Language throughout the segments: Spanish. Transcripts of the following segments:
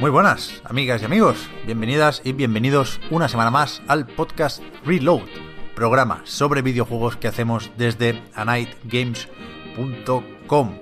Muy buenas, amigas y amigos. Bienvenidas y bienvenidos una semana más al podcast Reload, programa sobre videojuegos que hacemos desde anightgames.com.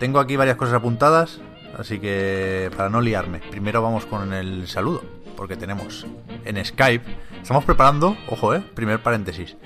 Tengo aquí varias cosas apuntadas, así que para no liarme, primero vamos con el saludo, porque tenemos en Skype, estamos preparando, ojo, eh, primer paréntesis,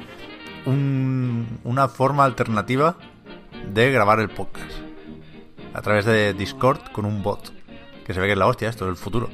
un- una forma alternativa de grabar el podcast a través de Discord con un bot. Que se ve que es la hostia, esto es el futuro.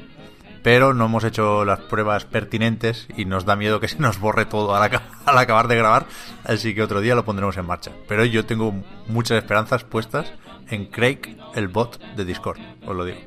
Pero no hemos hecho las pruebas pertinentes y nos da miedo que se nos borre todo al, aca- al acabar de grabar. Así que otro día lo pondremos en marcha. Pero yo tengo muchas esperanzas puestas en Craig, el bot de Discord, os lo digo.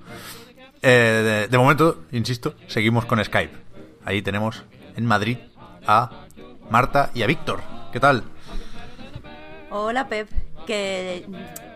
Eh, de, de momento, insisto, seguimos con Skype. Ahí tenemos en Madrid a Marta y a Víctor. ¿Qué tal? Hola Pep, que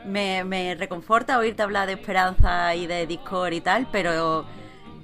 me, me reconforta oírte hablar de esperanza y de Discord y tal, pero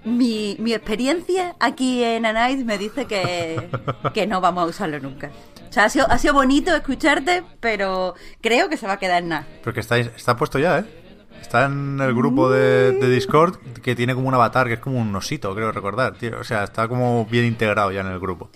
mi, mi experiencia aquí en Anais me dice que, que no vamos a usarlo nunca. O sea, ha sido, ha sido bonito escucharte, pero creo que se va a quedar en nada. Porque está, está puesto ya, ¿eh? Está en el grupo de, de Discord que tiene como un avatar que es como un osito, creo recordar, tío. O sea, está como bien integrado ya en el grupo.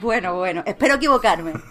Bueno, bueno, espero equivocarme.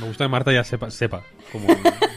Me gusta que Marta ya sepa, sepa. Como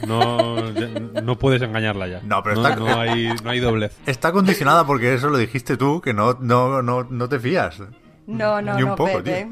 no, ya- no puedes engañarla ya. No, pero no, está- no hay, no hay doblez. Está condicionada porque eso lo dijiste tú, que no, no, no, no te fías. No, no, Ni un no, poco, tío.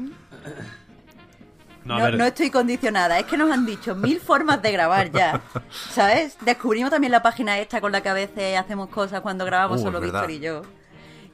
No, No, no estoy condicionada, es que nos han dicho mil formas de grabar ya, ¿sabes? Descubrimos también la página esta con la que a veces hacemos cosas cuando grabamos Uh, solo. Víctor y yo.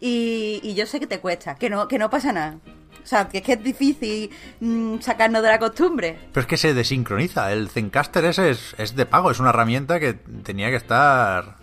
Y, y yo sé que te cuesta, que no, que no pasa nada. O sea, que es que es difícil mm, sacarnos de la costumbre. Pero es que se desincroniza. El Zencaster ese es, es de pago, es una herramienta que tenía que estar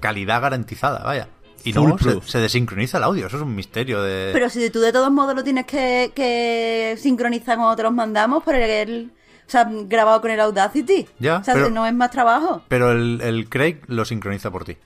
calidad garantizada, vaya. Y no, se, se desincroniza el audio, eso es un misterio de... Pero si tú de todos modos lo tienes que, que sincronizar cuando te los mandamos por el... O sea, grabado con el Audacity. Ya, o sea, pero- no es más trabajo. Pero el, el Craig lo sincroniza por ti.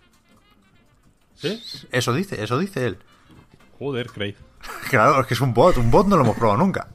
¿Sí? Eso dice, eso dice él. Joder, Craig. Claro, es que es un bot, un bot no lo hemos probado nunca.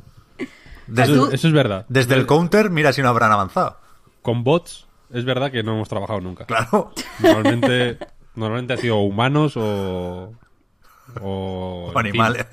Desde, Eso, eso es verdad. desde el counter, mira si no habrán avanzado. Con bots, es verdad que no hemos trabajado nunca. Claro. Normalmente, normalmente ha sido humanos o. O, O en fin, animales.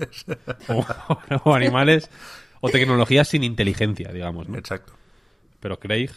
o, o animales. O tecnologías sin inteligencia, digamos. ¿no? Exacto. Pero Craig,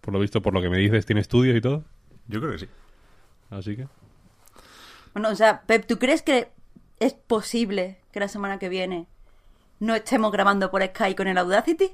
por lo visto, por lo que me dices, tiene estudios y todo. Yo creo que sí. Así que. Bueno, o sea, Pep, ¿tú crees que es posible que la semana que viene no estemos grabando por Skype con el Audacity?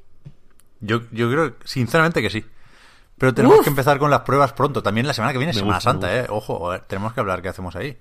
Yo, yo creo, sinceramente, que sí. Pero tenemos Uf. que empezar con las pruebas pronto. También la semana que viene es Semana gusta, Santa, ¿eh? Ojo, a ver, tenemos que hablar qué hacemos ahí.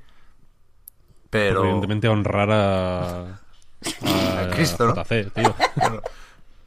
Pero... Evidentemente honrar a. A, A Cristo, ¿no? JC, tío. Claro.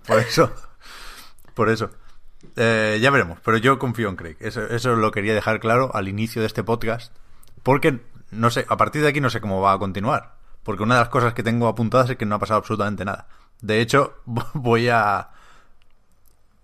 Por eso. Por eso. Eh, ya veremos, pero yo confío en Craig. Eso, eso lo quería dejar claro al inicio de este podcast. Porque, no sé, a partir de aquí no sé cómo va a continuar. Porque una de las cosas que tengo apuntadas es que no ha pasado absolutamente nada. De hecho, voy a...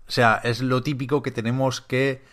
O sea, es lo típico que tenemos que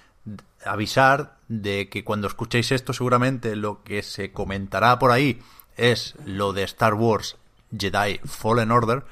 avisar de que cuando escuchéis esto seguramente lo que se comentará por ahí es lo de Star Wars Jedi Fallen Order,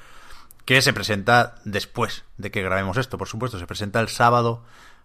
que se presenta después de que grabemos esto, por supuesto. Se presenta el sábado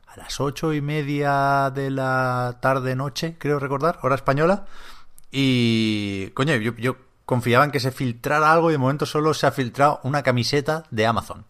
a las ocho y media de la tarde-noche, creo recordar, hora española. Y, coño, yo confiaba en que se filtrara algo y de momento solo se ha filtrado una camiseta de Amazon,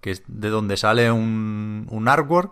que es de donde sale un, un artwork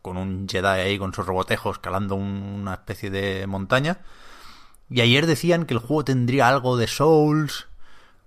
con un Jedi ahí con sus robotejos escalando un- una especie de montaña. Y ayer decían que el juego tendría algo de Souls,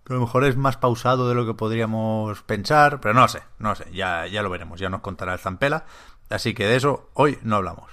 que a lo mejor es más pausado de lo que podríamos pensar, pero no sé, no sé, ya, ya lo veremos, ya nos contará el Zampela. Así que de eso hoy no hablamos.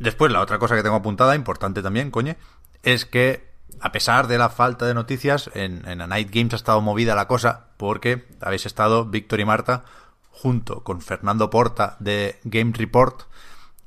Después, la otra cosa que tengo apuntada, importante también, coño, es que a pesar de la falta de noticias, en, A Night Games ha estado movida la cosa porque habéis estado, Víctor y Marta, junto con Fernando Porta de Game Report,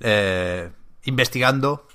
eh, investigando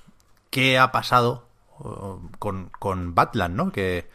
qué ha pasado con, con Batland, ¿no? Que,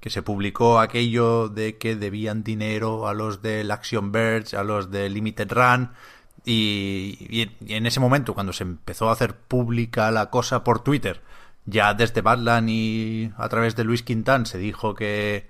que se publicó aquello de que debían dinero a los del Action Verge, a los de Limited Run, y en ese momento, cuando se empezó a hacer pública la cosa por Twitter, ya desde Badland y a través de Luis Quintán se dijo que,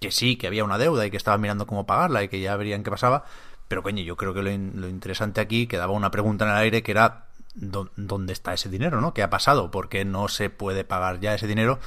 que sí, que había una deuda y que estaban mirando cómo pagarla y que ya verían qué pasaba. Pero coño, yo creo que lo, in- lo interesante aquí quedaba una pregunta en el aire que era ¿dó- ¿dónde está ese dinero? ¿no? ¿Qué ha pasado? ¿Por qué no se puede pagar ya ese dinero?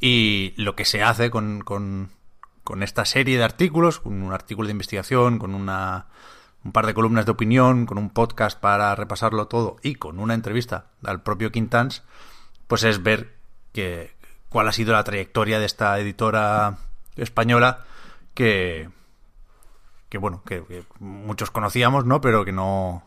Y lo que se hace con, con, con esta serie de artículos, con un artículo de investigación, con una, un par de columnas de opinión, con un podcast para repasarlo todo y con una entrevista al propio Quintans, pues es ver que, cuál ha sido la trayectoria de esta editora española que, que bueno, que, muchos conocíamos, ¿no? Pero que no,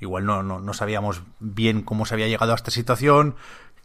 igual no, no, no sabíamos bien cómo se había llegado a esta situación,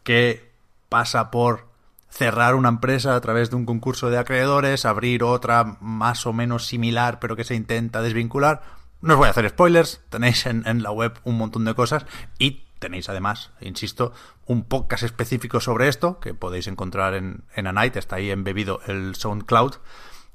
que pasa por cerrar una empresa a través de un concurso de acreedores, abrir otra más o menos similar, pero que se intenta desvincular. No os voy a hacer spoilers, tenéis en, en la web un montón de cosas y tenéis además, insisto, un podcast específico sobre esto que podéis encontrar en, en A Night, está ahí embebido el SoundCloud.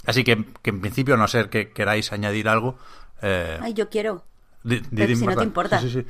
Así que, que en principio, a no ser que queráis añadir algo, eh, Ay, yo quiero. di- di- Pero di, si no te importa. Sí, sí, sí.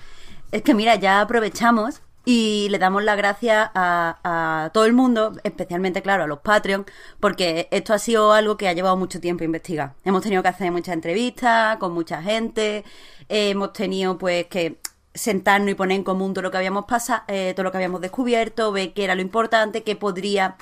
Es que mira, ya aprovechamos y le damos las gracias a, a todo el mundo, especialmente, claro, a los Patreon, porque esto ha sido algo que ha llevado mucho tiempo investigar. Hemos tenido que hacer muchas entrevistas con mucha gente, hemos tenido pues que sentarnos y poner en común todo lo que habíamos pasado, todo lo que habíamos descubierto, ver qué era lo importante, qué podría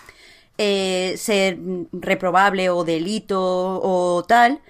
eh, ser reprobable o delito o tal,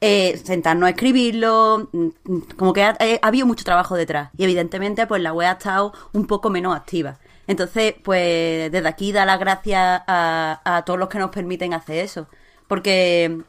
eh, sentarnos a escribirlo, mm, mm, como que ha, eh, ha habido mucho trabajo detrás y evidentemente pues la web ha estado un poco menos activa. Entonces, pues desde aquí da las gracias a, a todos los que nos permiten hacer eso, porque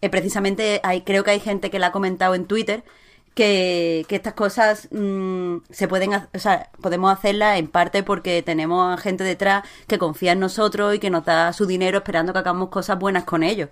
eh, precisamente hay, creo que hay gente que la ha comentado en Twitter que, que estas cosas mm, se pueden, o sea, podemos hacerlas en parte porque tenemos a gente detrás que confía en nosotros y que nos da su dinero esperando que hagamos cosas buenas con ellos.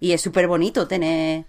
Y es súper bonito tener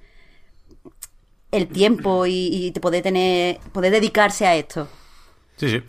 el tiempo y, y poder tener, poder dedicarse a esto. Sí, sí.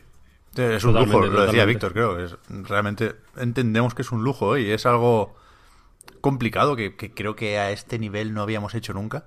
Es un Totalmente, lujo, lo decía. Víctor, creo. Es, realmente entendemos que es un lujo y es algo complicado que, que creo que a este nivel no habíamos hecho nunca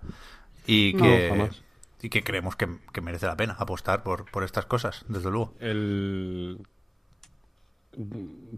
y No, que, jamás. Y que creemos que, merece la pena apostar por, estas cosas, desde luego.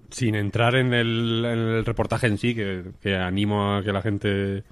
sin entrar en el, reportaje en sí, que, animo a que la gente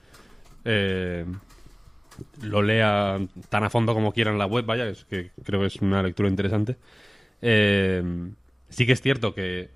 eh, lo lea tan a fondo como quiera en la web, vaya, es que creo que es una lectura interesante. Eh, sí que es cierto que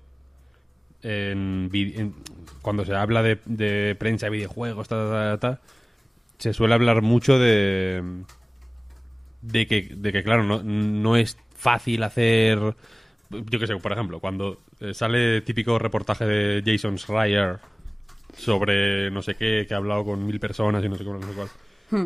en cuando se habla de, prensa de videojuegos, ta, ta, ta, se suele hablar mucho de de que, de que claro, no, no es fácil hacer. Yo qué sé, por ejemplo, cuando eh, sale típico reportaje de Jason Schreier sobre no sé qué, que ha hablado con mil personas y no sé cómo, no sé cuál.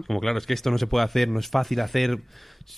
Como claro, es que esto no se puede hacer, no es fácil hacer,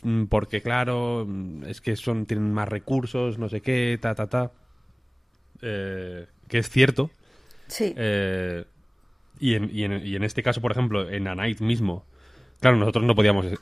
mm, porque claro, mm, es que son tienen más recursos, no sé qué, ta, ta, ta. Eh, que es cierto, Sí. eh, y, en, y, en, y en este caso, por ejemplo, en A Night mismo, claro, nosotros no podíamos eh,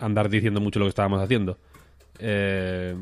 andar diciendo mucho lo que estábamos haciendo. Eh,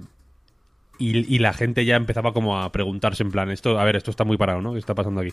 y, y la gente ya empezaba como a preguntarse en plan, esto, a ver, esto está muy parado, ¿no? ¿Qué está pasando aquí?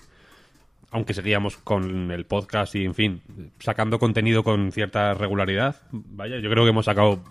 Aunque seguíamos con el podcast y, en fin, sacando contenido con cierta regularidad. Vaya, yo creo que hemos sacado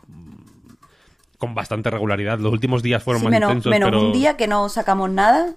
con bastante regularidad. Los últimos días fueron Sí, más menos intensos, menos pero... un día que no sacamos nada,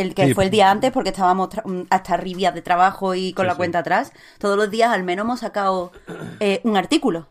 el que Sí. fue el día antes, porque estábamos mm, hasta arriba de trabajo y con Sí, la cuenta atrás. Todos los días al menos hemos sacado eh, un artículo.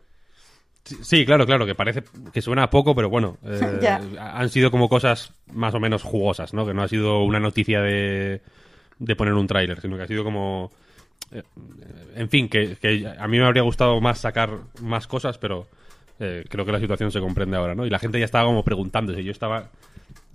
Sí, claro, claro, que parece que suena a poco, pero bueno, eh, han sido como cosas más o menos jugosas, ¿no? Que no ha sido una noticia de, de poner un tráiler, sino que ha sido como... eh, en fin, que, que a mí me habría gustado más sacar más cosas, pero eh, creo que la situación se comprende ahora, ¿no? Y la gente ya estaba como preguntándose, yo estaba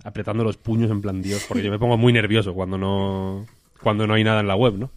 apretando los puños en plan Dios, porque yo me pongo muy nervioso cuando no, cuando no hay nada en la web, ¿no?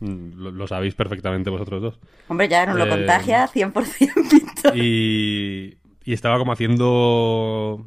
Mm, Lo, lo sabéis perfectamente vosotros dos. Hombre, ya nos lo Eh, contagia 100% Víctor. Y, y estaba como haciendo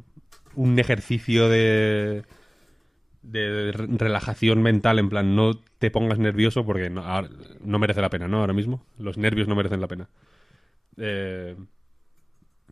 un ejercicio de de re- relajación mental, en plan, no te pongas nervioso porque no, ahora- no merece la pena, ¿no? Ahora mismo. Los nervios no merecen la pena. Eh,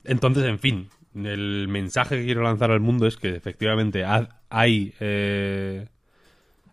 entonces, en fin, el mensaje que quiero lanzar al mundo es que efectivamente ha- hay... eh,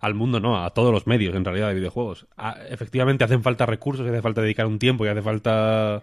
al mundo no, a todos los medios en realidad de videojuegos. Efectivamente hacen falta recursos, y hace falta dedicar un tiempo y hace falta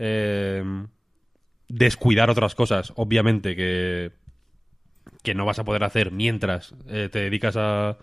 eh, descuidar otras cosas, obviamente, que, que no vas a poder hacer mientras eh, te dedicas a,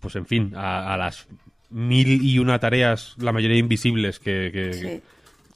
pues en fin, a, a las mil y una tareas, la mayoría invisibles, que, que, Sí.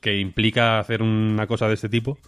que implica hacer una cosa de este tipo,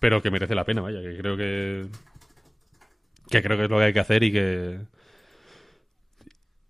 pero que merece la pena, vaya, que creo que que creo que es lo que hay que hacer y que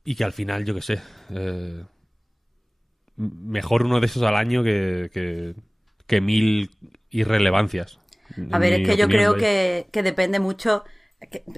y que al final, yo qué sé, eh, mejor uno de esos al año que, que, que mil irrelevancias. A ver, es que yo creo que, que depende mucho.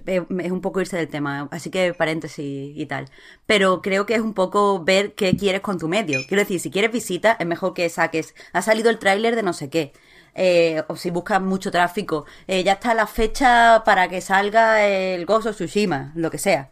eh, es un poco irse del tema, así que paréntesis y tal. Pero creo que es un poco ver qué quieres con tu medio. Quiero decir, si quieres visita, es mejor que saques. Ha salido el tráiler de no sé qué. Eh, o si buscas mucho tráfico. eh, ya está la fecha para que salga el of Tsushima, lo que sea.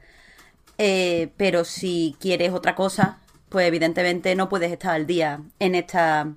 Eh, pero si quieres otra cosa, pues evidentemente no puedes estar al día en estas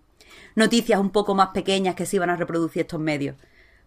noticias un poco más pequeñas que sí van a reproducir estos medios.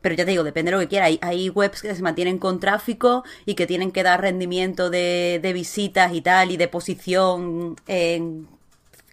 Pero ya te digo, depende de lo que quieras. Hay, hay webs que se mantienen con tráfico y que tienen que dar rendimiento de, de visitas y tal, y de posición en,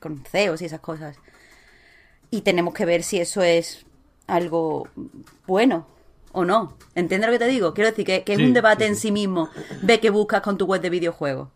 con CEOs y esas cosas. Y tenemos que ver si eso es algo bueno o no. ¿Entiendes lo que te digo? Quiero decir que, que es un debate sí, en sí. mismo. Ve qué buscas con tu web de videojuegos.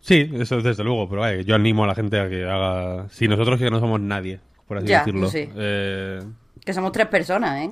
Sí, eso desde luego, pero vaya, yo animo a la gente a que haga... Si nosotros que no somos nadie, por así Ya, decirlo. eh, Que somos tres personas, ¿eh?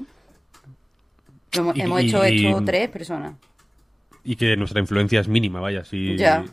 Hemos, Y- hemos hecho y- esto tres personas. y que nuestra influencia es mínima, vaya. Si, Ya.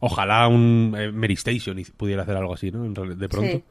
Ojalá un eh, Mary Station pudiera hacer algo así, ¿no? De pronto.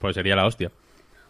Pues sería la hostia.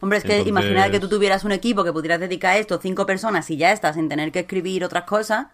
Hombre, es que Entonces- imagina que tú tuvieras un equipo que pudieras dedicar a esto cinco personas y ya estás sin tener que escribir otras cosas.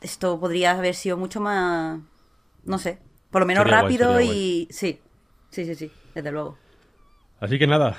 Esto podría haber sido mucho más, no sé, por lo menos Sería rápido y sí, sí, sí, sí, desde luego. Así que nada,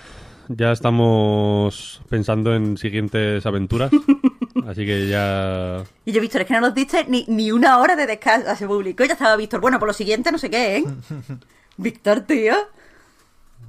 ya estamos pensando en siguientes aventuras. así que ya... Y yo, Víctor, es que no nos diste ni, ni una hora de descanso. Se publicó y ya estaba Víctor. Bueno, por lo siguiente no sé qué, ¿eh? Víctor, tío,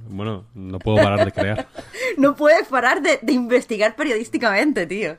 Bueno, no puedo parar de crear. no puedes parar de, de investigar periodísticamente, tío.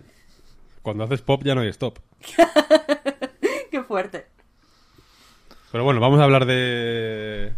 Cuando haces pop ya no hay stop. Qué fuerte. Pero bueno, vamos a hablar de...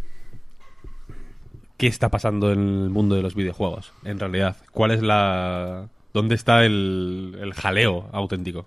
¿Qué está pasando en el mundo de los videojuegos? En realidad, ¿cuál es la... ¿Dónde está el, el jaleo auténtico?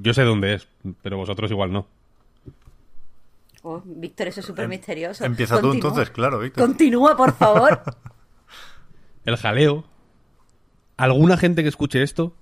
Yo sé dónde es, pero vosotros igual no. Oh, Víctor, eso es súper misterioso. Em, empieza tú entonces, claro, Víctor. Continúa, por favor. El jaleo. Alguna gente que escuche esto,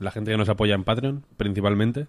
la gente que nos apoya en Patreon, principalmente,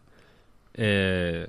eh,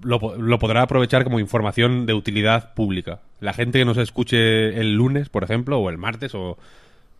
lo podrá aprovechar como información de utilidad pública. La gente que nos escuche el lunes, por ejemplo, o el martes, o,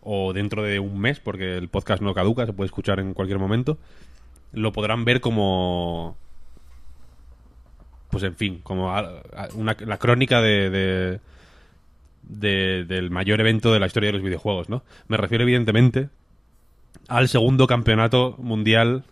o dentro de un mes, porque el podcast no caduca, se puede escuchar en cualquier momento, lo podrán ver como... Pues en fin, como a- a- una, la crónica de- de, de- del mayor evento de la historia de los videojuegos, ¿no? Me refiero evidentemente al segundo campeonato mundial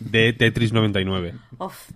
de Tetris 99, Uf,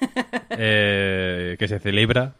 eh, que se celebra,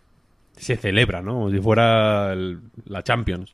se celebra, ¿no? Como si fuera el- la Champions.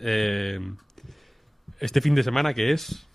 Eh, este fin de semana que es...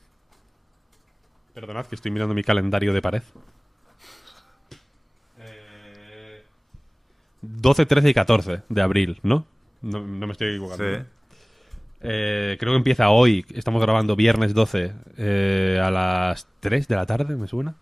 Perdonad que estoy mirando mi calendario de pared. 12, 13 y 14 de abril, ¿no? No, no me estoy equivocando. Sí. Eh, creo que empieza hoy. Estamos grabando viernes 12 eh, a las 3 de la tarde, ¿me suena?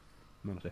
No lo sé.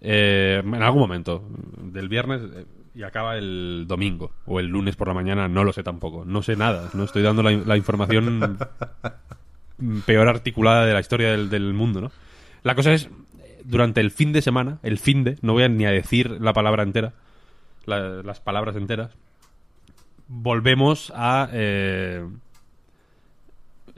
Eh, en algún momento del viernes y acaba el domingo o el lunes por la mañana, no lo sé tampoco. No sé nada. No estoy dando la, la información peor articulada de la historia del, del mundo, ¿no? La cosa es, durante el fin de semana, el fin de, no voy a ni a decir la palabra entera, la- las palabras enteras, volvemos a eh,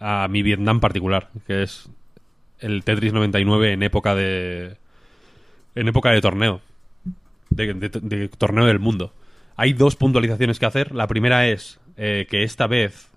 a mi Vietnam particular, que es el Tetris 99 en época de en época de torneo, de torneo del mundo. Hay dos puntualizaciones que hacer. La primera es eh, que esta vez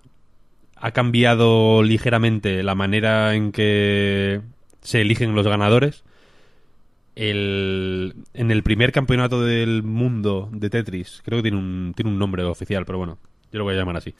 ha cambiado ligeramente la manera en que se eligen los ganadores. El, en el primer campeonato del mundo de Tetris, creo que tiene un, tiene un nombre oficial, pero bueno, yo lo voy a llamar así.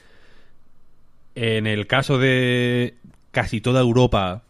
En el caso de casi toda Europa,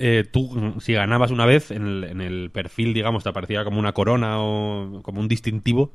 eh, tú, si ganabas una vez, en el, perfil, digamos, te aparecía como una corona o como un distintivo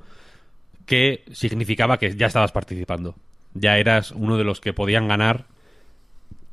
que significaba que ya estabas participando. Ya eras uno de los que podían ganar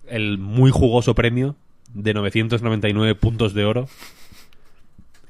el muy jugoso premio de 999 puntos de oro,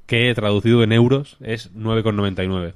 que traducido en euros es 9,99.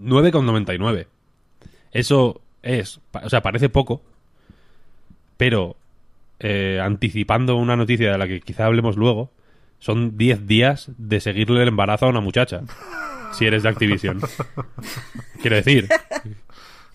9,99. Eso es, o sea, parece poco, pero eh, anticipando una noticia de la que quizá hablemos luego, son 10 días de seguirle el embarazo a una muchacha, si eres de Activision. Quiero decir,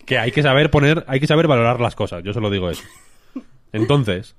que hay que saber poner, hay que saber valorar las cosas, yo solo digo eso. Entonces,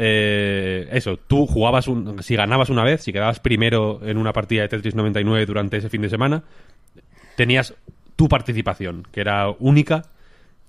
eh, eso, tú jugabas, un, si ganabas una vez, si quedabas primero en una partida de Tetris 99 durante ese fin de semana, tenías tu participación, que era única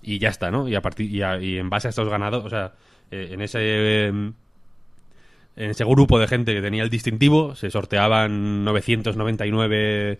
y ya está, ¿no? Y, a y, y en base a estos ganados, o sea, eh, en ese... eh, en ese grupo de gente que tenía el distintivo se sorteaban 999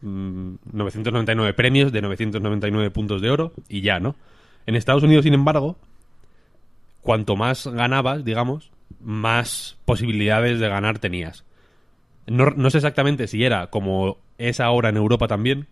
mm, 999 premios de 999 puntos de oro y ya, ¿no? En Estados Unidos, sin embargo, cuanto más ganabas, digamos, más posibilidades de ganar tenías. No, sé exactamente si era como es ahora en Europa también,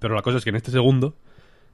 pero la cosa es que en este segundo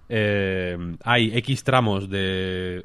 eh, hay X tramos de,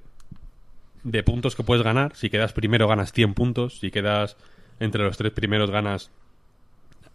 de puntos que puedes ganar. Si quedas primero ganas 100 puntos, si quedas entre los tres primeros ganas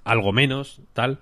algo menos, tal.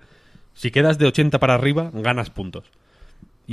Si quedas de 80 para arriba, ganas puntos.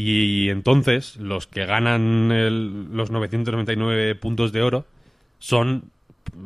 Y entonces los que ganan el- los 999 puntos de oro son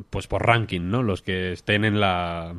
pues por ranking, ¿no? Los que estén en la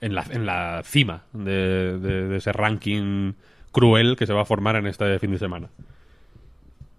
en la, en la cima de, de- ese ranking cruel que se va a formar en este fin de semana.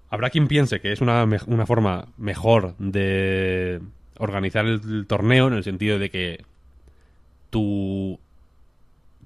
Habrá quien piense que es una, una forma mejor de organizar el, el torneo en el sentido de que tu,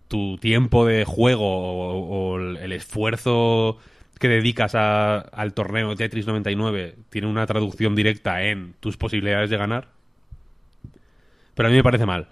tu tiempo de juego o, el esfuerzo que dedicas a- al torneo Tetris 99 tiene una traducción directa en tus posibilidades de ganar. Pero a mí me parece mal.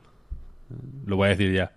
Lo voy a decir ya.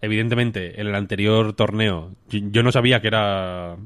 Evidentemente, en el anterior torneo, yo, yo no sabía que era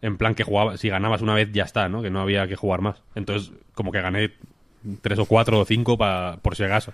en plan que jugaba, si ganabas una vez ya está, ¿no? Que no había que jugar más. Entonces, como que gané tres o cuatro o cinco pa- por si acaso.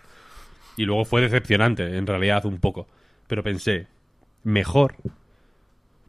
Y luego fue decepcionante, en realidad, un poco. Pero pensé, mejor,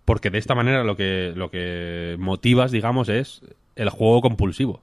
porque de esta manera lo que, lo que motivas, digamos, es el juego compulsivo.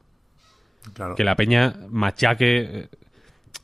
Claro. Que la peña machaque. eh,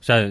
O sea,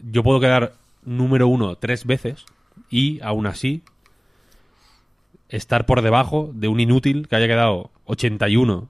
yo puedo quedar número uno tres veces y aún así estar por debajo de un inútil que haya quedado 81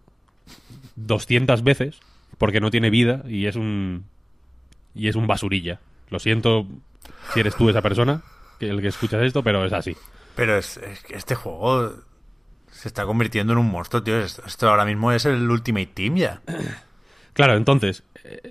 200 veces porque no tiene vida y es un y es un basurilla. Lo siento si eres tú esa persona, que el que escuchas esto, pero es así. Pero es, es que este juego se está convirtiendo en un monstruo, tío. Esto, ahora mismo es el Ultimate Team ya. Claro, entonces,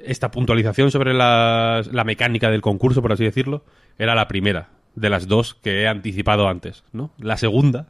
esta puntualización sobre las- la mecánica del concurso, por así decirlo, era la primera de las dos que he anticipado antes, ¿no? La segunda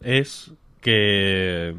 es que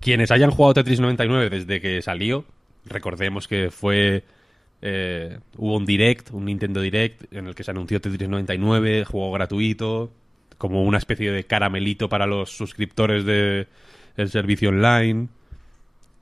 quienes hayan jugado Tetris 99 desde que salió, recordemos que fue eh, hubo un direct, un Nintendo Direct en el que se anunció Tetris 99, juego gratuito, como una especie de caramelito para los suscriptores de el servicio online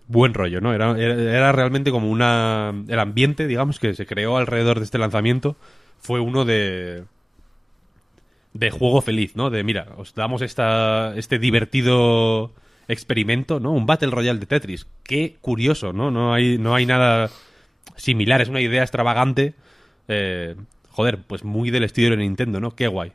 buen rollo, ¿no? Era, era, era realmente como una... El ambiente, digamos, que se creó alrededor de este lanzamiento fue uno de... De juego feliz, ¿no? De, mira, os damos esta, este divertido experimento, ¿no? Un Battle Royale de Tetris. Qué curioso, ¿no? No hay, no hay nada similar. Es una idea extravagante. eh, joder, pues muy del estilo de Nintendo, ¿no? Qué guay.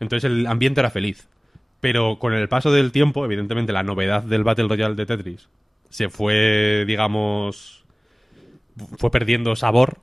Entonces el ambiente era feliz. Pero con el paso del tiempo, evidentemente la novedad del Battle Royale de Tetris se fue, digamos, fue perdiendo sabor.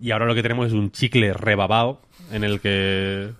Y ahora lo que tenemos es un chicle rebabado en el que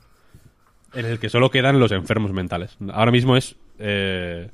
en el que solo quedan los enfermos mentales. Ahora mismo es eh,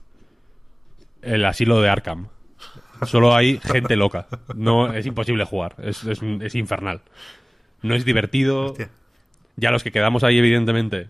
el asilo de Arkham. Solo hay gente loca. No es imposible jugar. Es, es, es infernal. No es divertido. Hostia. Ya los que quedamos ahí, evidentemente.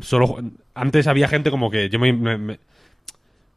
Solo antes había gente como que yo me, me-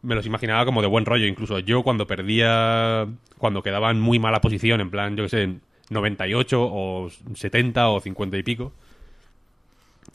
los imaginaba como de buen rollo. Incluso yo cuando perdía, cuando quedaba en muy mala posición, en plan, yo que sé, en 98 o 70 o 50 y pico,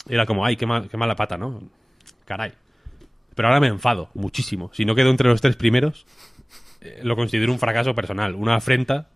era como, ay, qué, mal- qué mala pata, ¿no? Caray. Pero ahora me enfado muchísimo. Si no quedo entre los tres primeros, lo considero un fracaso personal, una afrenta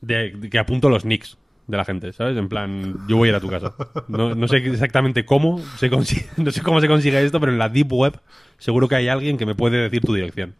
de, que apunto los nicks de la gente, ¿sabes? En plan, yo voy a ir a tu casa. No, no sé exactamente cómo se consigue, no sé cómo se consigue esto, pero en la deep web seguro que hay alguien que me puede decir tu dirección.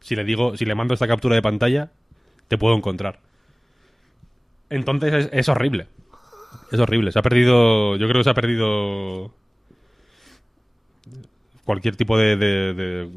Si le digo, si le mando esta captura de pantalla, te puedo encontrar. Entonces es, horrible. Es horrible. Se ha perdido. Yo creo que se ha perdido cualquier tipo de-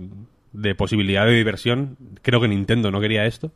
de posibilidad de diversión. Creo que Nintendo no quería esto.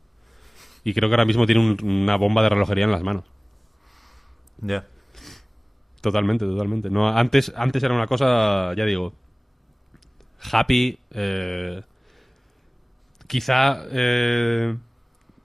Y creo que ahora mismo tiene un- una bomba de relojería en las manos. Ya. Totalmente, totalmente. No, antes, antes era una cosa, ya digo, happy, eh, quizá eh,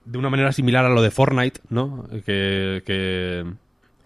de una manera similar a lo de Fortnite, ¿no? Que, que,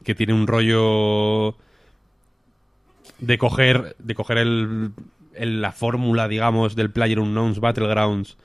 que tiene un rollo de coger, de coger el, el- la fórmula, digamos, del Player Unknowns Battlegrounds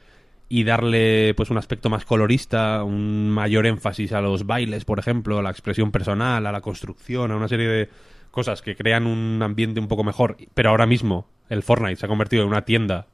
y darle pues un aspecto más colorista, un mayor énfasis a los bailes, por ejemplo, a la expresión personal, a la construcción, a una serie de cosas que crean un ambiente un poco mejor. Pero ahora mismo el Fortnite se ha convertido en una tienda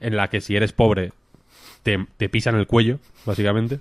en la que si eres pobre te, te pisan el cuello, básicamente.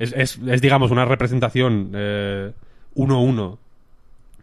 Es, es- digamos, una representación eh, uno a uno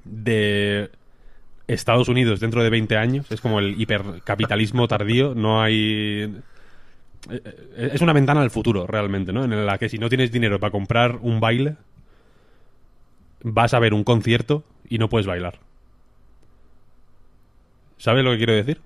de Estados Unidos dentro de 20 años. Es como el hipercapitalismo tardío. No hay... eh, Es una ventana al futuro, realmente, ¿no? En la que si no tienes dinero para comprar un baile, vas a ver un concierto y no puedes bailar. ¿Sabes lo que quiero decir?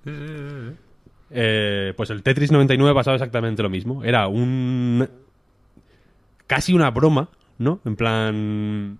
Eh, pues el Tetris 99 pasaba exactamente lo mismo. Era un... casi una broma, ¿no? En plan...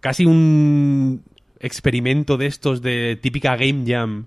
casi un experimento de estos de típica Game Jam.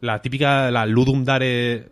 La típica, la Ludum Dare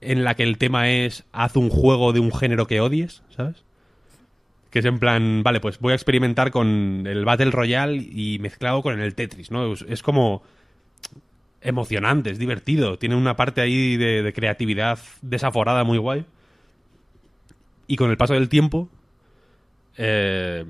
en la que el tema es haz un juego de un género que odies, ¿sabes? Que es en plan, vale, pues voy a experimentar con el Battle Royale y mezclado con el Tetris, ¿no? Es, como emocionante, es divertido, tiene una parte ahí de, de creatividad desaforada muy guay. Y con el paso del tiempo, eh,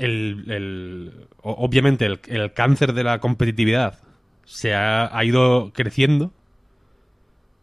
el, el- obviamente el, el cáncer de la competitividad se ha, ha ido creciendo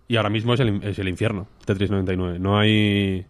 y ahora mismo es el, es el infierno, Tetris 99. No hay...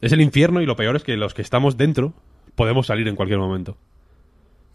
Es el infierno y lo peor es que los que estamos dentro podemos salir en cualquier momento.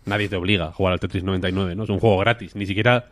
Nadie te obliga a jugar al Tetris 99, ¿no? Es un juego gratis. Ni siquiera,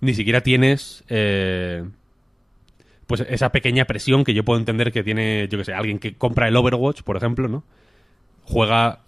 ni siquiera tienes... eh, pues esa pequeña presión que yo puedo entender que tiene, yo que sé, alguien que compra el Overwatch, por ejemplo, ¿no? Juega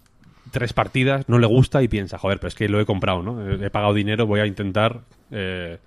tres partidas, no le gusta y piensa, joder, pero es que lo he comprado, ¿no? He pagado dinero, voy a intentar eh,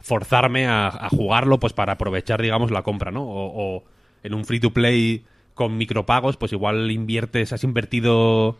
forzarme a, a jugarlo pues para aprovechar, digamos, la compra, ¿no? O, o en un free to play con micropagos, pues igual inviertes, has invertido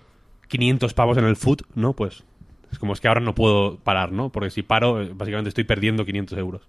500 pavos en el foot, ¿no? Pues es como es que ahora no puedo parar, ¿no? Porque si paro, eh, básicamente estoy perdiendo 500 euros.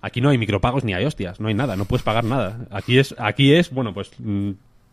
Aquí no hay micropagos ni hay hostias, no hay nada, no puedes pagar nada. Aquí es, aquí es, bueno, pues mm,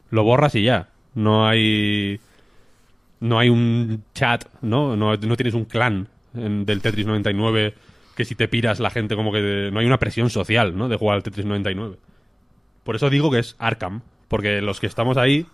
lo borras y ya. No hay, no hay un chat, ¿no? No, no tienes un clan en- del Tetris 99 que si te piras la gente como que no hay una presión social, ¿no? De jugar al Tetris 99. Por eso digo que es Arkham, porque los que estamos ahí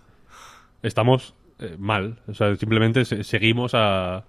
estamos eh, mal, o sea, simplemente se- seguimos a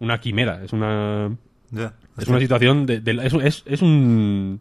una quimera, es una Ya. es una situación de, de- es, es, es un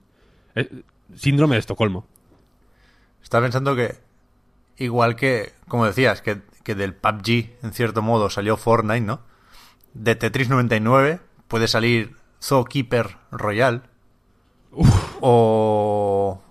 es- síndrome de Estocolmo. Estaba pensando que, igual que, como decías, que, que del PUBG, en cierto modo, salió Fortnite, ¿no? De Tetris 99 puede salir Zookeeper Royal. O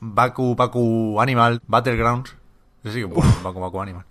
Baku Baku Animal Battlegrounds. Sí, Baku Baku Animal.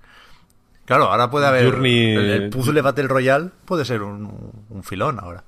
Claro, ahora puede haber... Journey- El, el puzzle Battle Royale puede ser un, un filón ahora.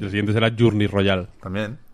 El siguiente será Journey Royal. También.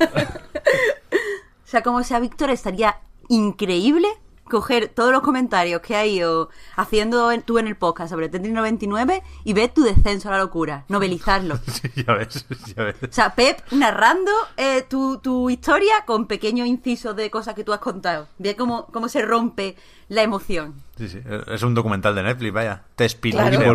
O sea, como sea Víctor, estaría increíble coger todos los comentarios que ha ido haciendo en- tú en el podcast sobre Tetris 99 y ver tu descenso a la locura, novelizarlo. Sí, ya ves, ya ves. O sea, Pep narrando eh, tu, tu historia con pequeños incisos de cosas que tú has contado. Ve cómo, cómo se rompe la emoción. Sí, sí. Es un documental de Netflix, vaya. Te espina. Claro. Alguien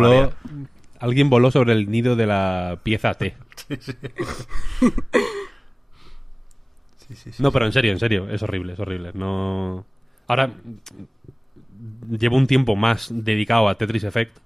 voló, alguien voló sobre el nido de la pieza T. Sí, sí. Sí, sí, sí. No, pero en serio, en serio, es horrible, es horrible. No. Ahora llevo un tiempo más dedicado a Tetris Effect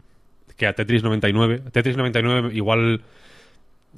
que a Tetris 99. Tetris 99 igual,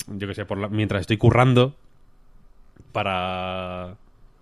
yo que sé, por la- mientras estoy currando para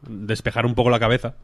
despejar un poco la cabeza,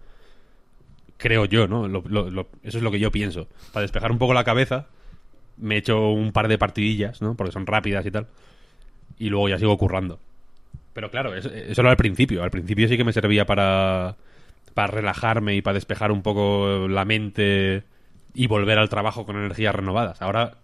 creo yo, ¿no? Lo- lo- lo- eso es lo que yo pienso. Para despejar un poco la cabeza, me echo un par de partidillas, ¿no? Porque son rápidas y tal. Y luego ya sigo currando. Pero claro, eso era al principio. Al principio sí que me servía para, para relajarme y para despejar un poco la mente y volver al trabajo con energías renovadas. Ahora,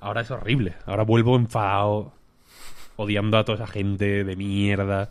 ahora es horrible. Ahora vuelvo enfadado, odiando a toda esa gente de mierda.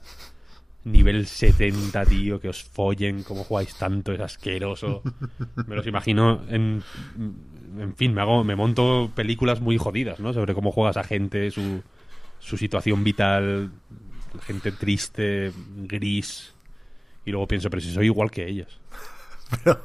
Nivel 70, tío, que os follen, cómo jugáis tanto, es asqueroso. Me los imagino en... En fin, me hago, me monto películas muy jodidas, ¿no? Sobre cómo juega esa gente, su, su situación vital, gente triste, gris. Y luego pienso, pero si soy igual que ellos. Pero,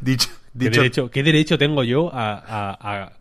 dicho, ¿Qué dicho, derecho, qué derecho tengo yo a, a- a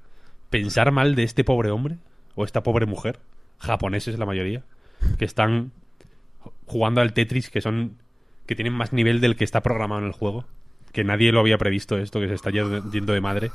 pensar mal de este pobre hombre o esta pobre mujer, japoneses la mayoría, que están jugando al Tetris, que son que tienen más nivel del que está programado en el juego, que nadie lo había previsto esto, que se está yendo de madre.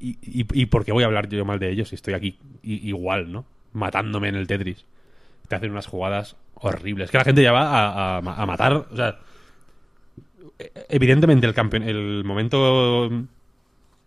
Y, y, y por qué voy a hablar yo mal de ellos si estoy aquí igual, ¿no? Matándome en el Tetris. Te hacen unas jugadas horribles. Que la gente ya va a, a ma- a matar. O sea, evidentemente el el momento mm,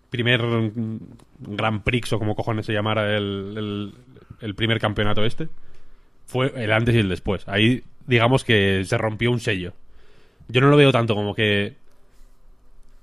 primer mm, Grand Prix o como cojones se llamara el, el- el primer campeonato este fue el antes y el después. Ahí digamos que se rompió un sello. Yo no lo veo tanto como que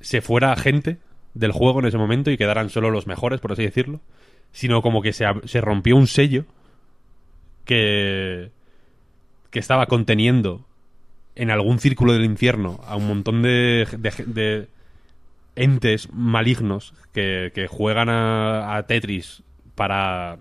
se fuera gente del juego en ese momento y quedaran solo los mejores, por así decirlo, sino como que se, se rompió un sello que que estaba conteniendo en algún círculo del infierno a un montón de, de- entes malignos que, que juegan a, Tetris para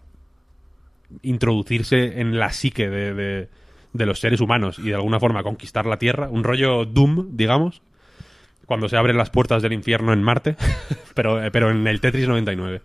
introducirse en la psique de, de- los seres humanos y de alguna forma conquistar la Tierra. Un rollo Doom, digamos, cuando se abren las puertas del infierno en Marte, pero, pero en el Tetris 99.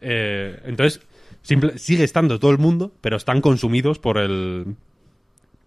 Eh, entonces, simple- sigue estando todo el mundo, pero están consumidos por el,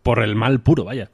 por el mal puro, vaya.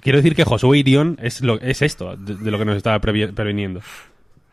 Quiero decir que Josué Irión es, lo, es esto de, de lo que nos estaba previ- previniendo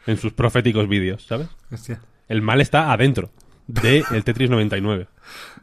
en sus proféticos vídeos, ¿sabes? Hostia. El mal está adentro de el Tetris 99.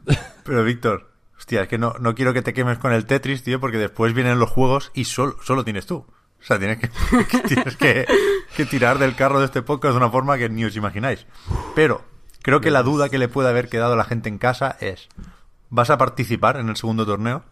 Pero Víctor, hostia, es que no, no quiero que te quemes con el Tetris, tío, porque después vienen los juegos y solo, solo tienes tú. O sea, tienes, que, que tienes que, que tirar del carro de este podcast de una forma que ni os imagináis. Pero creo que la duda que le puede haber quedado a la gente en casa es, ¿vas a participar en el segundo torneo?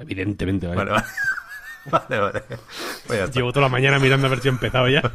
Evidentemente, vaya. Vale, vale. Vale, vale. Pues. Llevo toda la mañana mirando a ver si he empezado ya.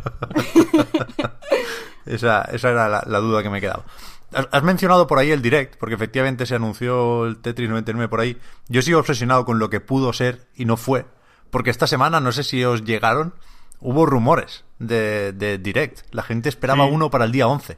Esa, esa era la, la duda que me quedaba. Has, has mencionado por ahí el direct, porque efectivamente se anunció el Tetris 99 por ahí. Yo sigo obsesionado con lo que pudo ser y no fue. Porque esta semana, no sé si os llegaron, hubo rumores de, de direct. La gente esperaba Sí. uno para el día 11.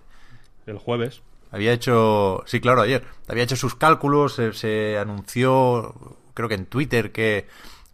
El jueves. Había hecho, sí, claro, ayer. Había hecho sus cálculos, se, se anunció, creo que en Twitter, que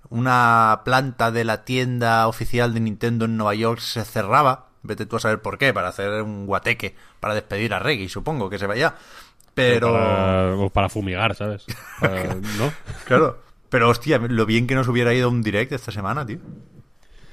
una planta de la tienda oficial de Nintendo en Nueva York se cerraba. Vete tú a saber por qué, para hacer un guateque, para despedir a Reggie, supongo que se vaya. Pero, Para, o para fumigar, ¿sabes? Para- ¿No? claro, pero hostia, lo bien que nos hubiera ido un direct esta semana, tío.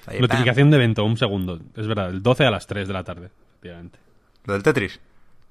Ahí, Notificación de evento, un segundo. Es verdad, el 12 a las 3 de la tarde, efectivamente. Lo del Tetris.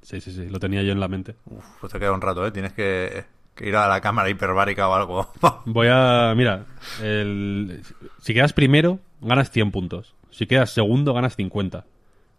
Sí, sí, sí, lo tenía yo en la mente. Uf, pues te queda un rato, ¿eh? Tienes que, que ir a la cámara hiperbárica o algo. Voy a. Mira, el- si quedas primero, ganas 100 puntos. Si quedas segundo, ganas 50.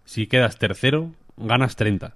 Si quedas tercero, ganas 30.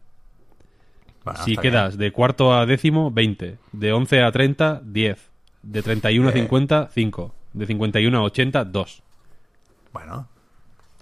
Bueno, si quedas de cuarto a décimo, 20. De 11 a 30, 10. De 31 a Bien. 50, 5. De 51 a 80, 2. bien. Bueno,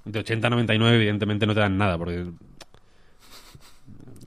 De 80 a 99, evidentemente, no te dan nada, porque.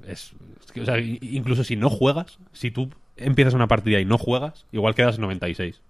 Es. es que, o sea, incluso si no juegas, si tú empiezas una partida y no juegas, igual quedas 96.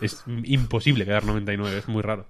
Es imposible quedar 99, es muy raro.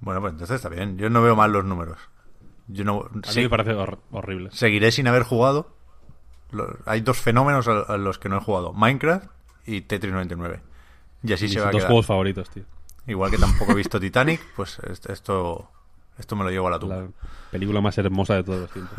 Bueno, pues entonces está bien. Yo no veo mal los números. Yo no A sí, mí me parece hor- horrible. seguiré sin haber jugado. Lo- hay dos fenómenos a, a los que no he jugado: Minecraft y Tetris 99. Y así se va a dos quedar. juegos favoritos, tío. Igual que tampoco he visto Titanic, pues est- esto Esto me lo llevo a la tumba. La película más hermosa de todos los tiempos.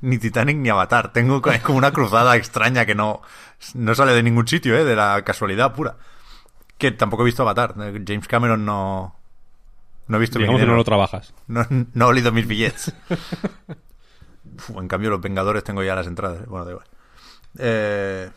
Ni Titanic ni Avatar. Tengo es como una cruzada extraña que no, no sale de ningún sitio, ¿eh? De la casualidad pura. Que tampoco he visto Avatar. James Cameron no... No he visto mi Digamos que no lo trabajas. No, no he olido mis billetes. Uf, en cambio, los Vengadores tengo ya las entradas. Bueno, da igual. Eh,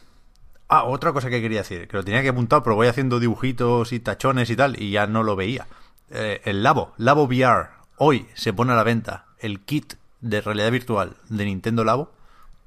Ah, otra cosa que quería decir, que lo tenía que apuntar, pero voy haciendo dibujitos y tachones y tal, y ya no lo veía. Eh, el Labo, Labo VR, hoy se pone a la venta el kit de realidad virtual de Nintendo Labo,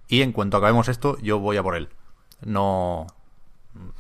y en cuanto acabemos esto, yo voy a por él. No,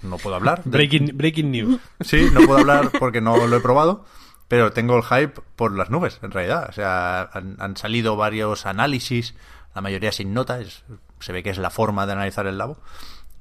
no puedo hablar. de- Breaking, breaking news. Sí, no puedo hablar porque no lo he probado, pero tengo el hype por las nubes, en realidad. O sea, han, han salido varios análisis, la mayoría sin nota, es- se ve que es la forma de analizar el labo.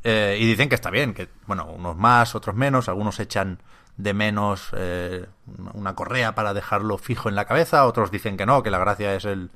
Eh, y dicen que está bien, que, bueno, unos más, otros menos, algunos echan de menos eh, una correa para dejarlo fijo en la cabeza, otros dicen que no, que la gracia es el,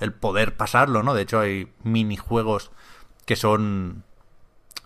el poder pasarlo, ¿no? De hecho, hay minijuegos que son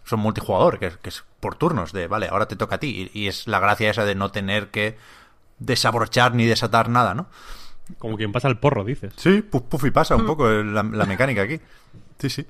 son multijugador, que, es- que es por turnos, de vale, ahora te toca a ti. Y, y es la gracia esa de no tener que desabrochar ni desatar nada, ¿no? Como quien pasa el porro, dices. Sí, puf, puf y pasa un poco eh, la, la mecánica aquí. Sí, sí.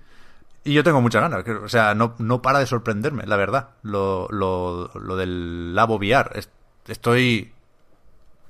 Y yo tengo muchas ganas. O sea, no, no para de sorprenderme, la verdad. Lo, lo, lo del Labo VR. Es- Estoy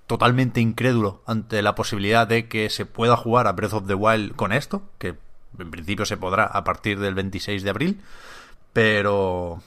totalmente incrédulo ante la posibilidad de que se pueda jugar a Breath of the Wild con esto, que en principio se podrá a partir del 26 de abril, pero...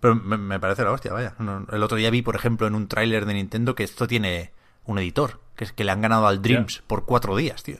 Pero me, me parece la hostia, vaya. El otro día vi, por ejemplo, en un tráiler de Nintendo que esto tiene un editor, que es que le han ganado al Dreams por cuatro días, tío.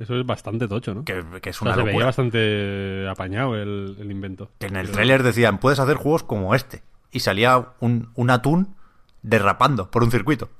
Eso es bastante tocho, ¿no? Que, que es O sea, una se veía locura. bastante apañado el, el invento. Que en el Pero- tráiler decían, puedes hacer juegos como este. Y salía un, un atún derrapando por un circuito.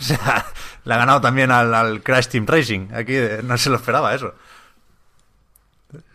O sea, le ha ganado también al, al Crash Team Racing. Aquí eh, no se lo esperaba eso.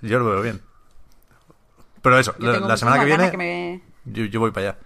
Yo lo veo bien. Pero eso, Yo la, semana que viene ganas que me- yo, yo voy para allá.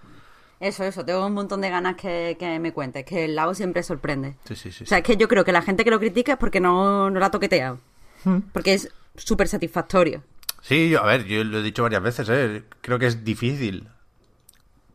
Eso, eso, tengo un montón de ganas que, que me cuentes, que el lago siempre sorprende. Sí, sí, sí. O sea, es que yo creo que la gente que lo critica es porque no, no la ha toqueteado. Hmm. Porque es súper satisfactorio. Sí, yo- a ver, yo lo he dicho varias veces, ¿eh? creo que es difícil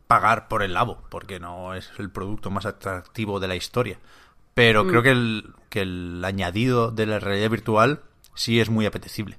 pagar por el labo, porque no es el producto más atractivo de la historia. Pero creo que el, que el añadido de la realidad virtual sí es muy apetecible.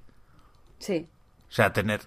Sí. O sea, tener,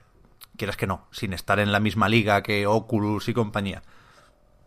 quieras que no, sin estar en la misma liga que Oculus y compañía.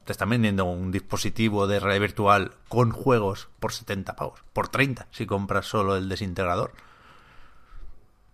Te están vendiendo un dispositivo de realidad virtual con juegos por 70 pavos, por 30 si compras solo el desintegrador.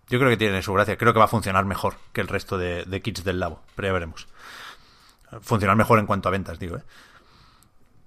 Yo creo que tiene su gracia. Creo que va a funcionar mejor que el resto de, de kits del labo, pero ya veremos. Funcionar mejor en cuanto a ventas, digo. ¿eh?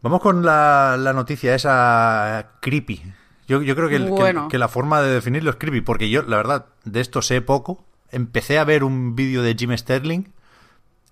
Vamos con la, la noticia esa creepy. Yo, yo creo que, el- que la forma de definirlo es creepy, porque yo, la verdad, de esto sé poco. Empecé a ver un vídeo de Jim Sterling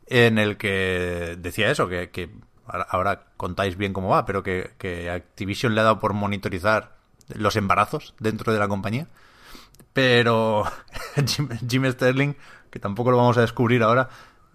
en el que decía eso, que, ahora, contáis bien cómo va, pero que, Activision le ha dado por monitorizar los embarazos dentro de la compañía. Pero Jim, Sterling, que tampoco lo vamos a descubrir ahora,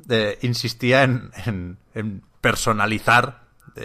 eh, insistía en, personalizar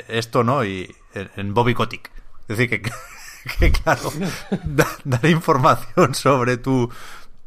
esto, ¿no? Y en, Bobby Kotick. Es decir, que, que claro, da- dar información sobre tu,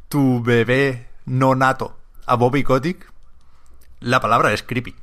tu bebé no nato a Bobby Kotick, la palabra es creepy.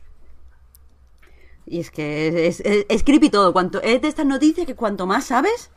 Y es que es, creepy todo. Cuanto, es de estas noticias que cuanto más sabes,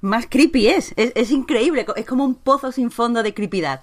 más creepy es. es. es increíble. Es como un pozo sin fondo de creepidad.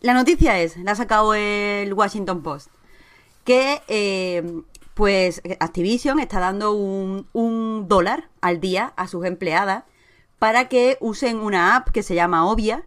La noticia es, la ha sacado el Washington Post, que eh, pues Activision está dando un, un dólar al día a sus empleadas para que usen una app que se llama Obvia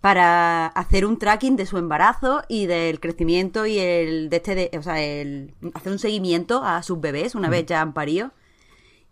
para hacer un tracking de su embarazo y del crecimiento y el de este de- o sea, el hacer un seguimiento a sus bebés una vez ya han parido.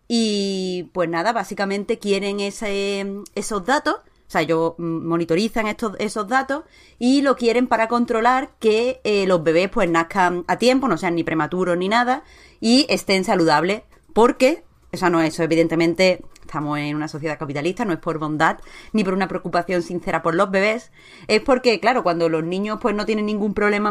Y pues nada, básicamente quieren ese, esos datos, o sea, ellos mm, monitorizan estos, esos datos y lo quieren para controlar que eh, los bebés pues nazcan a tiempo, no sean ni prematuros ni nada y estén saludables, porque, o sea, no eso, evidentemente estamos en una sociedad capitalista, no es por bondad ni por una preocupación sincera por los bebés, es porque, claro, cuando los niños pues no tienen ningún problema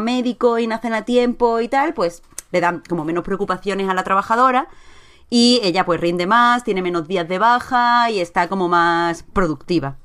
médico y nacen a tiempo y tal, pues le dan como menos preocupaciones a la trabajadora y ella pues rinde más, tiene menos días de baja y está como más productiva.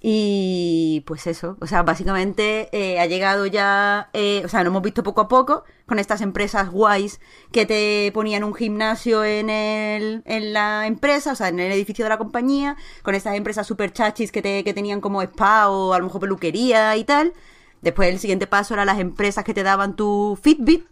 Y pues eso, o sea, básicamente eh, ha llegado ya, eh, o sea, lo hemos visto poco a poco con estas empresas guays que te ponían un gimnasio en, el, en la empresa, o sea, en el edificio de la compañía, con estas empresas super chachis que, te, que tenían como spa o a lo mejor peluquería y tal. Después el siguiente paso era las empresas que te daban tu Fitbit.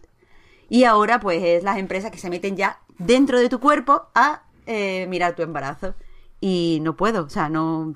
Y ahora pues es las empresas que se meten ya dentro de tu cuerpo a eh, mirar tu embarazo. Y no puedo, o sea, no...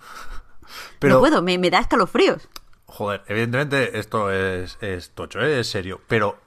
Pero, no puedo, me, me da escalofríos. joder, evidentemente esto es, es tocho, ¿eh? es serio. Pero,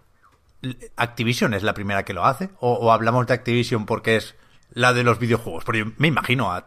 ¿Activision es la primera que lo hace? ¿O, o hablamos de Activision porque es la de los videojuegos? Porque yo me imagino a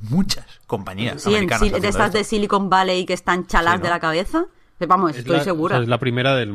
muchas compañías Sí, americanas de estas esto. de Silicon Valley que están chalas Sí, ¿no? de la cabeza. Eh, Vamos, Es estoy la- segura. o sea, es la primera del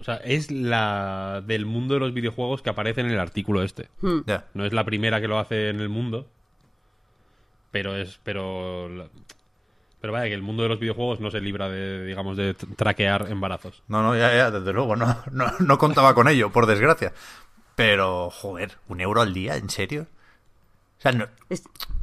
O sea, es la del mundo de los videojuegos que aparece en el artículo este. Hmm. Ya. No es la primera que lo hace en el mundo. Pero es. Pero. Pero vaya, que el mundo de los videojuegos no se libra de, digamos, de traquear embarazos. No, no, ya, ya, desde luego, no, no, no contaba con ello, por desgracia. Pero, joder, ¿un euro al día? ¿En serio? O sea, no-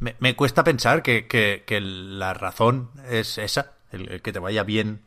me, me cuesta pensar que, que- que la razón es esa, el, el que te vaya bien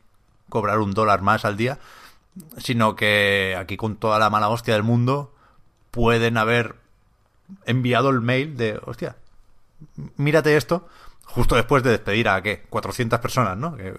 cobrar un dólar más al día, sino que aquí con toda la mala hostia del mundo pueden haber enviado el mail de, hostia, mírate esto, justo después de despedir a, ¿qué? 400 personas, ¿no? Que,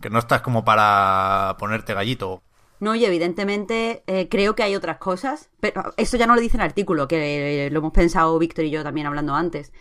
que no estás como para ponerte gallito. No, y evidentemente eh, creo que hay otras cosas, pero eso ya no lo dice el artículo, que eh, lo hemos pensado Víctor y yo también hablando antes,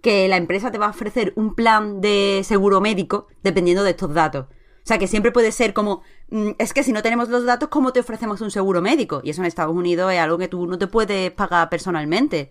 que la empresa te va a ofrecer un plan de seguro médico dependiendo de estos datos. O sea, que siempre puede ser como, mm, es que si no tenemos los datos, ¿cómo te ofrecemos un seguro médico? Y eso en Estados Unidos es algo que tú no te puedes pagar personalmente.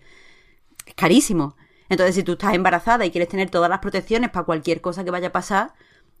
Es carísimo. Entonces, si tú estás embarazada y quieres tener todas las protecciones para cualquier cosa que vaya a pasar,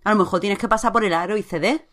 a lo mejor tienes que pasar por el aro y ceder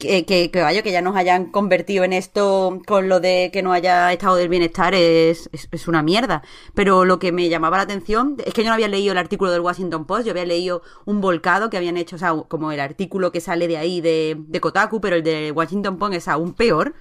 que, que, que vaya, que ya nos hayan convertido en esto con lo de que no haya estado del bienestar es, es, es una mierda. Pero lo que me llamaba la atención es que yo no había leído el artículo del Washington Post, yo había leído un volcado que habían hecho, o sea, como el artículo que sale de ahí de, de Kotaku, pero el de Washington Post es aún peor.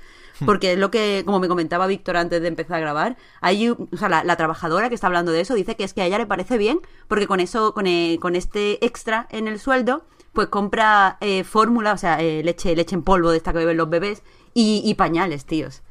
Porque es lo que, como me comentaba Víctor antes de empezar a grabar, hay, o sea, la, la trabajadora que está hablando de eso dice que es que a ella le parece bien, porque con eso, con, eh, con este extra en el sueldo, pues compra eh, fórmula, o sea, eh, leche, leche en polvo de esta que beben los bebés y, y pañales, tíos.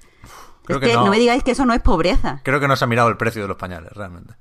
Creo es que que no. no. me digáis que eso no es pobreza. Creo que no se ha mirado el precio de los pañales, realmente.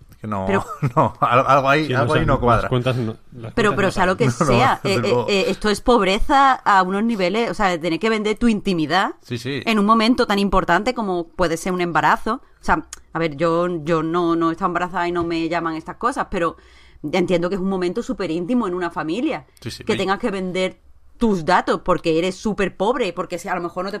Que no, Pero- no, al- algo ahí, Sí, algo sé, ahí no las cuadra. cuentas no- las Pero, cuentas pero no sea lo que No, no, sea, eh, eh, eh, esto es pobreza a unos niveles, o sea, de tener que vender tu intimidad Sí, sí. en un momento tan importante como puede ser un embarazo. O sea, a ver, yo, yo no, no he estado embarazada y no me llaman estas cosas, pero entiendo que es un momento súper íntimo en una familia. Sí, sí. que tengas que vender tus datos porque eres súper pobre, porque a lo mejor no te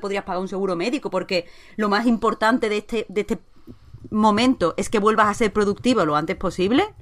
podrías pagar un seguro médico, porque lo más importante de este, de este momento es que vuelvas a ser productivo lo antes posible,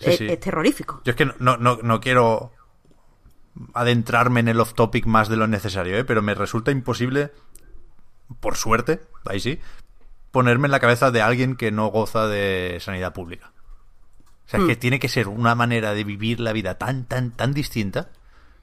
Sí, es, sí. es terrorífico. Yo es que no, no, no quiero adentrarme en el off-topic más de lo necesario, ¿eh? pero me resulta imposible, por suerte, ahí sí, ponerme en la cabeza de alguien que no goza de sanidad pública. O sea, es que tiene que ser una manera de vivir la vida tan, tan, tan distinta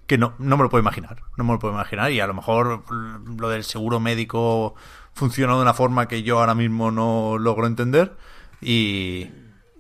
que no, no me lo puedo imaginar. No me lo puedo imaginar y a lo mejor mm, lo del seguro médico funciona de una forma que yo ahora mismo no logro entender y,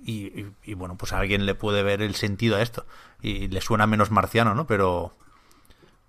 y, y- y, bueno, pues a alguien le puede ver el sentido a esto y le suena menos marciano, ¿no? Pero,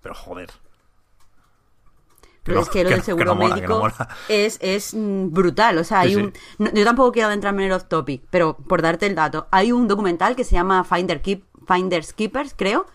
pero joder. Pero no- es que lo del seguro no mola, médico es, es mm, brutal. O sea, hay Sí, un. sí. no- yo tampoco quiero adentrarme en el off topic, pero por darte el dato, hay un documental que se llama Finder Keep, Finders Keepers, creo,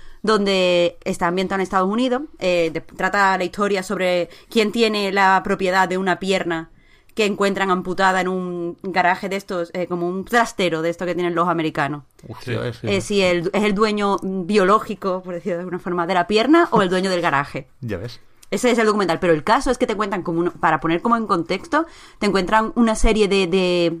donde está ambientado en Estados Unidos. eh, de- trata la historia sobre quién tiene la propiedad de una pierna que encuentran amputada en un garaje de estos, eh, como un trastero de esto que tienen los americanos. Hostia, es- Eh, si el- es el dueño biológico, por decirlo de alguna forma, de la pierna o el dueño del garaje. Ya ves. Ese es el documental, pero el caso es que te cuentan como uno- para poner como en contexto, te encuentran una serie de, de,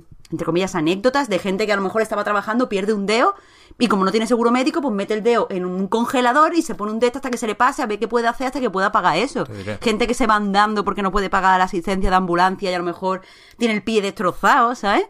entre comillas, anécdotas de gente que a lo mejor estaba trabajando, pierde un dedo y como no tiene seguro médico, pues mete el dedo en un congelador y se pone un dedo hasta que se le pase a ver qué puede hacer hasta que pueda pagar eso. Gente que se va andando porque no puede pagar la asistencia de ambulancia y a lo mejor tiene el pie destrozado, ¿sabes?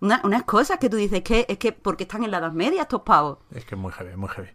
Una- unas cosas que tú dices que es que porque están en la Edad Media estos pavos. Es que es muy heavy, muy heavy.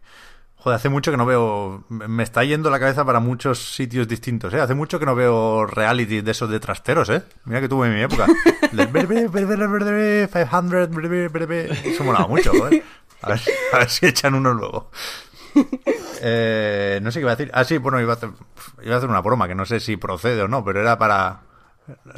Joder, hace mucho que no veo. Me está yendo la cabeza para muchos sitios distintos, ¿eh? Hace mucho que no veo reality de esos de trasteros, ¿eh? Mira que tuve en mi época. Del bre- bre- bre- bre- bre- bre- 500, bre- bre- bre- bre- Eso molaba mucho, joder. A ver, a ver si echan uno luego. Eh, no sé qué iba a decir. Ah, sí, bueno, iba a, hacer, iba a hacer una broma que no sé si procede o no, pero era para.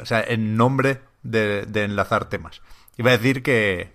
O sea, en nombre de, de enlazar temas. Iba a decir que.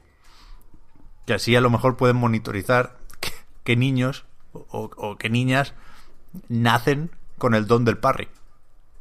Que así a lo mejor pueden monitorizar qué, qué niños o, o qué niñas nacen con el don del parry.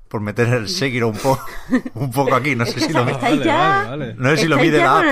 Por meter el Sekiro un, po- un poco aquí. No sé si lo, ahí Vale, no sé si lo mide la app.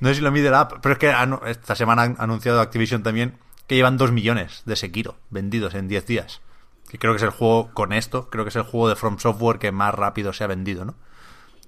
No sé si lo mide la app. Pero es que esta semana han anunciado Activision también que llevan 2 millones de Sekiro vendidos en 10 días. Que creo que es el juego, con esto, creo que es el juego de From Software que más rápido se ha vendido, ¿no?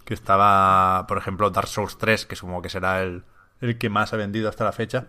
Que estaba, por ejemplo, Dark Souls 3, que supongo que será el, el que más ha vendido hasta la fecha.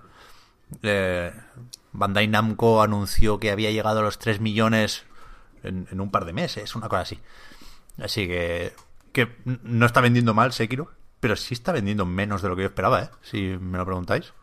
Eh, Bandai Namco anunció que había llegado a los 3 millones en, en un par de meses, una cosa así. Así que, que no está vendiendo mal Sekiro, pero sí está vendiendo menos de lo que yo esperaba, ¿eh? Si me lo preguntáis.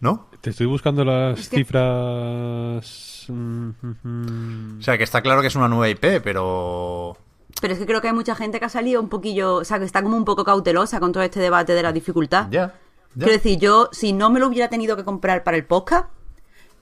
¿No? Te estoy buscando las Es que- cifras. mm. O sea, que está claro que es una nueva IP, pero... Pero es que creo que hay mucha gente que ha salido un poquillo, o sea, que está como un poco cautelosa con todo este debate de la dificultad. Ya. Quiero decir, yo, si no me lo hubiera tenido que comprar para el podcast,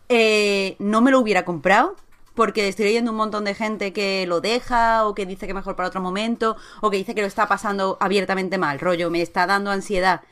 eh, no me lo hubiera comprado. Porque estoy leyendo un montón de gente que lo deja, o que dice que mejor para otro momento, o que dice que lo está pasando abiertamente mal. Rollo, me está dando ansiedad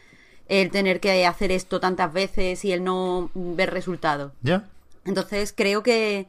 el tener que hacer esto tantas veces y el no ver resultados. Ya. Entonces creo que,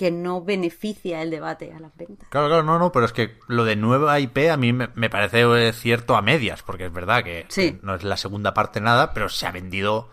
que no beneficia el debate a las ventas. Claro, claro, no, no, pero es que lo de nueva IP a mí me, me parece eh, cierto a medias, porque es verdad que Sí. que no es la segunda parte nada, pero se ha vendido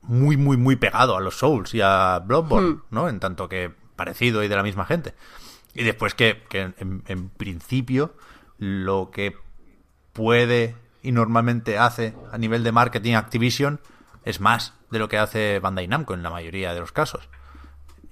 muy, muy, muy pegado a los Souls y a Bloodborne, Hmm. ¿no? En tanto que parecido y de la misma gente. Y después que, que en, en principio lo que puede y normalmente hace a nivel de marketing Activision es más de lo que hace Bandai Namco en la mayoría de los casos.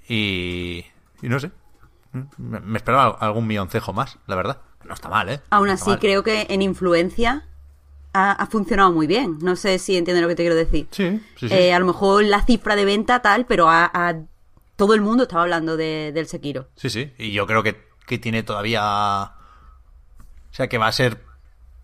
Y, y no sé. Me, me esperaba algún milloncejo más, la verdad. No está mal, ¿eh? Aún No así, mal. creo que en influencia ha, ha funcionado muy bien. No sé si entiende lo que te quiero decir. Sí, sí, sí. Eh, a lo mejor la cifra de venta tal, pero a, a- todo el mundo estaba hablando de- del Sekiro. Sí, sí. Y yo creo que, que tiene todavía. O sea, que va a ser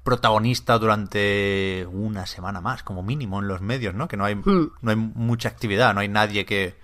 protagonista durante una semana más, como mínimo, en los medios, ¿no? Que no hay, Hmm. no hay mucha actividad, no hay nadie que,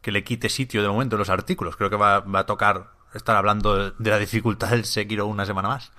que le quite sitio de momento en los artículos. Creo que va, va a tocar estar hablando de, de la dificultad del Sekiro una semana más.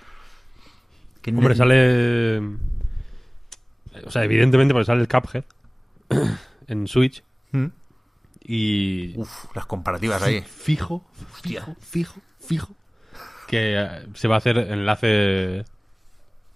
Hombre, sale. O sea, evidentemente, porque sale el Cuphead en Switch. ¿Mm? Y. Uf, las comparativas ahí. Fijo, fijo, fijo, fijo. Que eh, se va a hacer enlace.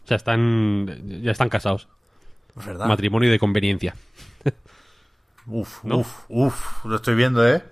O sea, están. Ya están casados. Es verdad. Matrimonio de conveniencia. Uf, ¿No? uf, uf. Lo estoy viendo, ¿eh?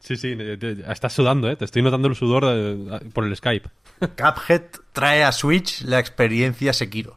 Sí, sí, te- te- estás sudando, ¿eh? Te estoy notando el sudor de- por el Skype. Cuphead trae a Switch la experiencia Sekiro.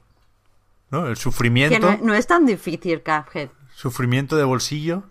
¿No? El Que sufrimiento. no, no es tan difícil, Cuphead. Sufrimiento de bolsillo.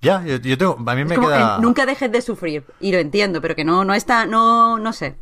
Ya, yo, yo tengo. A mí Es me como, queda. eh, nunca dejes de sufrir. Y lo entiendo, pero que no, no está, no, no sé.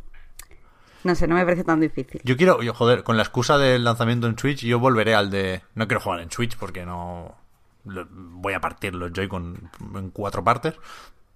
No sé, no me parece tan difícil. Yo quiero, yo, joder, con la excusa del lanzamiento en Switch, yo volveré al de. No quiero jugar en Switch porque no. Voy a partir los Joy-Con en cuatro partes.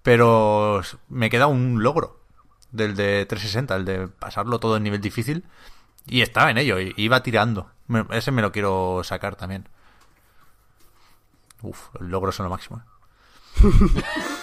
Pero me queda un logro del de 360, el de pasarlo todo en nivel difícil. Y estaba en ello, iba tirando. Ese me lo quiero sacar también. Uf, los logros son lo máximo. ¿eh?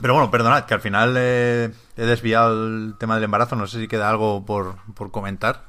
Pero bueno, perdonad, que al final eh, he desviado el tema del embarazo. No sé si queda algo por, por comentar.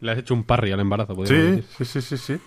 Le has hecho un parry al embarazo, podríamos decir. sí, sí, sí, sí.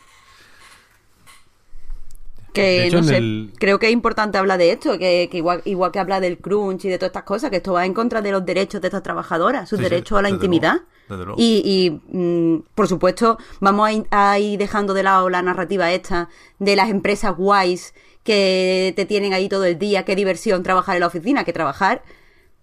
Que hecho, no sé, el- creo que es importante hablar de esto, que, que igual, igual que habla del crunch y de todas estas cosas, que esto va en contra de los derechos de estas trabajadoras, sus Sí, sí, derechos a la desde intimidad. luego, desde luego. Y, y, mm, por supuesto, vamos a ir, a ir dejando de lado la narrativa esta de las empresas guays que te tienen ahí todo el día, qué diversión trabajar en la oficina, que trabajar.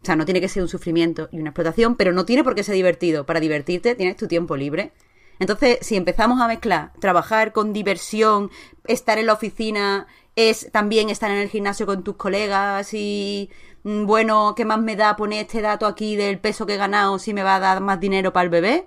O sea, no tiene que ser un sufrimiento y una explotación, pero no tiene por qué ser divertido. Para divertirte tienes tu tiempo libre. Entonces, si empezamos a mezclar trabajar con diversión, estar en la oficina, es también estar en el gimnasio con tus colegas y, mm, bueno, ¿qué más me da poner este dato aquí del peso que he ganado si me va a dar más dinero para el bebé?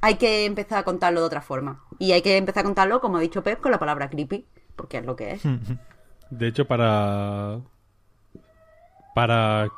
Hay que empezar a contarlo de otra forma. Y hay que empezar a contarlo, como ha dicho Pep, con la palabra creepy, porque es lo que es. De hecho, para. Para.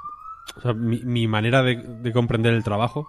o sea, mi, mi manera de, de comprender el trabajo.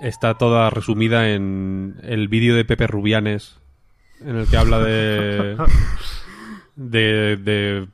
está toda resumida en el vídeo de Pepe Rubianes en el que habla de de, de,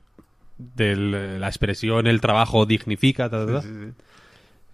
de la expresión el trabajo dignifica ta, ta, ta.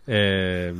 Eh,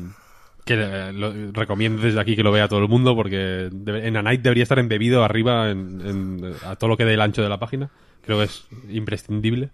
que eh, lo- recomiendo desde aquí que lo vea todo el mundo porque debe- en A Night debería estar embebido arriba en, en- a todo lo que dé el ancho de la página. Creo que es imprescindible.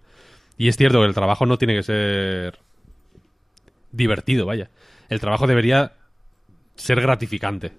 Y es cierto que el trabajo no tiene que ser divertido vaya. El trabajo debería ser gratificante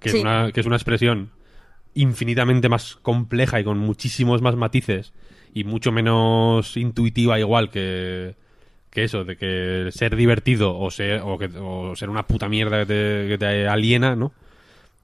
que, Sí. es una, que es una expresión infinitamente más compleja y con muchísimos más matices y mucho menos intuitiva igual que, que eso, de que ser divertido o ser, o que- o ser una puta mierda que te, que te aliena, ¿no?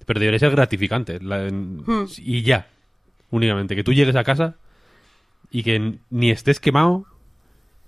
Pero debería ser gratificante. la- en- Y ya, únicamente. Que tú llegues a casa y que ni estés quemado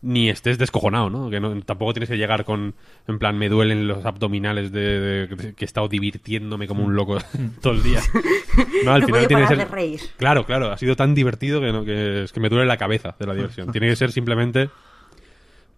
ni estés descojonado, ¿no? Que no, tampoco tienes que llegar con, en plan, me duelen los abdominales de, de- que he estado divirtiéndome como un loco todo el día. No, al No final tiene que ser... reír. Claro, claro, ha sido tan divertido que, no- que es que me duele la cabeza de la diversión. Tiene que ser simplemente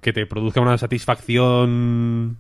que te produzca una satisfacción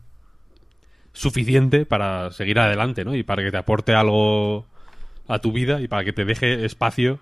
suficiente para seguir adelante, ¿no? Y para que te aporte algo a tu vida y para que te deje espacio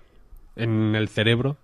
en el cerebro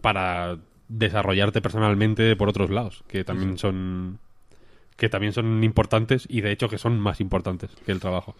para desarrollarte personalmente por otros lados, que también son que también son importantes y de hecho que son más importantes que el trabajo.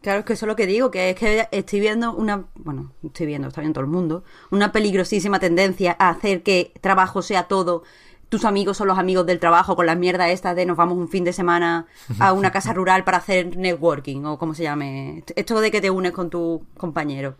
Claro, es que eso es lo que digo, que es que estoy viendo una, bueno, estoy viendo, está viendo todo el mundo, una peligrosísima tendencia a hacer que trabajo sea todo. Tus amigos son los amigos del trabajo con las mierdas estas de nos vamos un fin de semana a una casa rural para hacer networking o como se llame. Esto de que te unes con tu compañero.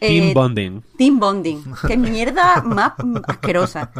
Team Eh, bonding. Team bonding. Qué mierda más asquerosa.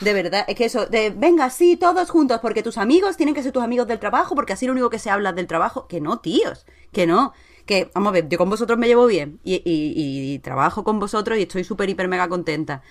De verdad, es que eso, de venga, sí, todos juntos, porque tus amigos tienen que ser tus amigos del trabajo, porque así lo único que se habla es del trabajo. Que no, tíos, que no. Que, vamos a ver, yo con vosotros me llevo bien y, y- y trabajo con vosotros y estoy súper, hiper, mega contenta.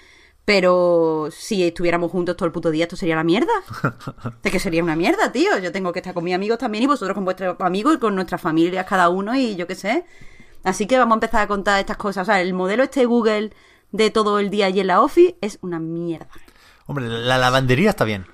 Pero si estuviéramos juntos todo el puto día, esto sería la mierda. De que sería una mierda, tío. Yo tengo que estar con mis amigos también y vosotros con vuestros amigos y con nuestras familias cada uno y yo qué sé. Así que vamos a empezar a contar estas cosas. O sea, el modelo este Google de todo el día y en la office es una mierda. Hombre, la lavandería está bien.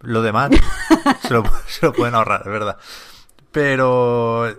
Lo demás se, lo, se lo pueden ahorrar, es verdad. Pero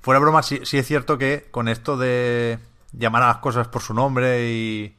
fuera broma, sí, sí es cierto que con esto de llamar a las cosas por su nombre y,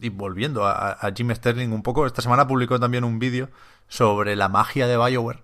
y volviendo a, a Jim Sterling un poco, esta semana publicó también un vídeo sobre la magia de Bioware,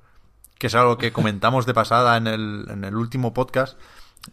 que es algo que comentamos de pasada en el, en el último podcast.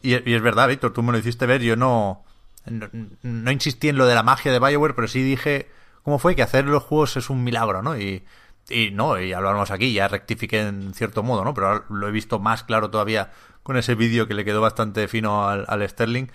Y, es verdad, Víctor, tú me lo hiciste ver, yo no, no, insistí en lo de la magia de Bioware, pero sí dije cómo fue que hacer los juegos es un milagro, ¿no? Y, y no, y hablamos aquí, ya rectifiqué en cierto modo, ¿no? Pero lo he visto más claro todavía con ese vídeo que le quedó bastante fino al, al Sterling,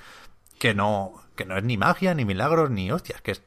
que no, que no es ni magia, ni milagros, ni hostias, que es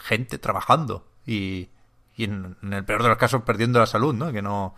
gente trabajando y, y en, el peor de los casos perdiendo la salud, ¿no? Que no,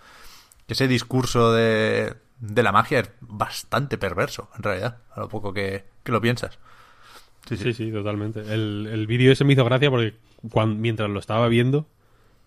que ese discurso de, de la magia es bastante perverso, en realidad, a lo poco que, que lo piensas. Sí, sí. Sí, totalmente. El, el vídeo ese me hizo gracia porque cuan- mientras lo estaba viendo,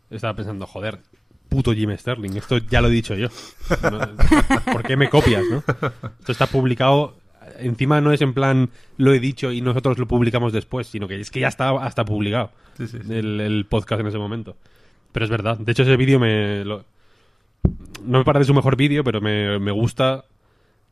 estaba pensando, joder, puto Jim Sterling, esto ya lo he dicho yo. ¿Por qué me copias, no? Esto está publicado, encima no es en plan, lo he dicho y nosotros lo publicamos después, sino que es que ya estaba hasta publicado Sí, sí, sí. El, el podcast en ese momento. Pero es verdad, de hecho ese vídeo me... lo- no me parece su mejor vídeo, pero me, me gusta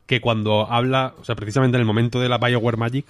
que cuando habla, o sea, precisamente en el momento de la Bioware Magic,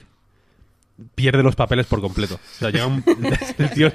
pierde los papeles por completo. O sea, llega un, el tío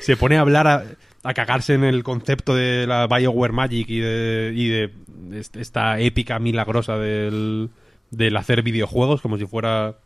se pone a hablar, a, a cagarse en el concepto de la Bioware Magic y de, y de est- esta épica milagrosa del, del hacer videojuegos, como si fuera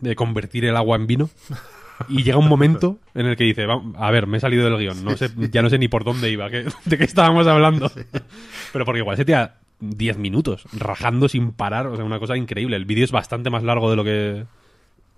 de convertir el agua en vino. Y llega un momento en el que dice, "Va- a ver, me he salido del guion, no sé, ya no sé ni por dónde iba, ¿qué- ¿de qué estábamos hablando? Pero porque igual se tira 10 minutos, rajando sin parar, o sea, una cosa increíble. El vídeo es bastante más largo de lo que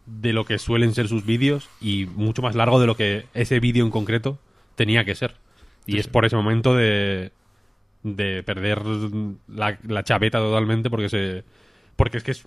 de lo que suelen ser sus vídeos y mucho más largo de lo que ese vídeo en concreto tenía que ser. Y es por ese momento de, de perder la, la chaveta totalmente porque se porque es que es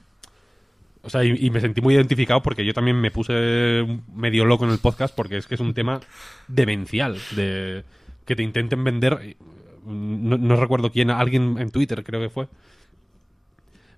o sea, y, me sentí muy identificado porque yo también me puse medio loco en el podcast porque es que es un tema demencial de que te intenten vender no, recuerdo quién, alguien en Twitter creo que fue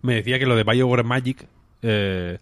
me decía que lo de Bioware Magic eh,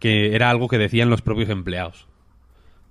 que era algo que decían los propios empleados.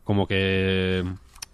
Como que.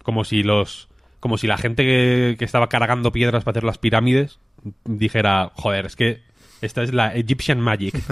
Como si los. Como si la gente que estaba cargando piedras para hacer las pirámides dijera, joder, es que Esta es la Egyptian Magic.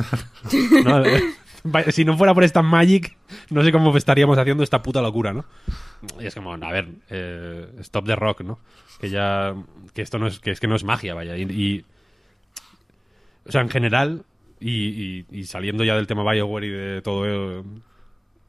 Si no fuera por esta Magic, no sé cómo estaríamos haciendo esta puta locura, ¿no? Y es como, a ver, eh, stop the rock, ¿no? Que ya, que esto no es, que es que no es magia, vaya. Y, y- o sea, en general, y, y- y saliendo ya del tema Bioware y de todo, eh,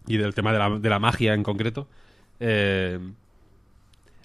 y del tema de la, de la magia en concreto, eh,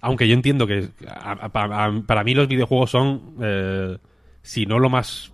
aunque yo entiendo que a- a- a- para mí los videojuegos son, eh, si no lo más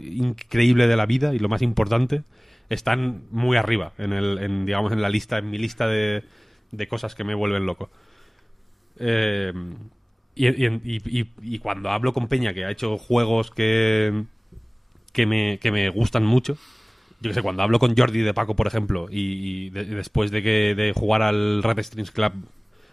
increíble de la vida y lo más importante, están muy arriba en el, en, digamos, en la lista, en mi lista de, de cosas que me vuelven loco. Eh, y, cuando hablo con Peña, que ha hecho juegos que, que, me, que me gustan mucho, yo que sé, cuando hablo con Jordi de Paco, por ejemplo, y, y de- después de que de jugar al Red Strings Club,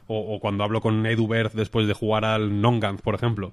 o, o cuando hablo con Edu Berth después de jugar al Nongans, por ejemplo,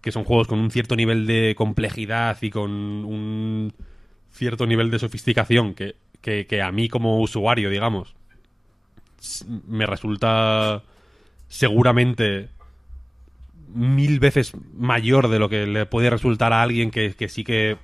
que son juegos con un cierto nivel de complejidad y con un cierto nivel de sofisticación que, que, a mí como usuario, digamos, me resulta seguramente mil veces mayor de lo que le puede resultar a alguien que, que sí que,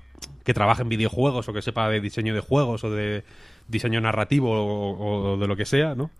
que trabaja en videojuegos o que sepa de diseño de juegos o de diseño narrativo o, o de lo que sea, ¿no?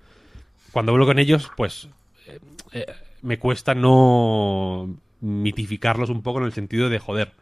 Cuando hablo con ellos, pues eh, eh, me cuesta no mitificarlos un poco en el sentido de, joder,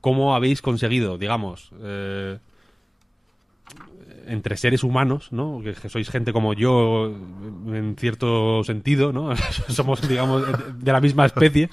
¿cómo habéis conseguido, digamos, eh, entre seres humanos, ¿no? Que, sois gente como yo, en cierto sentido, ¿no? Somos, digamos, de la misma especie,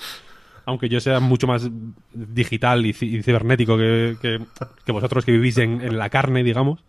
aunque yo sea mucho más digital y, ci- y cibernético que, que- vosotros que vivís en, la carne, digamos.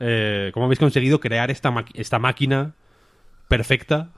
Eh, ¿Cómo habéis conseguido crear esta, esta máquina perfecta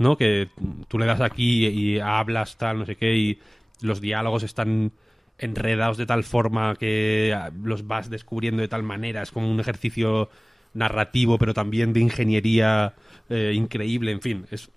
¿no? Que tú le das aquí y hablas tal, no sé qué, y los diálogos están enredados de tal forma que los vas descubriendo de tal manera. Es como un ejercicio narrativo, pero también de ingeniería eh, increíble, en fin, es,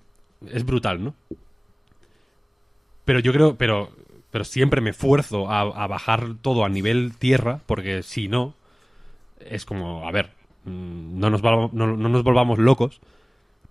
es brutal, ¿no? Pero yo creo, pero, pero siempre me esfuerzo a, bajar todo a nivel tierra, porque si no, es como, a ver, mm, no nos, no nos volvamos locos,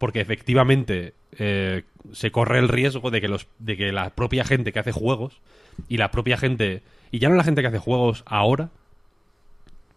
porque efectivamente eh, se corre el riesgo de que los de que la propia gente que hace juegos y la propia gente y ya no la gente que hace juegos ahora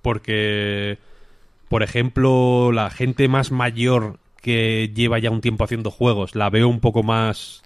porque por ejemplo la gente más mayor que lleva ya un tiempo haciendo juegos la veo un poco más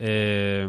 eh,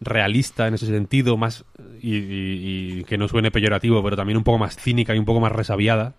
realista en ese sentido más y, y- y que no suene peyorativo pero también un poco más cínica y un poco más resabiada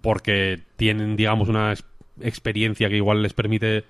porque tienen, digamos, una experiencia que igual les permite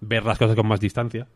ver las cosas con más distancia.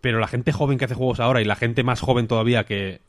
Pero la gente joven que hace juegos ahora y la gente más joven todavía que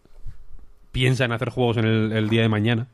piensa en hacer juegos en el, el día de mañana,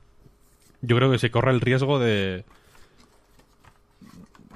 yo creo que se corre el riesgo de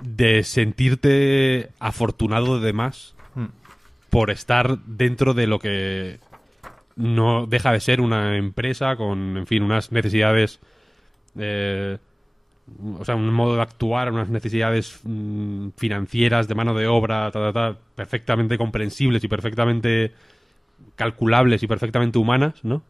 de sentirte afortunado de más por estar dentro de lo que no deja de ser una empresa con, en fin, unas necesidades eh, o sea, un modo de actuar, unas necesidades mm, financieras, de mano de obra, ta, ta, ta, perfectamente comprensibles y perfectamente calculables y perfectamente humanas, ¿no?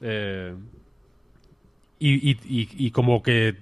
Eh, y, y- y- y como que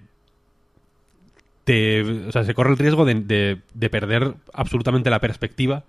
te, o sea, se corre el riesgo de, de- de perder absolutamente la perspectiva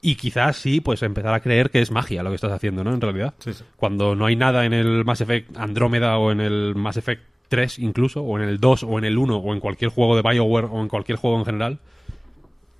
y quizás sí, pues empezar a creer que es magia lo que estás haciendo, ¿no? En realidad. Sí, sí. Cuando no hay nada en el Mass Effect Andrómeda o en el Mass Effect 3 incluso, o en el 2 o en el 1 o en cualquier juego de BioWare o en cualquier juego en general,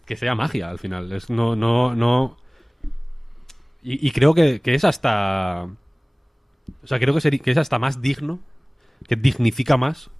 que sea magia al final. Es no, no, no... Y, creo que, es hasta... O sea, creo que es hasta más digno, que dignifica más,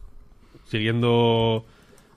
siguiendo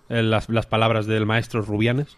eh, las, las palabras del maestro Rubianes,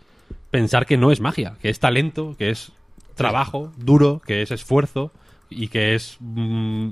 pensar que no es magia, que es talento, que es trabajo duro, que es esfuerzo y que es mm,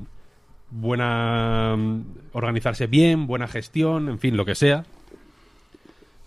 buena mm, organizarse bien, buena gestión, en fin, lo que sea,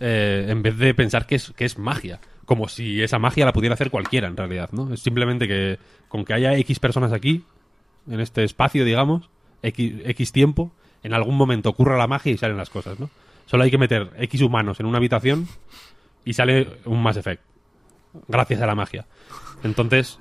eh, en vez de pensar que es, que es magia. Como si esa magia la pudiera hacer cualquiera, en realidad, ¿no? Es simplemente que con que haya X personas aquí, en este espacio, digamos, X, X tiempo, en algún momento ocurra la magia y salen las cosas, ¿no? Solo hay que meter X humanos en una habitación y sale un Mass Effect. Gracias a la magia. Entonces,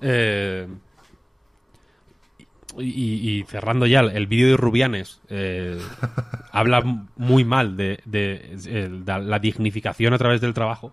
eh, y, y cerrando ya el vídeo de Rubianes, eh, habla muy mal de, de- de la dignificación a través del trabajo,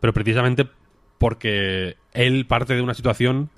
pero precisamente porque él parte de una situación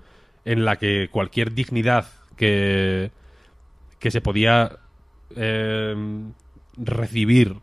en la que cualquier dignidad que, que se podía eh, recibir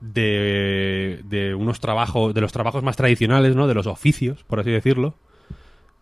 de, de unos trabajos, de los trabajos más tradicionales, ¿no? De los oficios, por así decirlo.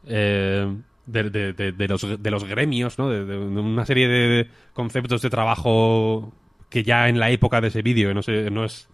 eh, de, de- de- los, de los gremios, ¿no? De, una serie de conceptos de trabajo que ya en la época de ese vídeo, no, sé, no es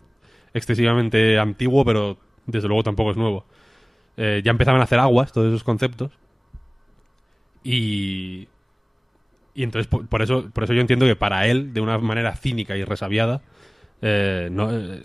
excesivamente antiguo, pero desde luego tampoco es nuevo. eh, ya empezaban a hacer aguas todos esos conceptos. Y, y entonces por, eso por eso yo entiendo que para él, de una manera cínica y resabiada, eh, eh,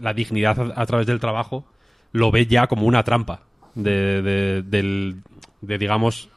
la, dignidad a, través del trabajo lo ve ya como una trampa de, del- de, digamos,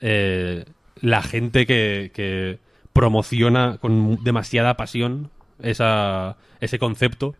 eh, la gente que, que promociona con demasiada pasión esa, ese concepto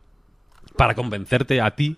para convencerte a ti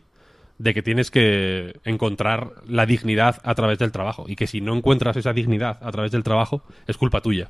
de que tienes que encontrar la dignidad a través del trabajo y que si no encuentras esa dignidad a través del trabajo es culpa tuya.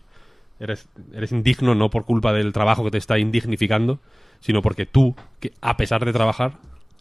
Eres, eres indigno no por culpa del trabajo que te está indignificando, sino porque tú, que a pesar de trabajar,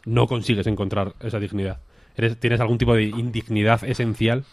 no consigues encontrar esa dignidad. Eres, tienes algún tipo de indignidad esencial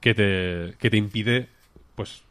que te, que te impide, pues,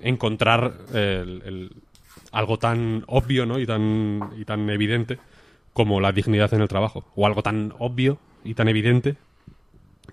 encontrar el- el- algo tan obvio ¿no? y, tan, y tan evidente como la dignidad en el trabajo. O algo tan obvio y tan evidente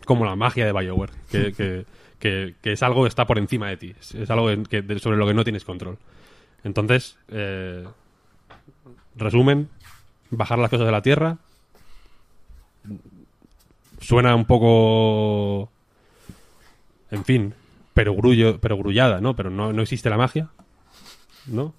como la magia de Bioware. Que, que, que- que es algo que está por encima de ti. Es, es algo que- sobre lo que no tienes control. Entonces, eh, resumen, bajar las cosas de la tierra. Suena un poco... En fin, pero grullo, pero grullada, ¿no? Pero no, no existe la magia, ¿no?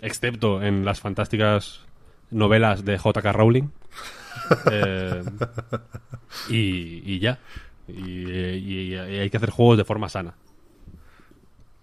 Excepto en las fantásticas novelas de J.K. Rowling. Eh, y, y ya. Y, y- y hay que hacer juegos de forma sana.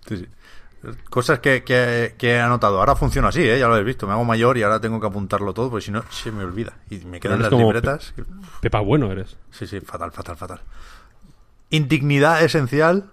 Sí, sí. Cosas que, que- que he anotado. Ahora funciona así, ¿eh? ya lo habéis visto. Me hago mayor y ahora tengo que apuntarlo todo, porque si no se me olvida. Y me quedan las libretas. Pepa bueno eres. Sí, sí, fatal, fatal, fatal. Indignidad esencial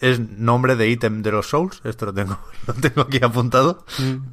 es nombre de ítem de los Souls. Esto lo tengo, lo tengo aquí apuntado.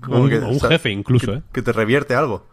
O un, o un sa- jefe incluso, que, ¿eh? que te revierte algo.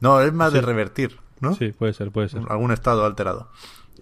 No, es más de revertir, ¿no? Sí, puede ser, puede ser. algún estado alterado.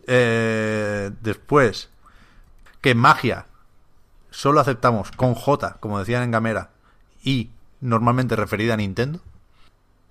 Eh, después, que magia solo aceptamos con J, como decían en Gamera, y normalmente referida a Nintendo.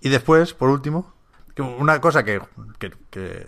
Y después, por último, que una cosa que, que, que,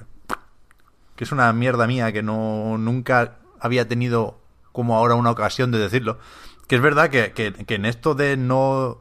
que es una mierda mía que no nunca había tenido como ahora una ocasión de decirlo, que es verdad que, que, en esto de no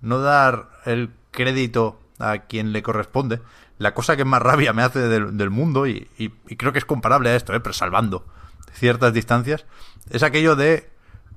no dar el crédito a quien le corresponde, la cosa que más rabia me hace del, del mundo, y, y- creo que es comparable a esto, ¿eh? pero salvando ciertas distancias, es aquello de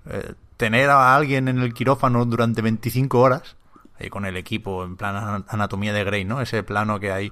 eh, tener a alguien en el quirófano durante 25 horas, ahí con el equipo en plan ana- anatomía de Grey, ¿no? Ese plano que hay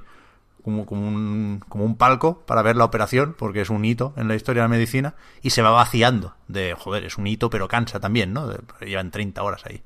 como, como, un, como un palco para ver la operación, porque es un hito en la historia de la medicina, y se va vaciando de, joder, es un hito, pero cansa también, ¿no? Llevan 30 horas ahí.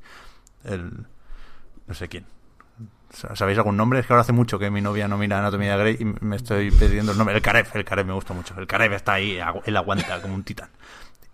El, no sé quién. ¿Sabéis algún nombre? Es que ahora hace mucho que mi novia no mira Anatomía de Grey y me estoy pidiendo el nombre. El Karev, el Karev me gusta mucho. El Karev está ahí, él aguanta como un titán.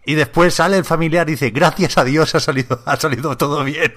Y después sale el familiar y dice, gracias a Dios ha salido, ha salido todo bien.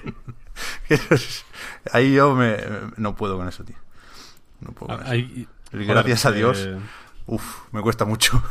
Ahí yo me, no puedo con eso, tío. No puedo con eso. Hay- El joder, gracias a Dios. eh, Uf, me cuesta mucho.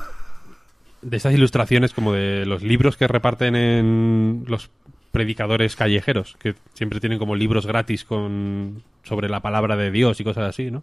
de estas ilustraciones como de los libros que reparten en los predicadores callejeros, que siempre tienen como libros gratis con sobre la palabra de Dios y cosas así, ¿no?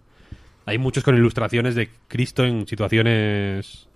Hay muchos con ilustraciones de Cristo en situaciones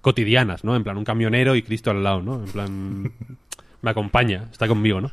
cotidianas, ¿no? En plan un camionero y Cristo al lado, ¿no? En plan me acompaña, está conmigo, ¿no?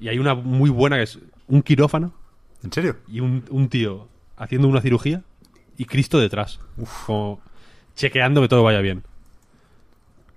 Y hay una muy buena que es un quirófano ¿En serio? y un, un tío haciendo una cirugía y Cristo detrás. Como chequeando que todo vaya bien.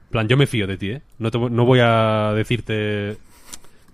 En plan, yo me fío de ti, ¿eh? No, te no voy a decirte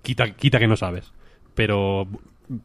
quita, quita que no sabes. Pero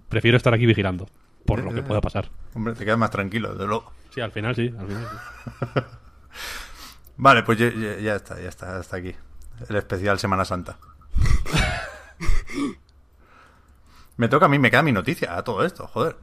prefiero estar aquí vigilando. Por lo que pueda pasar. Hombre, te quedas más tranquilo, desde luego. Sí, al final sí. Al final sí. Vale, pues ya, ya- ya está, ya está, hasta aquí. El especial Semana Santa. me toca a mí, me queda mi noticia a todo esto, joder.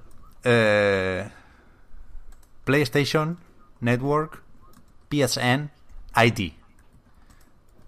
Eh, PlayStation Network PSN ID.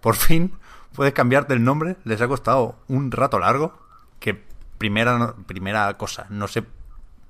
Por fin puedes cambiarte el nombre. Les ha costado un rato largo. Que primera, primera cosa, no sé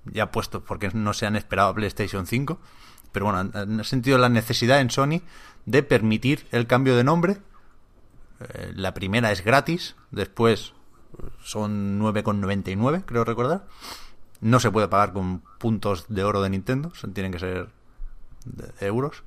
ya puesto porque no se han esperado a PlayStation 5. pero bueno, han, han sentido la necesidad en Sony de permitir el cambio de nombre. Eh, la primera es gratis, después son 9,99, creo recordar. No se puede pagar con puntos de oro de Nintendo, tienen que ser euros.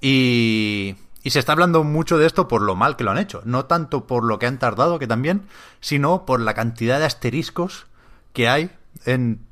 Y, y se está hablando mucho de esto por lo mal que lo han hecho. No tanto por lo que han tardado, que también, sino por la cantidad de asteriscos que hay en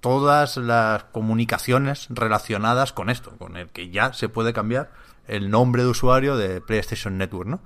todas las comunicaciones relacionadas con esto, con el que ya se puede cambiar el nombre de usuario de PlayStation Network, ¿no?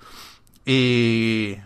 Y,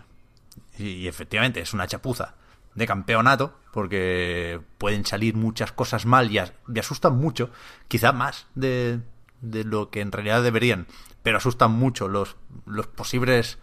y efectivamente es una chapuza de campeonato, porque pueden salir muchas cosas mal y, as- y asustan mucho, quizá más de, de lo que en realidad deberían, pero asustan mucho los, los posibles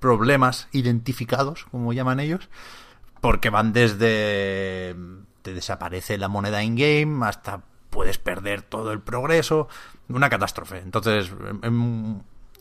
problemas identificados, como llaman ellos, porque van desde te desaparece la moneda in-game hasta puedes perder todo el progreso, una catástrofe. Entonces em-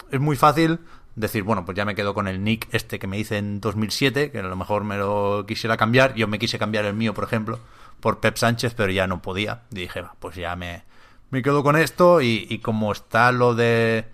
es muy fácil decir, bueno, pues ya me quedo con el nick este que me hice en 2007, que a lo mejor me lo quisiera cambiar. Yo me quise cambiar el mío, por ejemplo, por Pep Sánchez, pero ya no podía. Y dije, pues ya me, me quedo con esto y, y como está lo de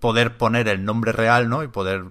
poder poner el nombre real, ¿no? Y poder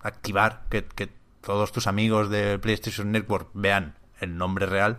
activar que, que todos tus amigos de PlayStation Network vean el nombre real,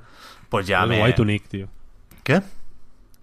pues ya es me... guay tu nick, tío. ¿Qué?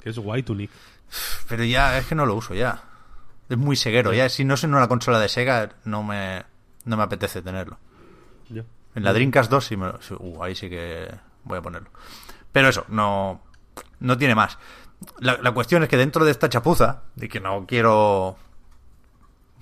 Que es guay tu nick. Pero ya, es que no lo uso ya. Es muy ceguero. Ya, si no es en una consola de Sega, no me, no me apetece tenerlo. En la Dreamcast 2 sí me lo- sí, uh, ahí sí que voy a ponerlo. Pero eso, no, no tiene más. La, la cuestión es que dentro de esta chapuza, de que no quiero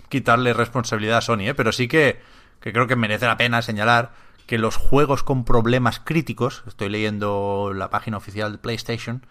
quitarle responsabilidad a Sony, ¿eh? pero sí que, que creo que merece la pena señalar que los juegos con problemas críticos, estoy leyendo la página oficial de PlayStation,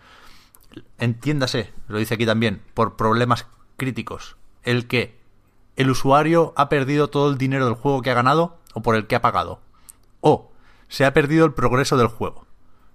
entiéndase, lo dice aquí también, por problemas críticos, el que el usuario ha perdido todo el dinero del juego que ha ganado o por el que ha pagado, o se ha perdido el progreso del juego,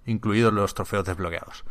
incluidos los trofeos desbloqueados,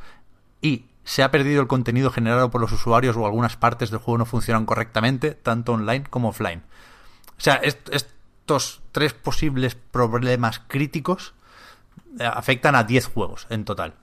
y se ha perdido el contenido generado por los usuarios o algunas partes del juego no funcionan correctamente, tanto online como offline. O sea, est- estos tres posibles problemas críticos eh, afectan a 10 juegos en total.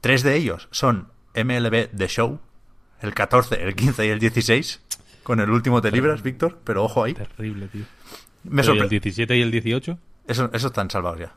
Tres de ellos son MLB The Show, el 14, el 15 y el 16. Con el último te libras, Víctor, pero ojo ahí. Terrible, tío. Me ¿y el sorpre- 17 y el 18? Eso, eso están salvados ya.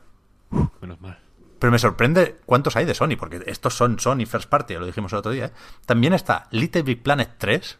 Menos mal. Pero me sorprende cuántos hay de Sony, porque estos son Sony First Party, lo dijimos el otro día. ¿eh? También está Little Big Planet 3,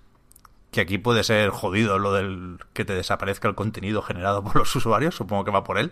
que aquí puede ser jodido lo del que te desaparezca el contenido generado por los usuarios, supongo que va por él.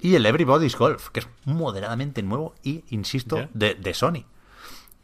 Y el Everybody's Golf, que es moderadamente nuevo y, insisto, de, de Sony.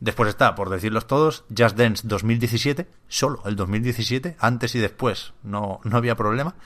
Después está, por decirlos todos, Just Dance 2017, solo el 2017, antes y después no, no había problema.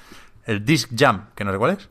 El Disc Jam, que no sé cuál es.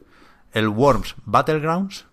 El Worms Battlegrounds.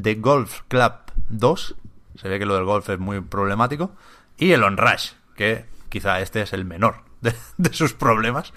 The Golf Club 2. Se ve que lo del golf es muy problemático. Y el Onrush, que quizá este es el menor de, de sus problemas.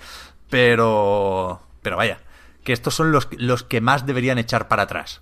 Pero. Pero vaya, que estos son los, los que más deberían echar para atrás.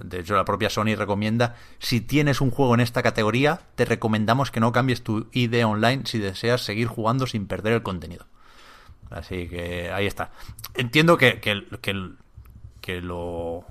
De hecho, la propia Sony recomienda, si tienes un juego en esta categoría, te recomendamos que no cambies tu ID online si deseas seguir jugando sin perder el contenido. Así que ahí está. Entiendo que, que, que, lo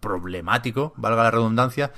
problemático, valga la redundancia,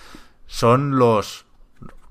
son los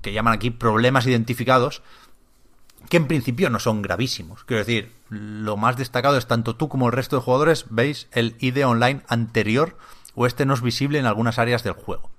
que llaman aquí problemas identificados, que en principio no son gravísimos. Quiero decir, lo más destacado es tanto tú como el resto de jugadores veis el ID online anterior o este no es visible en algunas áreas del juego.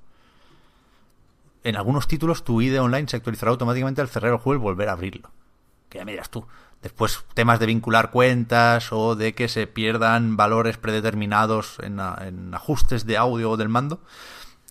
En algunos títulos tu ID online se actualizará automáticamente al cerrar el juego y volver a abrirlo. Que ya me dirás tú. Después temas de vincular cuentas o de que se pierdan valores predeterminados en, ajustes de audio o del mando.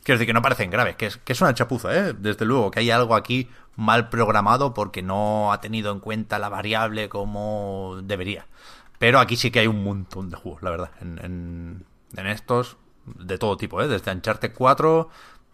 Quiero decir que no parecen graves, que es, que es una chapuza, ¿eh? Desde luego, que hay algo aquí mal programado porque no ha tenido en cuenta la variable como debería. Pero aquí sí que hay un montón de juegos, la verdad. En, en estos, de todo tipo, ¿eh? Desde Uncharted 4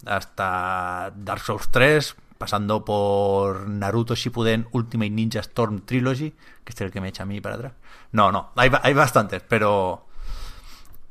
hasta Dark Souls 3, pasando por Naruto Shippuden Ultimate Ninja Storm Trilogy, que es el que me echa a mí para atrás. No, no, hay, hay bastantes, pero...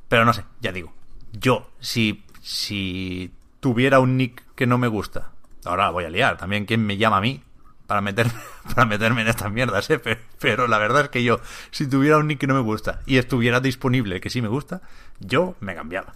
Pero no sé, ya digo. Yo, si si tuviera un nick que no me gusta, ahora voy a liar, también quién me llama a mí para meterme, para meterme en estas mierdas, ¿eh? pero, pero, la verdad es que yo, si tuviera un nick que no me gusta y estuviera disponible que sí me gusta, yo me cambiaba.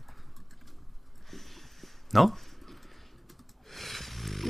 ¿No?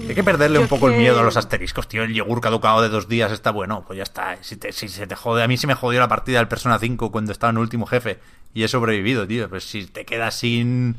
Hay que perderle Yo un poco el miedo a los asteriscos, tío. El yogur caducado de dos días está bueno. Pues ya está. Si, te- si se te jode. A mí se me jodió la partida del Persona 5 cuando estaba en el último jefe. Y he sobrevivido, tío. Pues si te quedas sin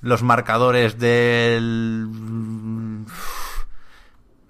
los marcadores del.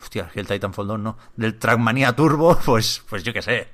Hostia, el Titanfall 2 no. Del Trackmania Turbo, pues, pues yo qué sé.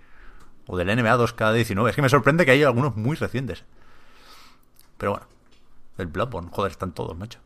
O del NBA 2K19. Es que me sorprende que hay algunos muy recientes. Pero bueno. El Bloodborne, joder, están todos, macho.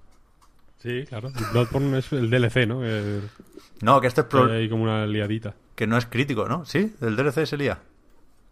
Sí, claro. Bloodborne es el DLC, ¿no? No, que este es pro- hay como una liadita. que no es crítico, ¿no? ¿Sí? ¿El DLC se lía?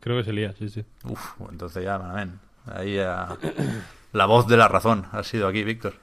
Creo que se lía, sí, sí. Uf, entonces ya, amén. Ahí ya... La voz de la razón ha sido aquí, Víctor.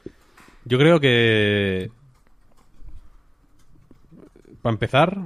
Yo creo que. Para empezar,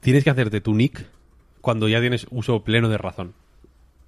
tienes que hacerte tu nick cuando ya tienes uso pleno de razón.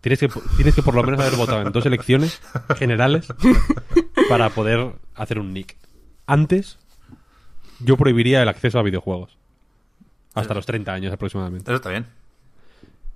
Tienes que, tienes que por lo menos haber votado en dos elecciones generales para poder hacer un nick. Antes, yo prohibiría el acceso a videojuegos. Hasta los 30 años aproximadamente. Eso está bien.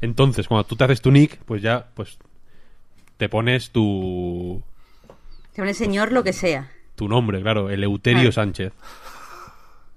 Entonces, cuando tú te haces tu nick, pues ya, pues te pones tu, Te pone señor lo que sea. tu nombre, claro, Eleuterio. Sánchez.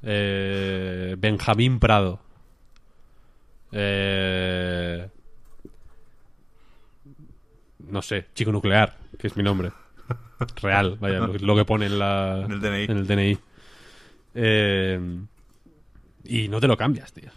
Eh, Benjamín Prado. Eh, no sé, Chico Nuclear, que es mi nombre. Real, vaya, lo, lo que pone en, la, En el DNI. en el DNI. Eh, y no te lo cambias, tío.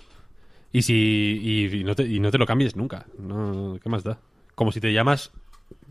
Y si y, y no te, y no te lo cambies nunca. No, ¿Qué más da? Como si te llamas,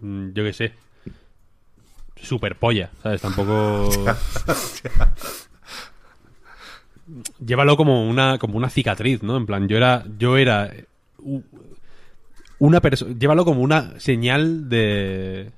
mm, yo qué sé, superpolla, ¿sabes? Tampoco... Llévalo como una, como una cicatriz, ¿no? En plan, yo era, yo era una persona, llévalo como una señal de,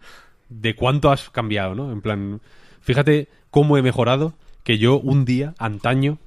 de cuánto has cambiado, ¿no? En plan, fíjate cómo he mejorado que yo un día, antaño,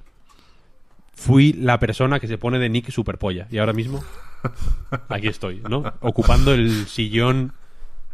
fui la persona que se pone de Nick Superpolla. Y ahora mismo, aquí estoy, ¿no? Ocupando el sillón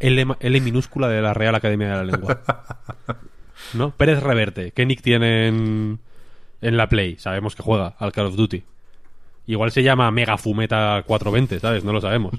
L, L minúscula de la Real Academia de la Lengua. ¿No? Pérez Reverte. ¿Qué Nick tiene en, en la Play? Sabemos que juega al Call of Duty. Igual se llama Mega Fumeta 420, ¿sabes? No lo sabemos.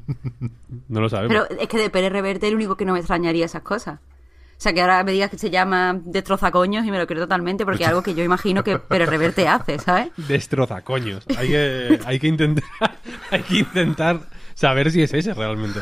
No lo sabemos. Pero es que de Pérez Reverte el único que no me extrañaría esas cosas. O sea, que ahora me digas que se llama Destrozacoños y me lo creo totalmente porque es algo que yo imagino que Pérez Reverte hace, ¿sabes? Destroza coños. Hay que, hay que intentar, hay que intentar saber si es ese realmente.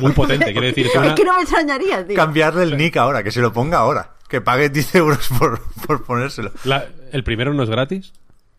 Muy potente, quiero decir. Es una- Es que no me extrañaría, tío. Cambiarle el nick ahora, que se lo ponga ahora. Que pague 10 euros por, por ponérselo. la- el primero no es gratis.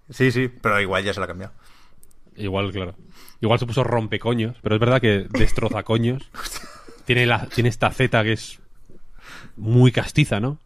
Sí, sí, pero igual ya se lo ha cambiado. Igual, claro. Ñ se puso rompecoños, pero es verdad que destroza coños. tiene, la, tiene esta Z que es muy castiza, ¿no?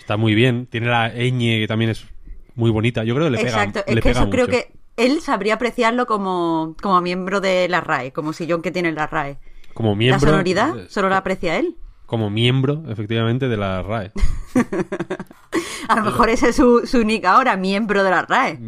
Está muy bien. Tiene la ñ que también es muy bonita. Yo creo que le pega, Exacto, le es que pega eso creo que él sabría apreciarlo como, como miembro de la RAE, como sillón que tiene la RAE. Como miembro, la sonoridad solo la aprecia él. Como miembro, efectivamente, de la RAE. A lo mejor ese es su, su nick ahora, miembro de la RAE.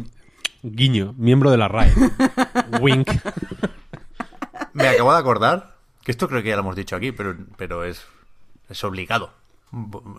Guiño, miembro de la RAE. Wink. Me acabo de acordar, que esto creo que ya lo hemos dicho aquí, pero, pero es, es obligado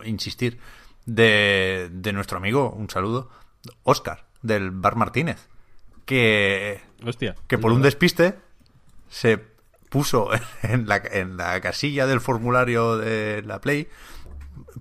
insistir, de, de nuestro amigo, un saludo, Oscar, del Bar Martínez, que, Hostia. que por un despiste se puso en la, en la casilla del formulario de la Play,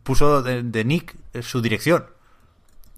puso de, de nick su dirección.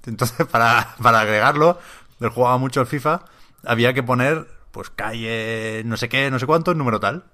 Entonces, para, para agregarlo, él jugaba mucho al FIFA, había que poner, pues, calle, no sé qué, no sé cuánto, número tal.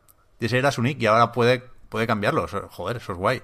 Y ese era su nick, y ahora puede, puede cambiarlo. Joder, eso es guay.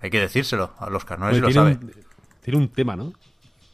Hay que decírselo al Oscar, no sé si lo sabe. un, tiene un tema, ¿no?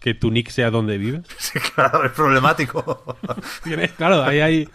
Que tu nick sea donde vives. Sí, claro, es problemático. Claro, ahí hay,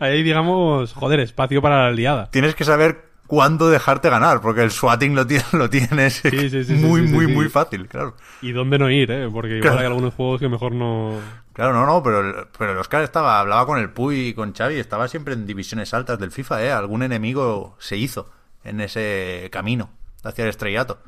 ahí hay, digamos, joder, espacio para la liada. Tienes que saber cuándo dejarte ganar, porque el swatting lo, tiene, lo tienes Sí, sí, sí, sí, muy, muy, muy fácil, claro. Y dónde no ir, ¿eh? Porque igual Claro. hay algunos juegos que mejor no... Claro, no, no, pero el, pero el Oscar estaba, hablaba con el Puy y con Xavi, estaba siempre en divisiones altas del FIFA, ¿eh? Algún enemigo se hizo en ese camino hacia el estrellato.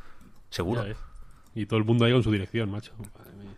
Seguro. Y todo el mundo ahí con su dirección, macho.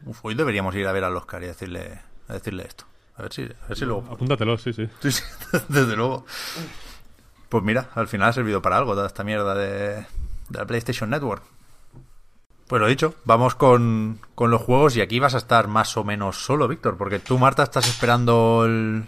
Uf, hoy deberíamos ir a ver al Oscar y decirle, a decirle esto. A ver si, a ver si luego. Apúntatelo, sí, sí. Sí, sí, desde luego. Pues mira, al final ha servido para algo toda esta mierda de, de la PlayStation Network. Pues lo dicho, vamos con, con los juegos y aquí vas a estar más o menos solo, Víctor, porque tú, Marta, estás esperando el...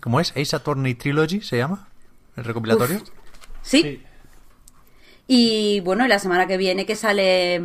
¿Cómo es? ¿Ace Attorney Trilogy se llama? ¿El recopilatorio? Sí. Y bueno, y la semana que viene que sale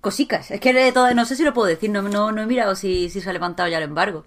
cosicas. Es que de todo- no sé si lo puedo decir, no, no, no he mirado si, si se ha levantado ya el embargo.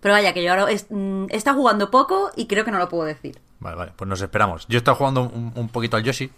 Pero vaya, que yo ahora es- mm, he estado jugando poco y creo que no lo puedo decir. Vale, vale, pues nos esperamos. Yo he estado jugando un, poquito al Yoshi.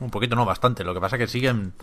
Un poquito, no, bastante. Lo que pasa es que siguen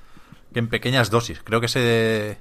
en pequeñas dosis. Creo que ese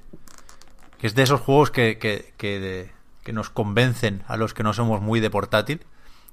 que es de esos juegos que, que, que, de- que nos convencen a los que no somos muy de portátil.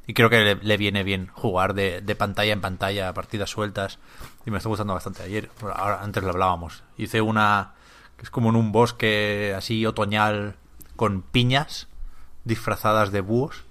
Y creo que le, le viene bien jugar de, de pantalla en pantalla, partidas sueltas. Y me está gustando bastante. Ayer, ahora, antes lo hablábamos. Hice una que es como en un bosque así otoñal con piñas disfrazadas de búhos.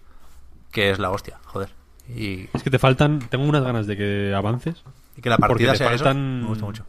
Que es la hostia, joder. Y, Es que te faltan. Tengo unas ganas de que avances. y que la partida te sea eso, faltan- me gusta mucho.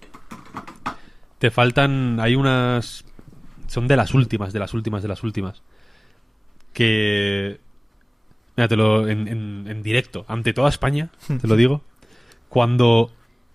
Te faltan. Hay unas. Son de las últimas, de las últimas, de las últimas. Que. Míratelo en, en, en directo, ante toda España, te lo digo. Cuando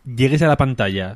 llegues a la pantalla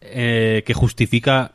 eh, que justifica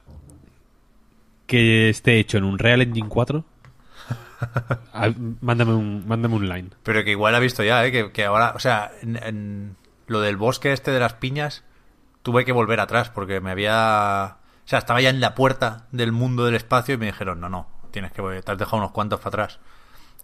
que esté hecho en un Real Engine 4, a- mándame un, mándame un line. Pero que igual ha visto ya, ¿eh? Que, que ahora, o sea, en, en lo del bosque este de las piñas, tuve que volver atrás porque me había... O sea, estaba ya en la puerta del mundo del espacio y me dijeron, no, no, tienes que... Te has dejado unos cuantos para atrás.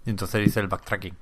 Y entonces hice el backtracking.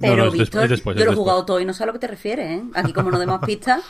Pero, no, es des- Víctor, es después, yo lo he después. jugado todo y no sé a lo que te refieres, ¿eh? Aquí como no demos pistas...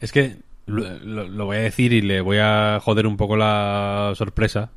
Es que lo, lo- lo voy a decir y le voy a joder un poco la sorpresa.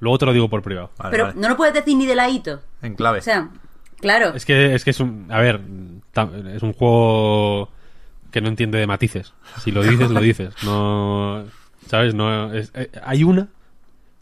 Luego te lo digo por privado. Vale, pero vale. no lo puedes decir ni de ladito. En clave. O sea, claro. Es que es que es un a ver, es un juego que no entiende de matices. Si lo dices, lo dices. No, sabes, no es- eh, hay una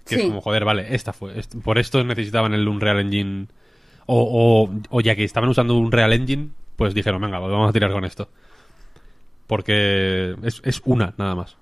que es como joder, vale, esta fue. est- por esto necesitaban el Unreal Engine o, o, o ya que estaban usando un Unreal Engine, pues dijeron, venga, pues vamos a tirar con esto. Porque es, es una, nada más.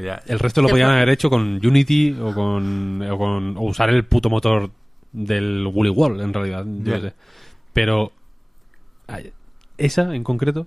Ya- El resto lo podían haber hecho con Unity o con, o con- o usar el puto motor del Woolly World, en realidad. yo Ya. qué sé. Pero esa en concreto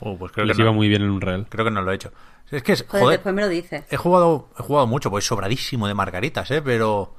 Uh, pues creo les que, iba no, muy bien en un real. creo que no lo he hecho. Es que, es- Joder, joder, después me lo dices. he jugado, he jugado mucho, pues sobradísimo de margaritas, ¿eh? Pero...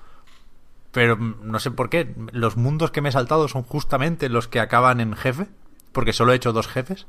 Pero no sé por qué. Los mundos que me he saltado son justamente los que acaban en jefe. Porque solo he hecho dos jefes.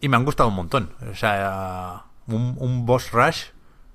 Y me han gustado un montón. O sea, un, un boss rush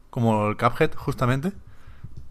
como el Cuphead, justamente.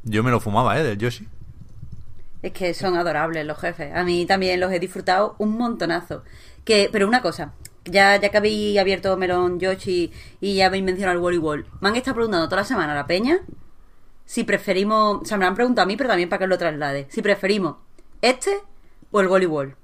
Yo me lo fumaba, ¿eh? Del Yoshi. Es que son adorables los jefes. A mí también los he disfrutado un montonazo. Que, pero una cosa, ya, ya que habéis abierto Melon Yoshi y ya habéis mencionado el Wally Wall, me han estado preguntando toda la semana la peña si preferimos, o sea, me lo han preguntado a mí, pero también para que lo traslade, si preferimos este o el Wally Wall.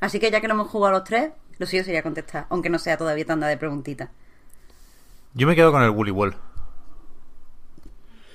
Así que ya que no hemos jugado los tres, lo suyo sería contestar, aunque no sea todavía tanda de preguntitas. Yo me quedo con el Woolly Wall.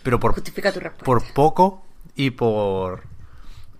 Pero por, Justifica tu respuesta. por poco y por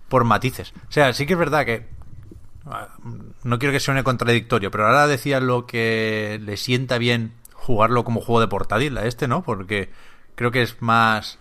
por matices. O sea, sí que es verdad que no quiero que suene contradictorio, pero ahora decía lo que le sienta bien jugarlo como juego de portátil a este, ¿no? Porque creo que es más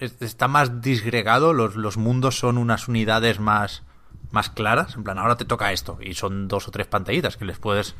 es- está más disgregado, los, los mundos son unas unidades más más claras, en plan, ahora te toca esto y son dos o tres pantallitas que les puedes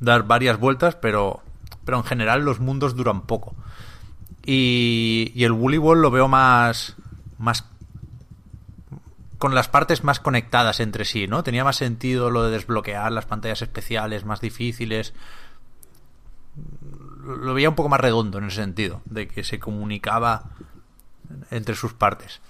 dar varias vueltas, pero pero en general los mundos duran poco. Y, y el Woolly Ball lo veo más. más. con las partes más conectadas entre sí, ¿no? Tenía más sentido lo de desbloquear las pantallas especiales más difíciles. Lo lo veía un poco más redondo en ese sentido, de que se comunicaba entre sus partes.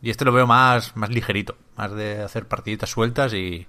Y este lo veo más, más ligerito, más de hacer partiditas sueltas y,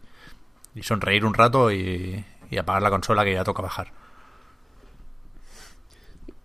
y sonreír un rato y, y apagar la consola que ya toca bajar.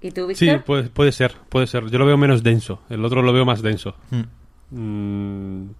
¿Y tú, Sí, puede, puede ser, puede ser. Yo lo veo menos denso. El otro lo veo más denso. Mm. Mm,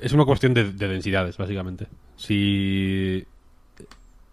es una cuestión de, de densidades, básicamente. Si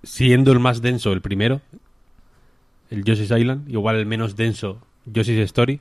siendo el más denso el primero, el Yoshi's Island, igual el menos denso Yoshi's Story,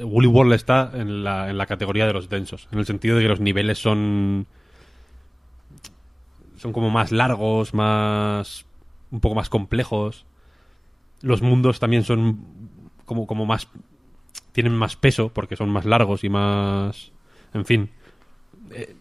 Woolly World está en la, en la categoría de los densos, en el sentido de que los niveles son son como más largos, más un poco más complejos. Los mundos también son como, como más tienen más peso porque son más largos y más en fin. Eh,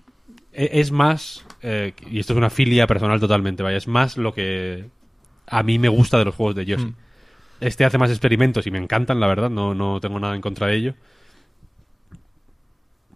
eh, es más eh, y esto es una filia personal totalmente vaya es más lo que a mí me gusta de los juegos de Yoshi. Este hace más experimentos y me encantan la verdad no, no tengo nada en contra de ello.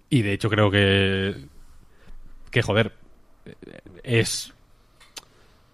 Y de hecho creo que que joder es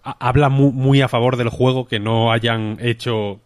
habla mu- muy a favor del juego que no hayan hecho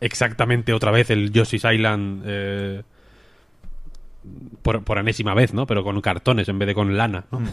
exactamente otra vez el Yoshi's Island eh, por, por enésima vez, ¿no? Pero con cartones en vez de con lana, ¿no?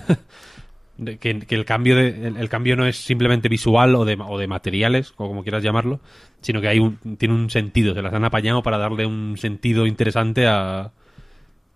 De- que, que el cambio de, el, el cambio no es simplemente visual o de, o de materiales, o como quieras llamarlo, sino que hay un, tiene un sentido, se las han apañado para darle un sentido interesante a,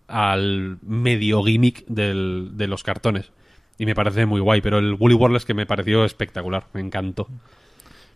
al medio gimmick del- de los cartones. Y me parece muy guay, pero el Woolly World es que me pareció espectacular, me encantó.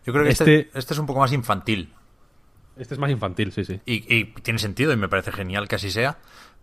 Yo creo que este, Este- este es un poco más infantil. Este es más infantil, sí, sí. Y, y tiene sentido y me parece genial que así sea.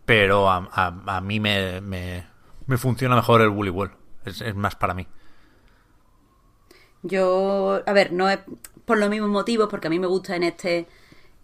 Pero a, a- a mí me, me, me funciona mejor el Woolly World. Es, es más para mí. Yo, a ver, no es por los mismos motivos, porque a mí me gusta en este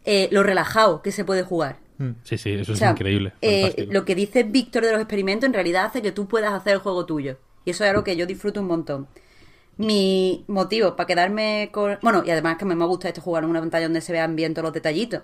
eh, lo relajado que se puede jugar. Sí, sí, eso O es increíble. eh, lo que dice Víctor de los experimentos en realidad hace que tú puedas hacer el juego tuyo. Y eso es algo que yo disfruto un montón. Mi motivo para quedarme con... Bueno, y además que a mí me gusta esto jugar en una pantalla donde se vean bien todos los detallitos.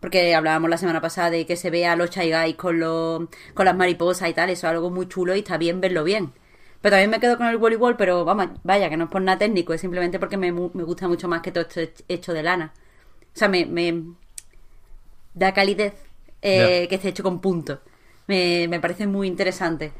Porque hablábamos la semana pasada de que se vea los Chai Guys con, los, con las mariposas y tal. Eso es algo muy chulo y está bien verlo bien. Pero también me quedo con el voleibol, pero vamos, vaya, que no es por nada técnico, es simplemente porque me, mu- me gusta mucho más que todo esto hech- hecho de lana. O sea, me, me da calidez eh, que esté hecho con puntos. Me, me parece muy interesante.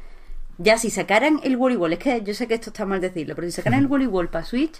Ya, si sacaran el voleibol, es que yo sé que esto está mal decirlo, pero si sacaran el voleibol para Switch,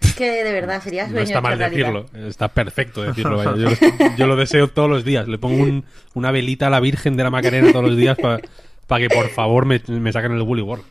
es que de verdad sería sueño No está mal realidad. decirlo, está perfecto decirlo. vaya. Yo, lo- yo lo deseo todos los días. Le pongo un- una velita a la Virgen de la Macarena todos los días para que por favor me, me saquen el World.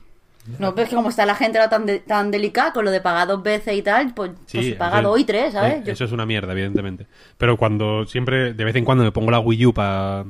No, pero es que como está la gente ahora tan, de- tan delicada con lo de pagar dos veces y tal, pues, pues paga eso- dos y tres, ¿sabes? eh, Yo- Eso es una mierda, evidentemente. Pero cuando siempre, de vez en cuando me pongo la Wii U para.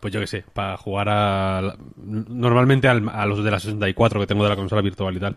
Pues yo qué sé, para jugar a. Normalmente al- a los de la 64 que tengo de la consola virtual y tal.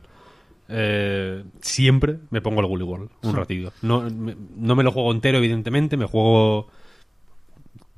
eh, siempre me pongo el Woolly World un ratillo. No me, no me lo juego entero, evidentemente. Me juego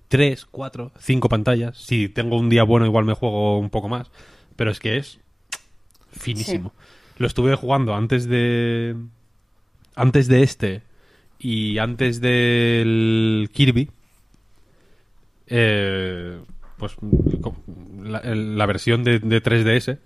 tres, cuatro, cinco pantallas. Si tengo un día bueno, igual me juego un poco más. Pero es que es finísimo. Lo estuve jugando antes de. Antes de este y antes del Kirby. eh, pues la, versión de, de 3DS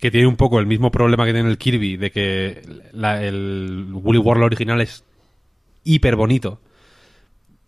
que tiene un poco el mismo problema que tiene el Kirby de que la- el Woolly World original es hiper bonito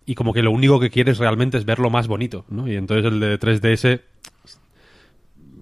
y como que lo único que quieres realmente es verlo más bonito ¿no? y entonces el de 3DS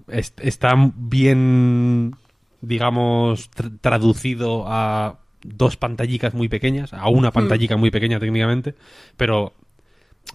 es- está bien, digamos, tr- traducido a dos pantallicas muy pequeñas, a una pantallica muy pequeña técnicamente, pero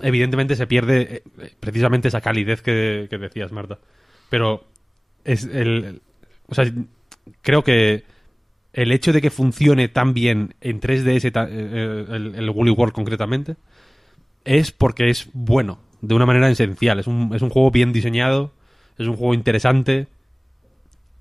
evidentemente se pierde eh, eh, precisamente esa calidez que, que decías, Marta. Pero es el, el- o sea, creo que el hecho de que funcione tan bien en 3DS, ta- eh, el, el Woolly World concretamente, es porque es bueno, de una manera esencial. Es un, es un juego bien diseñado, es un juego interesante,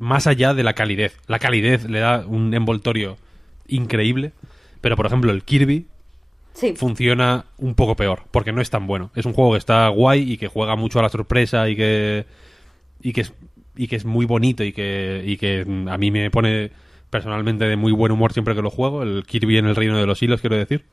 más allá de la calidez. La calidez le da un envoltorio increíble, pero por ejemplo el Kirby Sí. funciona un poco peor, porque no es tan bueno. Es un juego que está guay y que juega mucho a la sorpresa y que y que es y que es muy bonito y que y que a mí me pone personalmente de muy buen humor siempre que lo juego. El Kirby en el reino de los hilos, quiero decir.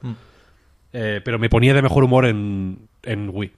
Eh, pero me ponía de mejor humor en, en Wii.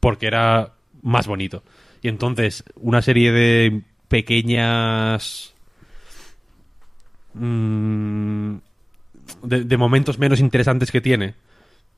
Porque era más bonito. Y entonces, una serie de pequeñas. mm, de, momentos menos interesantes que tiene.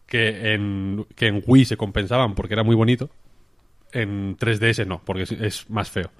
Que en, que en Wii se compensaban porque era muy bonito. En 3DS no, porque es, más feo.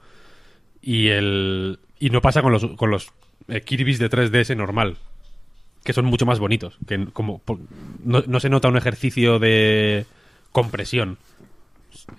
Y el. Y no pasa con los, con los eh, Kirby's de 3DS normal que son mucho más bonitos. Que como no, no se nota un ejercicio de compresión.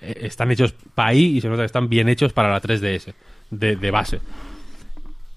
Eh, Están hechos para ahí y se nota que están bien hechos para la 3DS de, de base.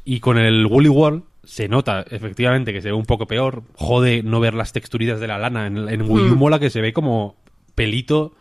Y con el Woolly World se nota efectivamente que se ve un poco peor. Jode no ver las texturitas de la lana. En, en Wii U mola que se ve como pelito.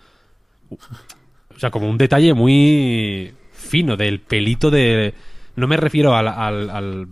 O sea, como un detalle muy fino del pelito de. No me refiero al, al, al-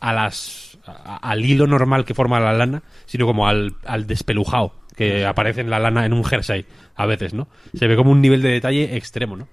a las a- al hilo normal que forma la lana, sino como al, al despelujado que aparece en la lana en un jersey a veces, ¿no? Se ve como un nivel de detalle extremo, ¿no?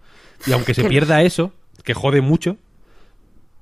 Y aunque se pierda eso, que jode mucho,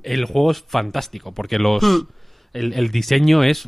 el juego es fantástico porque los el, el diseño es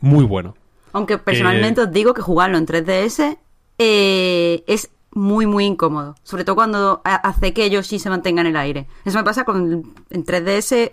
muy bueno. Aunque personalmente os digo que jugarlo en 3DS eh, es muy, muy incómodo. Sobre todo cuando ha- hace que ellos sí se mantengan en el aire. Eso me pasa con en 3DS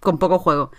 con poco juego.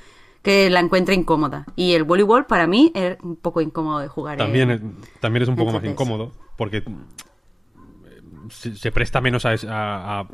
que la encuentre incómoda. Y el voleibol para mí es un poco incómodo de jugar. También, en- también es un poco más incómodo porque se, se presta menos a, a-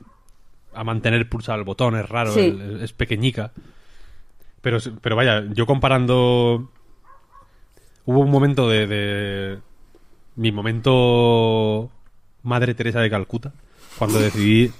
a mantener pulsado el botón, es raro, Sí. es pequeñica. Pero, pero vaya, yo comparando... Hubo un momento de, de- Mi momento Madre Teresa de Calcuta, cuando decidí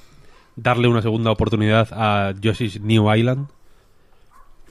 darle una segunda oportunidad a Yoshi's New Island,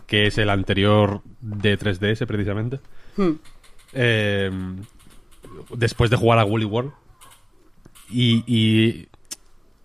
que es el anterior de 3DS precisamente. Hmm. Eh, después de jugar a Woolly World. Y, y-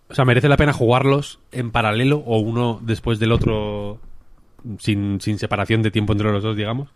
O sea, merece la pena jugarlos en paralelo o uno después del otro sin, sin separación de tiempo entre los dos, digamos.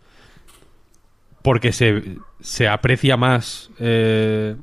Porque se, se aprecia más eh,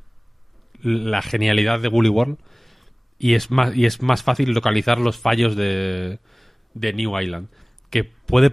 la genialidad de Woolly World y es más, y es más fácil localizar los fallos de, de New Island. Que puede.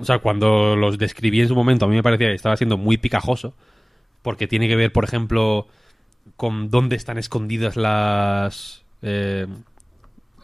O sea, cuando los describí en su momento, a mí me parecía que estaba siendo muy picajoso. Porque tiene que ver, por ejemplo, con dónde están escondidas las. Eh,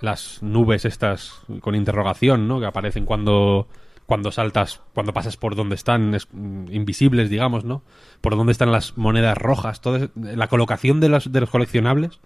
las nubes estas con interrogación, ¿no? Que aparecen cuando. Cuando saltas, cuando pasas por donde están es- mm, invisibles, digamos, ¿no? Por dónde están las monedas rojas, todo es- la colocación de los, de los coleccionables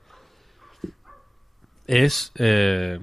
es eh,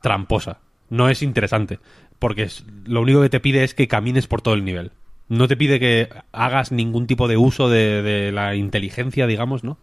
tramposa. No es interesante. Porque es- lo único que te pide es que camines por todo el nivel. No te pide que hagas ningún tipo de uso de la inteligencia, digamos, ¿no?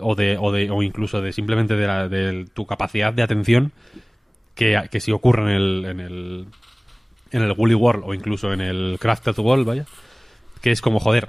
O, de, o, de, o incluso de simplemente de, la- de tu capacidad de atención que, que si ocurre en el, en el en el Woolly World o incluso en el Crafted World, vaya, que es como, joder,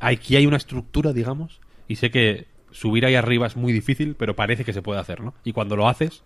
aquí hay una estructura, digamos, y sé que subir ahí arriba es muy difícil, pero parece que se puede hacer, ¿no? Y cuando lo haces,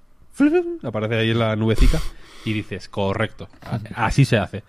aparece ahí en la nubecita y dices, correcto, así se hace.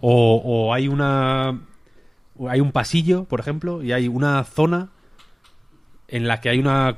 O, o hay una... Hay un pasillo, por ejemplo, y hay una zona en la que hay una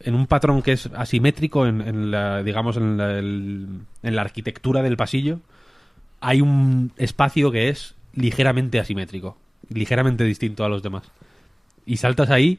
en un patrón que es asimétrico en, en la digamos en la, en la arquitectura del pasillo hay un espacio que es ligeramente asimétrico ligeramente distinto a los demás. Y saltas ahí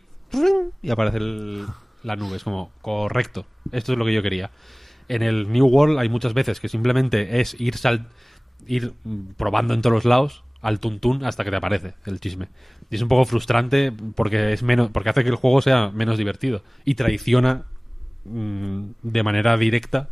y aparece el- la nube. Es como correcto esto es lo que yo quería. En el New World hay muchas veces que simplemente es ir sal ir mm, probando en todos los lados al tuntún hasta que te aparece el chisme. Y es un poco frustrante porque es menos porque hace que el juego sea menos divertido y traiciona mm, de manera directa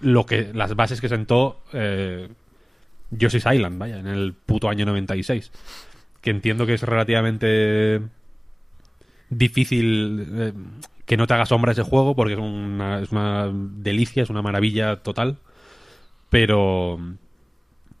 lo que las bases que sentó eh, Yoshi's Island, vaya, en el puto año 96. Que entiendo que es relativamente difícil eh, que no te haga sombra ese juego porque es una, es una delicia, es una maravilla total. Pero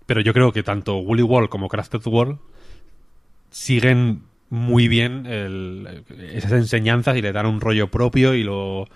pero yo creo que tanto Woolly World como Crafted World siguen muy bien esas enseñanzas y le dan un rollo propio y lo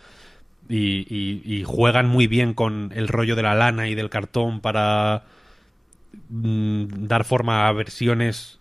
y, juegan muy bien con el rollo de la lana y del cartón para mm, dar forma a versiones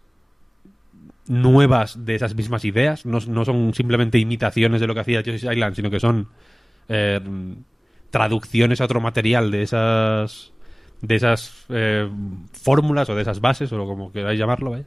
nuevas de esas mismas ideas. No, no son simplemente imitaciones de lo que hacía Yoshi's Island, sino que son eh, traducciones a otro material de esas de esas eh, fórmulas o de esas bases o como queráis llamarlo, ¿vale?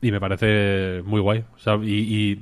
Y me parece muy guay. O sea, y,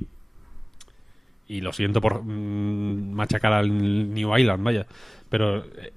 y, y lo siento por mm, machacar al New Island, vaya. Pero eh,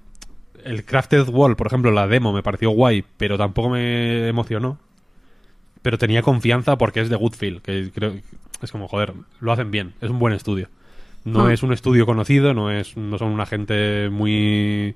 el Crafted Wall, por ejemplo, la demo me pareció guay, pero tampoco me emocionó. Pero tenía confianza porque es de Goodfield, que creo es como, joder, lo hacen bien, es un buen estudio. No Ah. es un estudio conocido, no es no son una gente muy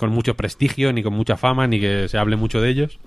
con mucho prestigio, ni con mucha fama, ni que se hable mucho de ellos.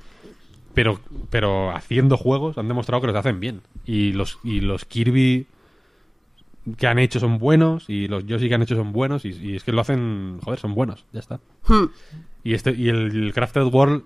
Pero, pero haciendo juegos han demostrado que los hacen bien. Y los, y los Kirby que han hecho son buenos, y los Yoshi que han hecho son buenos, y, y es que lo hacen, joder, son buenos, ya está. Hmm. Y este y el, el Crafted World,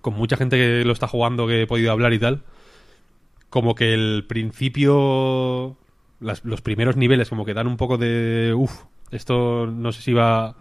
con mucha gente que lo está jugando, que he podido hablar y tal, como que el principio, las- los primeros niveles, como que dan un poco de, uff, esto no sé si va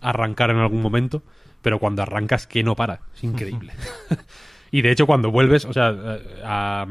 arrancar en algún momento, pero cuando arrancas que no para, es increíble. y de hecho cuando vuelves, o sea, eh, a-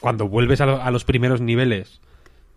cuando vuelves a, lo- a los primeros niveles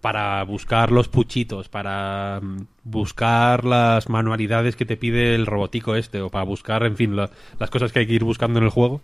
para buscar los puchitos, para mm, buscar las manualidades que te pide el robotico este, o para buscar, en fin, la- las cosas que hay que ir buscando en el juego,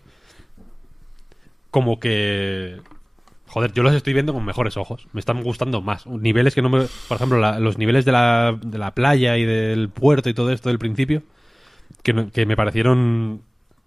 como que... Joder, yo los estoy viendo con mejores ojos. Me están gustando más. Niveles que no me... Por ejemplo, la- los niveles de la, de la playa y del puerto y todo esto del principio, que, no- que me parecieron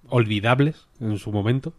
olvidables en su momento,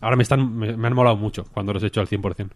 ahora me están me, me han molado mucho cuando los he hecho al 100%.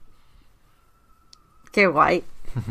Qué guay.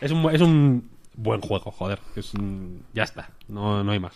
Es un, es un buen juego, joder. Es un- ya está, no, no hay más.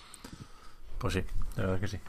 Pues sí, la verdad es que sí.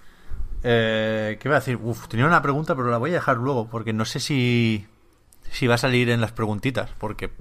Eh, ¿Qué iba a decir? Uf, tenía una pregunta, pero la voy a dejar luego, porque no sé si, si va a salir en las preguntitas, porque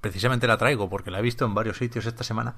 precisamente la traigo, porque la he visto en varios sitios esta semana.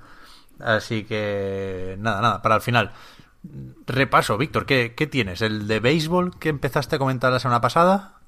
Así que, nada, nada, para el final. Repaso, Víctor, ¿qué, qué tienes? ¿El de béisbol que empezaste a comentar la semana pasada?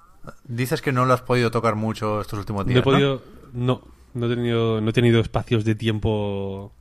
Dices que no lo has podido tocar mucho estos últimos No días. he podido. No, no he tenido, no he tenido espacios de tiempo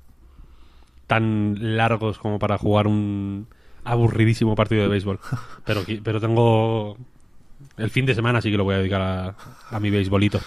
tan largos como para jugar un aburridísimo partido de béisbol. Pero, pero tengo. El fin de semana sí que lo voy a dedicar a, a mi béisbolito.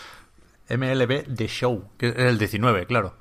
MLB The Show, que es el 19, claro.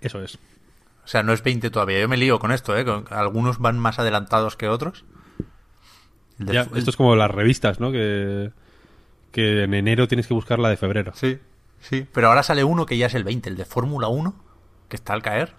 Eso es. O sea, no es 20 todavía. Yo me lío con esto, ¿eh? Con- Algunos van más adelantados que otros. Ya, esto es como las revistas, ¿no? Que, que en enero tienes que buscar la de febrero. Sí, sí. Pero ahora sale uno que ya es el 20, el de Fórmula 1, que está al caer.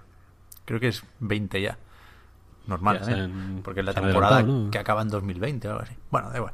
Creo que es 20 ya. Normal, han- Porque es la temporada que acaba en 2020 o algo así. Bueno, da igual.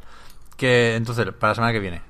Que entonces, para la semana que viene.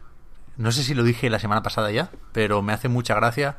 No sé si lo dije la semana pasada ya, pero me hace mucha gracia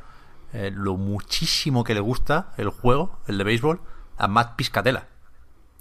eh, lo muchísimo que le gusta el juego, el de béisbol, a Matt Piscatella.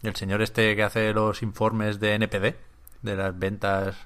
El señor este que hace los informes de NPD, de las ventas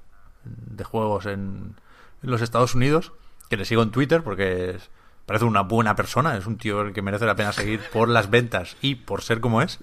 de juegos en, en los Estados Unidos, que le sigo en Twitter porque es- parece una buena persona, es un tío que merece la pena seguir por las ventas y por ser como es.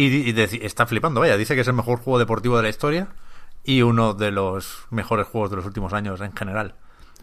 Y, está flipando, vaya, dice que es el mejor juego deportivo de la historia y uno de los mejores juegos de los últimos años en general.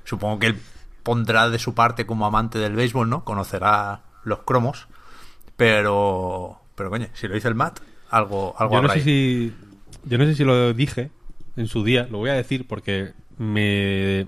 Supongo que él pondrá de su parte como amante del béisbol, ¿no? Conocerá los cromos, pero pero coño, si lo dice el Matt, algo algo Yo no habrá sé ahí. si. Yo no sé si lo dije en su día, lo voy a decir porque me.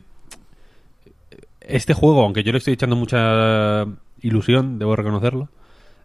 Este juego, aunque yo le estoy echando mucha ilusión, debo reconocerlo,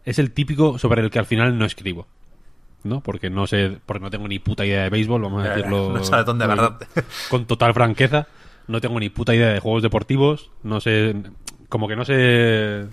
es el típico sobre el que al final no escribo. ¿No? Porque no sé, porque no tengo ni puta idea de béisbol, vamos a decirlo. no sabes dónde con-. Con total franqueza. No tengo ni puta idea de juegos deportivos. No sé. Como que no sé.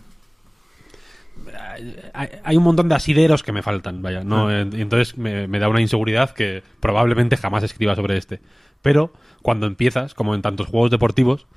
Hay, un montón de asideros que me faltan, vaya. No, Ah. Entonces me, me da una inseguridad que probablemente jamás escriba sobre este. Pero cuando empiezas, como en tantos juegos deportivos,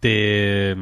te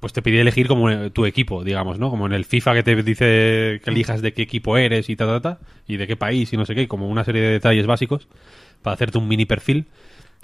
pues te pide elegir como eh, tu equipo, digamos, ¿no? Como en el FIFA que te dice que elijas de qué equipo eres y ta, ta, ta, y de qué país y no sé qué, y como una serie de detalles básicos para hacerte un mini perfil.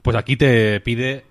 Pues aquí te pide,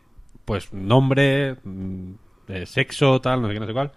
pues, nombre, mm, eh, sexo, tal, no sé qué, no sé cuál,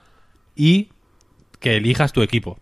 y que elijas tu equipo.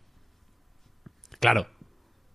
Claro,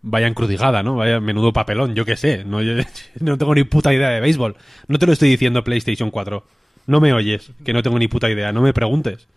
vaya encrucijada, ¿no? Vaya menudo papelón, yo qué sé. No, yo- no tengo ni puta idea de béisbol. No te lo estoy diciendo PlayStation 4. No me oyes, que no tengo ni puta idea. No me preguntes.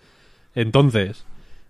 Entonces,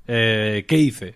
eh, ¿qué hice?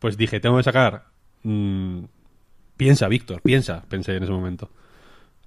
Pues dije, tengo que sacar... mm, piensa, Víctor, piensa, pensé en ese momento.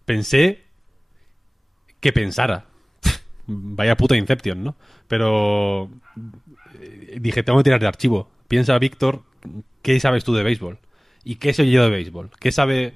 Pensé que pensara. Vaya puta Inception, ¿no? Pero eh, dije, tengo que tirar de archivo. Piensa, Víctor, ¿qué sabes tú de béisbol? ¿Y qué sé yo de béisbol? ¿Qué sabe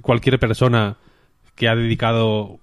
cualquier persona que ha dedicado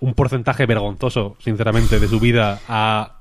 un porcentaje vergonzoso, sinceramente, de su vida a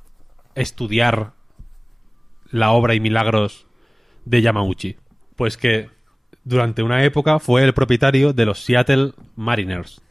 estudiar la obra y milagros de Yamauchi? Pues que durante una época fue el propietario de los Seattle Mariners.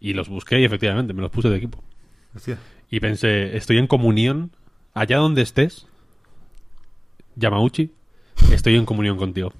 Y los busqué y efectivamente me los puse de equipo. Hostia. Y pensé, estoy en comunión, allá donde estés, Yamauchi, estoy en comunión contigo.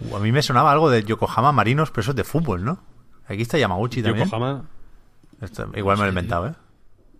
Uh, a mí me sonaba algo de Yokohama Marinos, pero eso es de fútbol, ¿no? Aquí está Yamauchi también. Yokohama, Esto- igual me lo he inventado, ¿eh?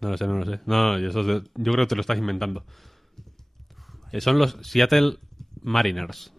no lo sé, no lo sé. No, yo, eso es de- yo creo que te lo estás inventando. Eh, son los Seattle Mariners,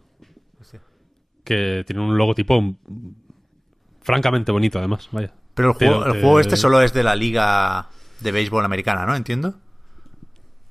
que tienen un logotipo francamente bonito, además, vaya. Pero el Te- juego, te- este solo es de la liga de béisbol americana, ¿no? Entiendo.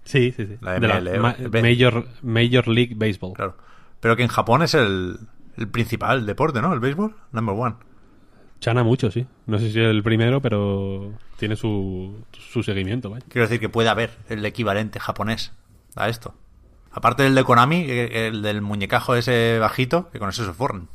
Sí, sí, sí. La De la Ma- Major, Major League Baseball. Claro. Pero que en Japón es el, el principal deporte, ¿no? El béisbol. Number one. Chana mucho, sí. No sé si es el primero, pero tiene su, su seguimiento, vaya. Quiero decir que puede haber el equivalente japonés a esto. Aparte del de Konami, que- el del muñecajo ese bajito, que con eso se forran.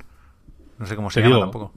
No sé cómo se Te llama digo, tampoco.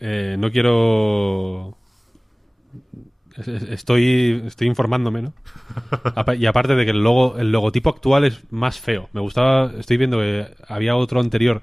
Eh, no quiero es- es- estoy, estoy informándome, ¿no? Y aparte de que el logo, el logotipo actual es más feo. Me gustaba, estoy viendo que había otro anterior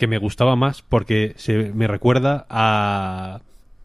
que me gustaba más porque se me recuerda a,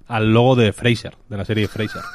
al logo de Fraser, de la serie Fraser.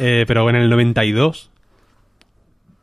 Eh, pero en el 92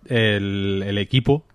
el, el equipo,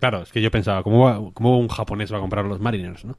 claro, es que yo pensaba, ¿cómo, va- ¿cómo un japonés va a comprar los Mariners, no?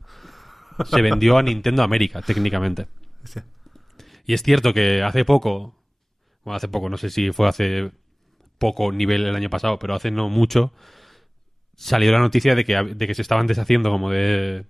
Se vendió a Nintendo América, técnicamente. Sí. Y es cierto que hace poco, bueno, hace poco, no sé si fue hace poco nivel el año pasado, pero hace no mucho, salió la noticia de que, de que se estaban deshaciendo como de,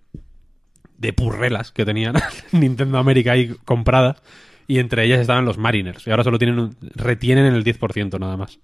de purrelas que tenían Nintendo América ahí compradas, y entre ellas estaban los Mariners, y ahora solo tienen un- retienen el 10% nada más.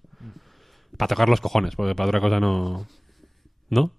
Para tocar los cojones, porque para otra cosa no... ¿No?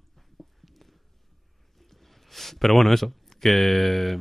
Pero bueno, eso, que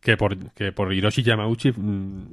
que por, que por Hiroshi Yamauchi mm,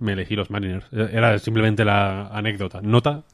me elegí los Mariners. Era simplemente la anécdota. Nota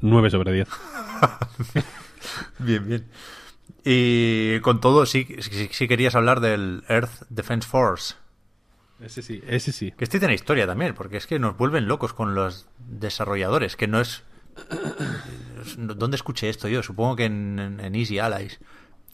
9 sobre 10. Bien, bien. Y con todo, sí, sí, sí querías hablar del Earth Defense Force. Ese sí, ese sí. Que este tiene historia también, porque es que nos vuelven locos con los desarrolladores, que no es... ¿Dónde escuché esto yo? Supongo que en, Easy Allies.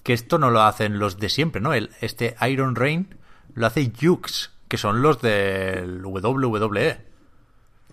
Que esto no lo hacen los de siempre, ¿no? El, este Iron Rain lo hace Jux, que son los del. WWE.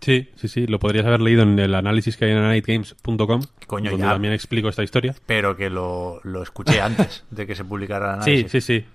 Sí, sí, sí. Lo podrías haber leído en el análisis que hay en nightgames.com. Donde ya. también explico esta historia. Pero que lo, lo escuché antes de que se publicara el Sí, análisis. sí, sí.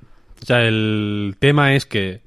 O sea, el tema es que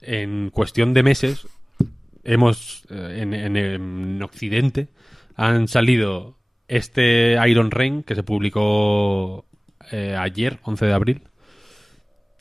en cuestión de meses hemos eh, en, en- en Occidente han salido este Iron Rain que se publicó eh, ayer, 11 de abril,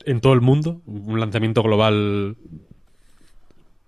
en todo el mundo, un lanzamiento global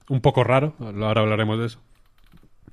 un poco raro, ahora hablaremos de eso.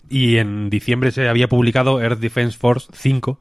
Y en diciembre se había publicado Earth Defense Force 5,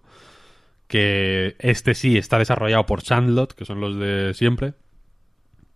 que este sí está desarrollado por Sandlot, que son los de siempre,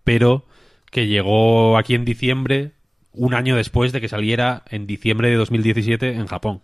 pero que llegó aquí en diciembre, un año después de que saliera en diciembre de 2017 en Japón.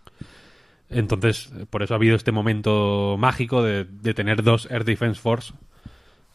Entonces, por eso ha habido este momento mágico de, de tener dos Air Defense Force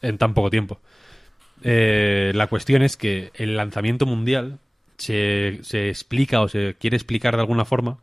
en tan poco tiempo. Eh, la cuestión es que el lanzamiento mundial se, explica o se quiere explicar de alguna forma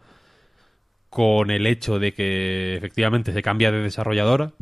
con el hecho de que efectivamente se cambia de desarrolladora,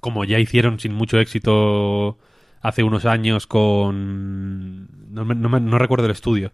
como ya hicieron sin mucho éxito hace unos años con... No, no recuerdo el estudio,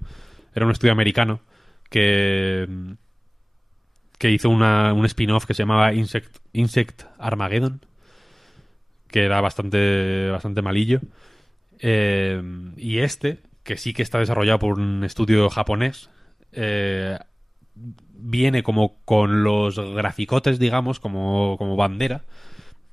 era un estudio americano que, que hizo una, un spin-off que se llamaba Insect, Insect Armageddon, que era bastante, bastante malillo. Eh, y este, que sí que está desarrollado por un estudio japonés, eh, viene como con los graficotes, digamos, como, como bandera,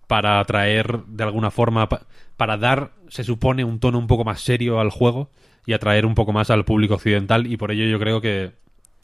para atraer de alguna forma, pa- para dar, se supone, un tono un poco más serio al juego y atraer un poco más al público occidental y por ello yo creo que,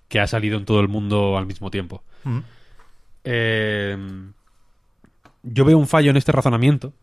que ha salido en todo el mundo al mismo tiempo. Mm. Eh, yo veo un fallo en este razonamiento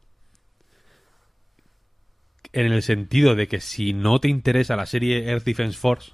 en el sentido de que si no te interesa la serie Earth Defense Force,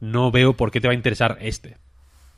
no veo por qué te va a interesar este.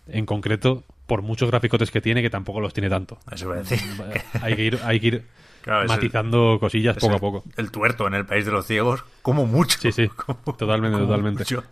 En concreto, por muchos graficotes que tiene, que tampoco los tiene tanto. Eso voy a decir. Hay que ir, hay que ir Claro, es el- matizando cosillas poco el- a poco. El tuerto en el país de los ciegos, como mucho. Sí, sí, Como- totalmente, como totalmente. mucho.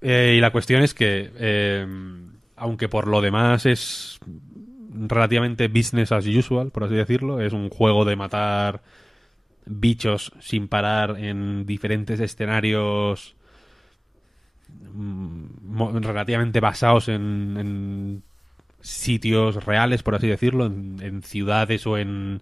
Eh, y la cuestión es que, eh, aunque por lo demás es relativamente business as usual, por así decirlo, es un juego de matar bichos sin parar en diferentes escenarios mm, relativamente basados en, sitios reales, por así decirlo, en, ciudades o en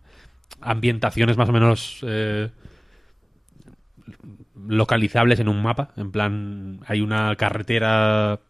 ambientaciones más o menos eh, localizables en un mapa. En plan, hay una carretera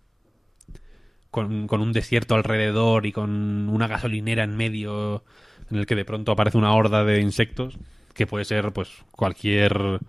con un desierto alrededor y con una gasolinera en medio en el que de pronto aparece una horda de insectos que puede ser pues cualquier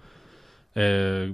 eh,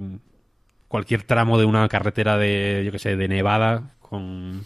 cualquier tramo de una carretera de yo que sé de Nevada con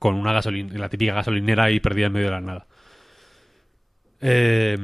con una gasolina la típica gasolinera ahí perdida en medio de la nada Eh,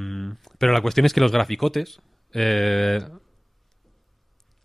pero la cuestión es que los graficotes eh,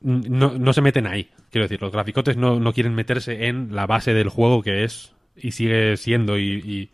no, no se meten ahí. Quiero decir, los graficotes no, no quieren meterse en la base del juego que es y sigue siendo y, y-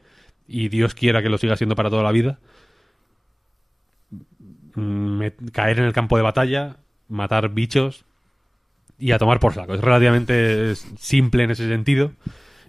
y Dios quiera que lo siga siendo para toda la vida. Mm, caer en el campo de batalla, matar bichos y a tomar por saco. Es relativamente simple en ese sentido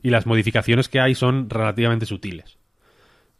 y las modificaciones que hay son relativamente sutiles.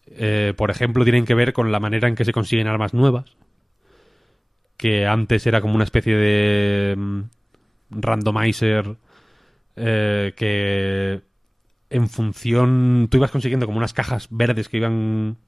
Eh, por ejemplo, tienen que ver con la manera en que se consiguen armas nuevas, que antes era como una especie de mm, randomizer eh, que en función... Tú ibas consiguiendo como unas cajas verdes que iban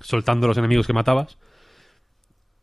soltando los enemigos que matabas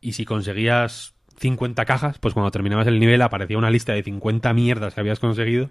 y si conseguías 50 cajas, pues cuando terminabas el nivel aparecía una lista de 50 mierdas que habías conseguido.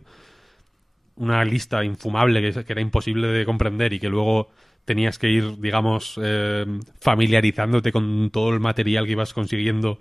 Una lista infumable que, era imposible de comprender y que luego tenías que ir, digamos, eh, familiarizándote con todo el material que ibas consiguiendo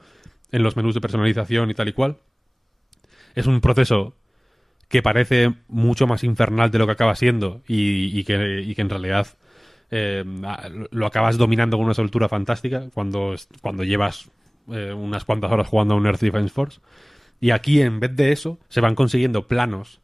en los menús de personalización y tal y cual. Es un proceso que parece mucho más infernal de lo que acaba siendo y que en realidad eh, lo acabas dominando con una soltura fantástica cuando, cuando llevas eh, unas cuantas horas jugando a un Earth Defense Force. Y aquí, en vez de eso, se van consiguiendo planos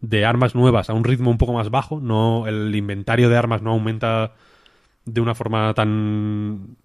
de armas nuevas a un ritmo un poco más bajo. No, el inventario de armas no aumenta de una forma tan,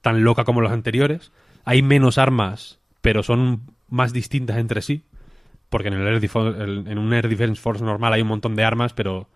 tan loca como los anteriores. Hay menos armas, pero son más distintas entre sí. Porque en, el Air el- en un Air Defense Force normal hay un montón de armas, pero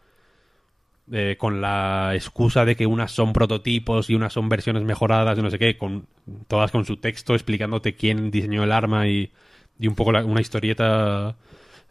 eh, con la excusa de que unas son prototipos y unas son versiones mejoradas de no sé qué, con, todas con su texto explicándote quién diseñó el arma y, y un poco una historieta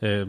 eh,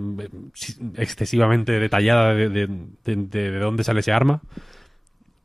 si- excesivamente detallada de, de- de- de- de dónde sale ese arma.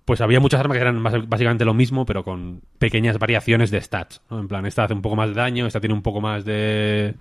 Pues había muchas armas que eran básicamente lo mismo, pero con pequeñas variaciones de stats. ¿no? En plan, esta hace un poco más de daño, esta tiene un poco más de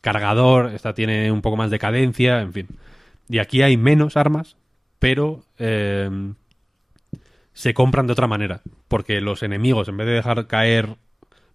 cargador, esta tiene un poco más de cadencia, en fin. Y aquí hay menos armas, pero eh, se compran de otra manera. Porque los enemigos, en vez de dejar caer,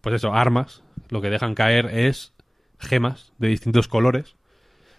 pues eso, armas, lo que dejan caer es gemas de distintos colores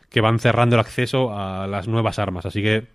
que van cerrando el acceso a las nuevas armas. Así que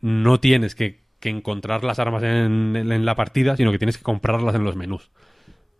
no tienes que, que encontrar las armas en, en la partida, sino que tienes que comprarlas en los menús.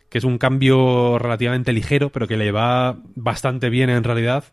Que es un cambio relativamente ligero, pero que le va bastante bien en realidad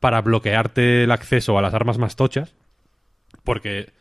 para bloquearte el acceso a las armas más tochas. Porque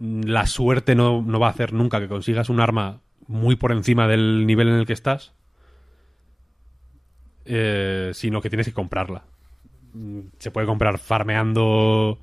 la suerte no, no va a hacer nunca que consigas un arma muy por encima del nivel en el que estás. eh, sino que tienes que comprarla. Mm, Se puede comprar farmeando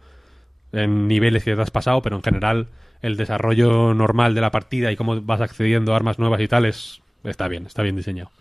en niveles que te has pasado, pero en general el desarrollo normal de la partida y cómo vas accediendo a armas nuevas y tal es- está bien, está bien diseñado.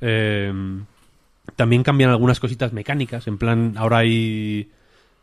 Eh, también cambian algunas cositas mecánicas, en plan, ahora hay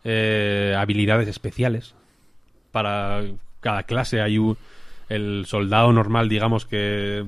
eh, habilidades especiales para cada clase. Hay un- el soldado normal, digamos que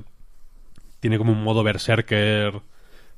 tiene como un modo berserker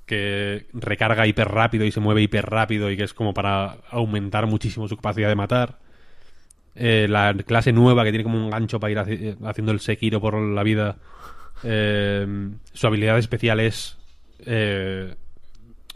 que recarga hiper rápido y se mueve hiper rápido y que es como para aumentar muchísimo su capacidad de matar. Eh, la clase nueva que tiene como un gancho para ir haci- haciendo el Sekiro por la vida. eh, su habilidad especial es eh,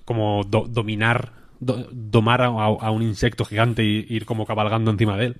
como do- dominar, do- domar a, un insecto gigante y ir como cabalgando encima de él.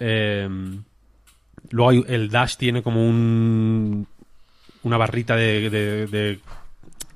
Eh, luego el dash tiene como un una barrita de, de- de-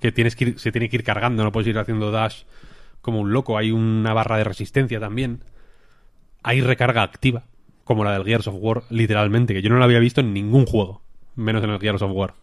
que tienes que se tiene que ir cargando, no puedes ir haciendo dash como un loco. Hay una barra de resistencia también. Hay recarga activa, como la del Gears of War, literalmente, que yo no la había visto en ningún juego, menos en el Gears of War.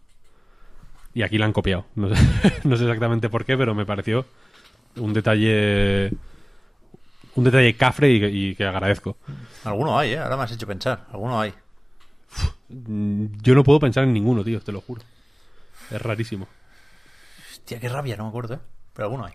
Y aquí la han copiado. No sé exactamente por qué, pero me pareció un detalle. Un detalle cafre y, que- y que agradezco. Alguno hay, ¿eh? Ahora me has hecho pensar. Alguno hay. Mm, Yo no puedo pensar en ninguno, tío, te lo juro. Es rarísimo. Hostia, qué rabia, no me acuerdo, ¿eh? Pero alguno hay.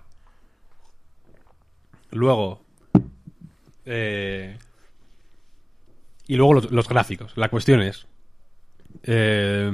Luego. eh, y luego los, los gráficos. La cuestión es. eh,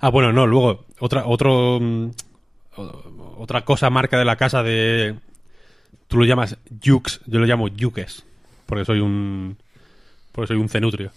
ah, bueno, no, luego. Otra, otro. Mm, Otra cosa marca de la casa de. Tú lo llamas Jukes, yo lo llamo Yukes. Porque soy un. Porque soy un cenutrio.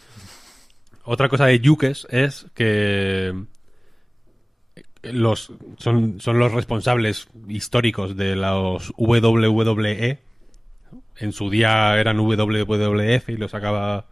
Otra cosa de Yukes es que los son, son los responsables históricos de los WWE. En su día eran WWF y los sacaba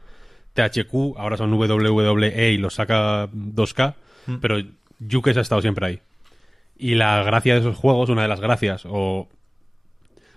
THQ, ahora son WWE y los saca 2K, pero Yukes ha estado siempre ahí. Y la gracia de esos juegos, una de las gracias, o,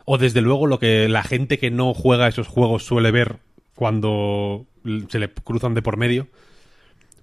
o desde luego lo que la gente que no juega esos juegos suele ver cuando se le cruzan de por medio,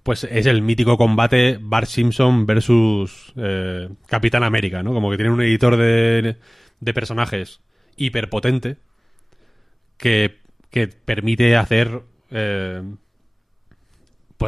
pues es el mítico combate Bart Simpson versus eh, Capitán América, ¿no? Como que tienen un editor de, de personajes hiperpotente que, que permite hacer eh,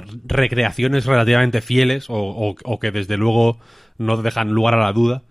pues recreaciones relativamente fieles o, que desde luego no dejan lugar a la duda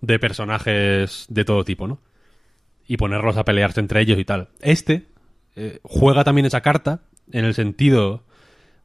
de personajes de todo tipo, ¿no? Y ponerlos a pelearse entre ellos y tal. Este eh, juega también esa carta en el sentido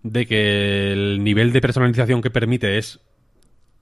de que el nivel de personalización que permite es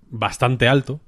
bastante alto.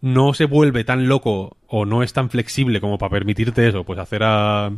No se vuelve tan loco o no es tan flexible como para permitirte eso, pues hacer a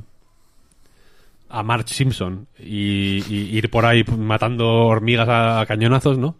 a Marge Simpson y, y ir por ahí matando hormigas a, a cañonazos, ¿no?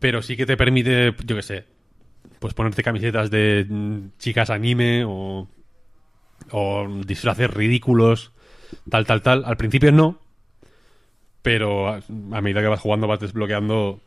Pero sí que te permite, yo qué sé, pues ponerte camisetas de mm, chicas anime o, o disfraces ridículos, tal, tal, tal. Al principio no, pero a, a medida que vas jugando vas desbloqueando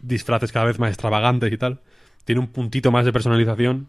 disfraces cada vez más extravagantes y tal. Tiene un puntito más de personalización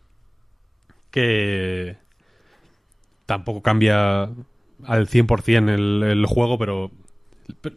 que tampoco cambia al 100% el, el juego, pero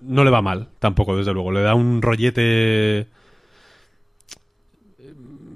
no le va mal tampoco, desde luego. Le da un rollete...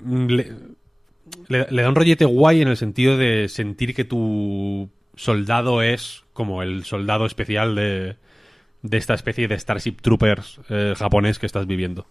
Le, le- le da un rollete guay en el sentido de sentir que tu soldado es como el soldado especial de, de esta especie de Starship Troopers eh, japonés que estás viviendo.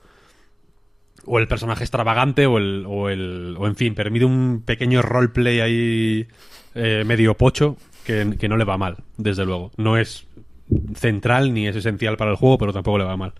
O el personaje extravagante, o el, o el. O en fin, permite un pequeño roleplay ahí eh, medio pocho que, que no le va mal, desde luego. No es central ni es esencial para el juego, pero tampoco le va mal.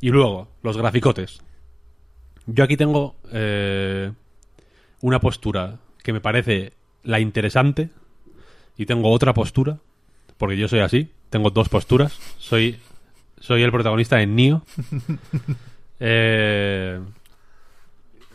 Y luego, los graficotes. Yo aquí tengo eh, una postura que me parece la interesante y tengo otra postura, porque yo soy así, tengo dos posturas. Soy, soy el protagonista en Nio. Eh,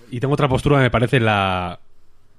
y tengo otra postura que me parece la,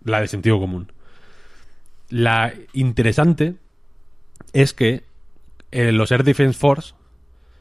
la de sentido común. La interesante es que eh, los Air Defense Force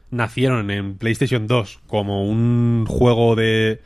nacieron en PlayStation 2 como un juego de,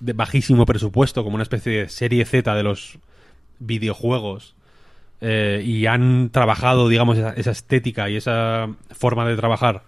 bajísimo presupuesto, como una especie de serie Z de los videojuegos. eh, y han trabajado, digamos, esa, esa estética y esa forma de trabajar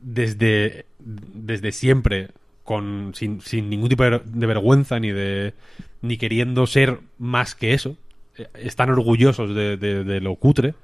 desde, desde siempre, con, sin, sin ningún tipo de, de vergüenza ni de ni queriendo ser más que eso. Eh, Están orgullosos de, de- lo cutre,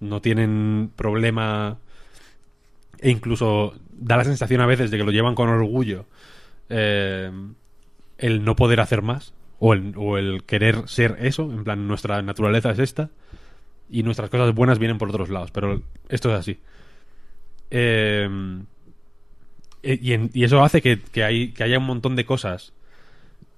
no tienen problema e incluso da la sensación a veces de que lo llevan con orgullo eh, el no poder hacer más o el, o el querer ser eso, en plan nuestra naturaleza es esta y nuestras cosas buenas vienen por otros lados, pero esto es así. Eh, y, y eso hace que, que hay, que haya un montón de cosas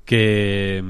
que,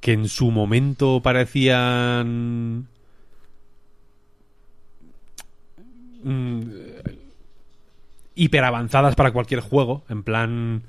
que en su momento parecían mm, hiper avanzadas para cualquier juego, en plan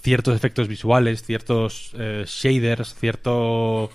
ciertos efectos visuales, ciertos eh, shaders, cierto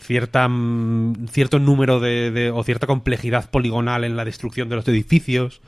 cierta mm, cierto número de, de- o cierta complejidad poligonal en la destrucción de los edificios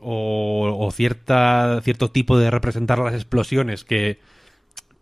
o, o cierta cierto tipo de representar las explosiones que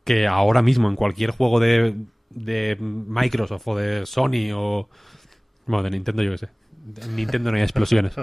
que ahora mismo en cualquier juego de de Microsoft o de Sony o bueno de Nintendo yo qué sé en Nintendo no hay explosiones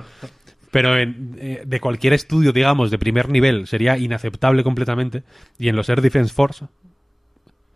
pero en- eh, de cualquier estudio digamos de primer nivel sería inaceptable completamente y en los Air Defense Force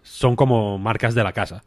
son como marcas de la casa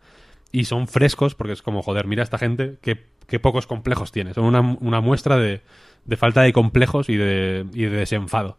y son frescos porque es como, joder, mira esta gente, qué, qué pocos complejos tiene. Son una, una muestra de, de falta de complejos y de, y de desenfado.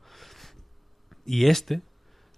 Y este,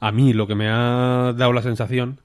a mí lo que me ha dado la sensación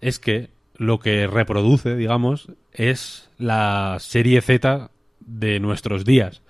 es que lo que reproduce, digamos, es la serie Z de nuestros días,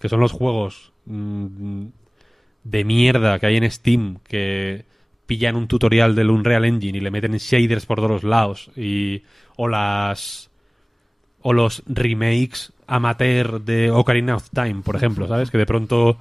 que son los juegos mm, de mierda que hay en Steam que pillan un tutorial del Unreal Engine y le meten shaders por todos los lados y o las o los remakes amateur de Ocarina of Time, por ejemplo, ¿sabes? Que de pronto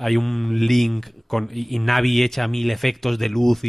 hay un link con y, y Navi echa mil efectos de luz y,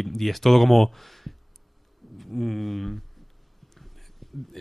y- y es todo como mm,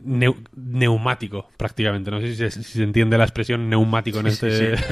neu- neumático prácticamente. No sé si se, si se entiende la expresión neumático en Sí, este sí,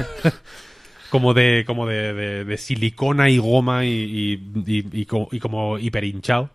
como de como de, de- de silicona y goma y como hiper hinchado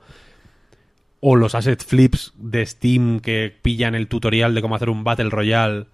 o los asset flips de Steam que pillan el tutorial de cómo hacer un Battle Royale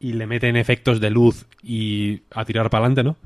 y le meten efectos de luz y a tirar para adelante, ¿no?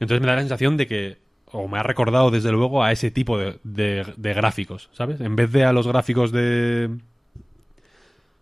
Entonces me da la sensación de que, o me ha recordado desde luego a ese tipo de, de- de gráficos, ¿sabes? En vez de a los gráficos de...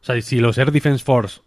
O sea, si los Air Defense Force,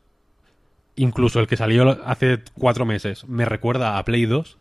incluso el que salió hace cuatro meses, me recuerda a Play 2,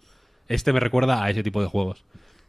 este me recuerda a ese tipo de juegos.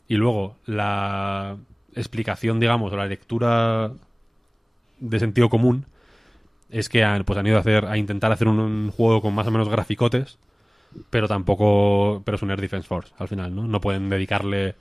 Y luego, la explicación, digamos, o la lectura de sentido común es que han, pues han ido a hacer a intentar hacer un, juego con más o menos graficotes pero tampoco pero es un Air Defense Force al final no no pueden dedicarle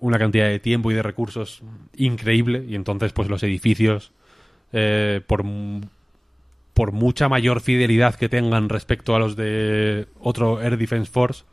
una cantidad de tiempo y de recursos increíble y entonces pues los edificios eh, por por mucha mayor fidelidad que tengan respecto a los de otro Air Defense Force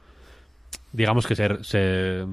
digamos que se, se-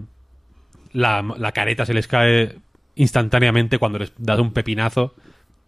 la, la careta se les cae instantáneamente cuando les das un pepinazo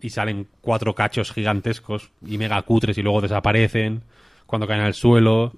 y salen cuatro cachos gigantescos y mega cutres y luego desaparecen cuando caen al suelo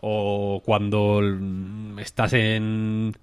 o cuando mm, estás en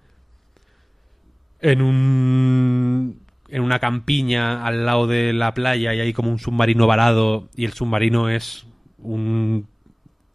en un en una campiña al lado de la playa y hay como un submarino varado y el submarino es un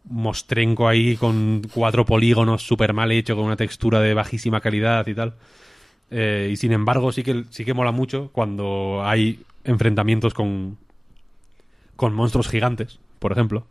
mostrenco ahí con cuatro polígonos súper mal hecho con una textura de bajísima calidad y tal. Eh, y sin embargo sí que sí que mola mucho cuando hay enfrentamientos con con monstruos gigantes por ejemplo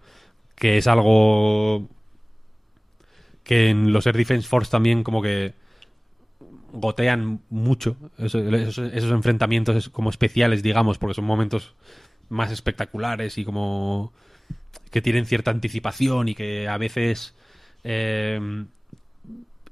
que es algo que en los Air Defense Force también como que gotean mucho. Eso- esos, esos enfrentamientos como especiales, digamos, porque son momentos más espectaculares y como que tienen cierta anticipación y que a veces eh,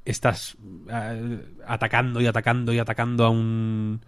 estás eh, atacando y atacando y atacando a un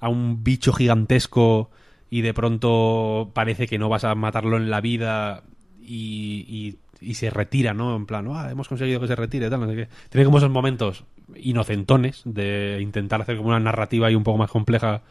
a un bicho gigantesco y de pronto parece que no vas a matarlo en la vida y, y- y se retira, ¿no? En plan, ah, hemos conseguido que se retire, tal. Tiene como esos momentos inocentones de intentar hacer como una narrativa ahí un poco más compleja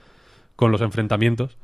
con los enfrentamientos,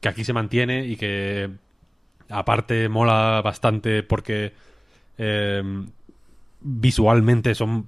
que aquí se mantiene y que aparte mola bastante porque eh, visualmente son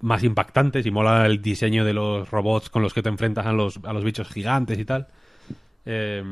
más impactantes y mola el diseño de los robots con los que te enfrentas a los, a los bichos gigantes y tal. Eh,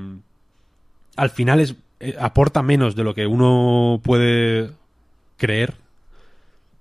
al final es eh, aporta menos de lo que uno puede creer,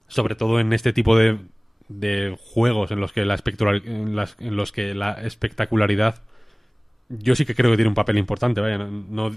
sobre todo en este tipo de, de juegos en los que la en, en los que la espectacularidad yo sí que creo que tiene un papel importante, vaya, no,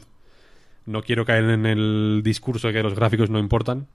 no quiero caer en el discurso de que los gráficos no importan,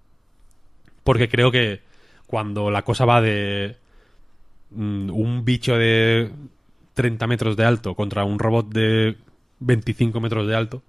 porque creo que cuando la cosa va de mm, un bicho de 30 metros de alto contra un robot de 25 metros de alto,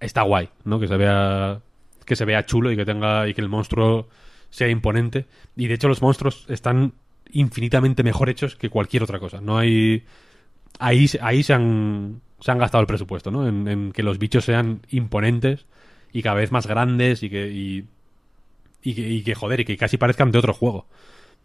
está guay, ¿no? Que se vea que se vea chulo y que tenga y que el monstruo sea imponente. Y de hecho los monstruos están infinitamente mejor hechos que cualquier otra cosa. No hay ahí ahí se han se han gastado el presupuesto, ¿no? En, que los bichos sean imponentes y cada vez más grandes y que y que, y que, joder y que casi parezcan de otro juego.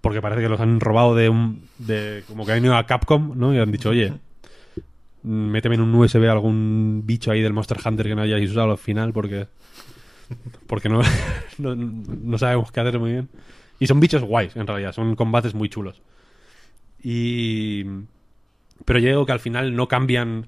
Porque parece que los han robado de un de como que han ido a Capcom, ¿no? Y han dicho, "Oye, méteme en un USB algún bicho ahí del Monster Hunter que no hayáis usado al final porque porque no, no, no sabemos qué hacer muy bien. Y son bichos guays, en realidad. Son combates muy chulos. Y... Pero yo digo que al final no cambian...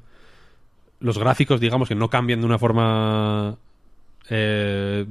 Los gráficos, digamos, que no cambian de una forma... eh,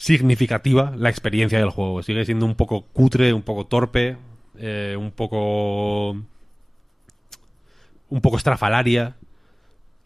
significativa la experiencia del juego. Sigue siendo un poco cutre, un poco torpe, eh, un poco... Un poco estrafalaria.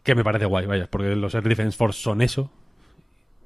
Que me parece guay, vaya, porque los Air Defense Force son eso.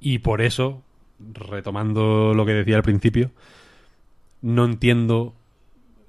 Y por eso, retomando lo que decía al principio, no entiendo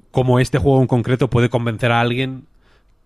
cómo este juego en concreto puede convencer a alguien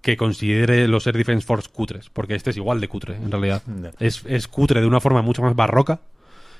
que considere los Air Defense Force cutres, porque este es igual de cutre, en realidad. Es, es cutre de una forma mucho más barroca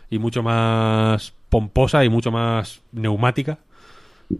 y mucho más pomposa y mucho más neumática,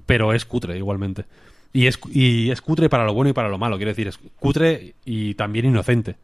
pero es cutre igualmente. Y es, y es cutre para lo bueno y para lo malo, quiero decir, es cutre y también inocente.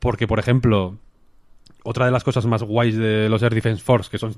Porque, por ejemplo, otra de las cosas más guays de los Air Defense Force, que son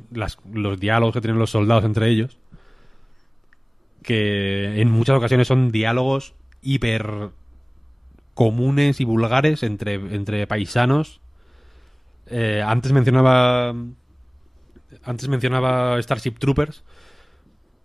los diálogos que tienen los soldados entre ellos, que en muchas ocasiones son diálogos hiper comunes y vulgares entre, entre paisanos. Eh, antes mencionaba. Antes mencionaba Starship Troopers.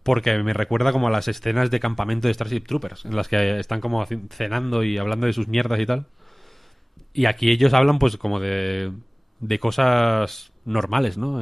Porque me recuerda como a las escenas de campamento de Starship Troopers. En las que están como cenando y hablando de sus mierdas y tal. Y aquí ellos hablan, pues, como de. de cosas normales, ¿no?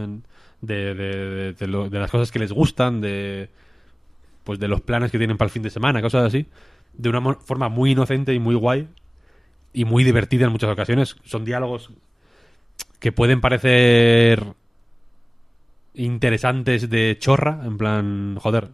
De, de, de- las cosas que les gustan, de pues de los planes que tienen para el fin de semana, cosas así, de una forma muy inocente y muy guay y muy divertida en muchas ocasiones. Son diálogos que pueden parecer interesantes de chorra, en plan, joder,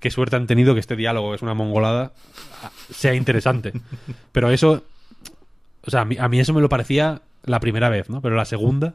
qué suerte han tenido que este diálogo es una mongolada, sea interesante. Pero eso, o sea, a mí, a mí eso me lo parecía la primera vez, ¿no? Pero la segunda,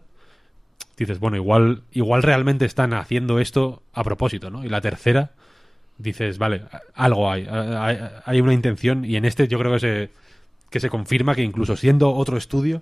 dices, bueno, igual, igual realmente están haciendo esto a propósito, ¿no? Y la tercera, dices, vale, algo hay, hay, una intención y en este yo creo que se, que se confirma que incluso siendo otro estudio,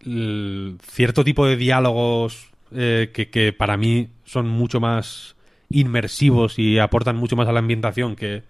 cierto tipo de diálogos eh, que, para mí son mucho más inmersivos y aportan mucho más a la ambientación que,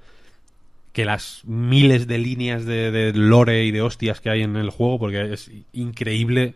que las miles de líneas de, de lore y de hostias que hay en el juego, porque es increíble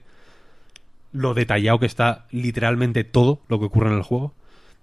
lo detallado que está literalmente todo lo que ocurre en el juego.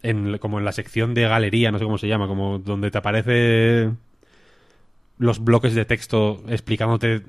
En, como en la sección de galería, no sé cómo se llama, como donde te aparece los bloques de texto explicándote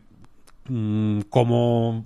mm, cómo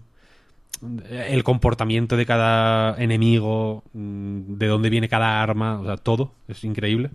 el comportamiento de cada enemigo, mm, de dónde viene cada arma, o sea, todo, es increíble.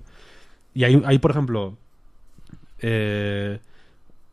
Y hay, hay por ejemplo, eh,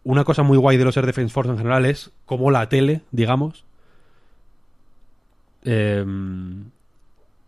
una cosa muy guay de los Air Defense Force en general es cómo la tele, digamos, eh,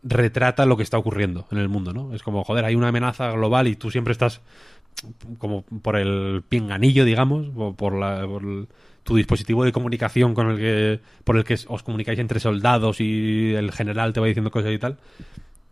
retrata lo que está ocurriendo en el mundo, ¿no? Es como, joder, hay una amenaza global y tú siempre estás como por el pinganillo, digamos, o por, la, tu dispositivo de comunicación con el que por el que os comunicáis entre soldados y el general te va diciendo cosas y tal,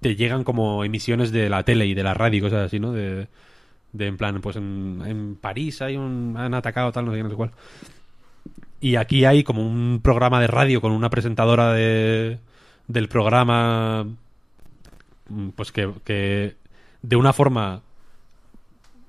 te llegan como emisiones de la tele y de la radio y cosas así, ¿no? De, de en plan, pues en, en París hay un han atacado tal, no sé qué, no sé cuál. Y aquí hay como un programa de radio con una presentadora de, del programa, mm, pues que, que de una forma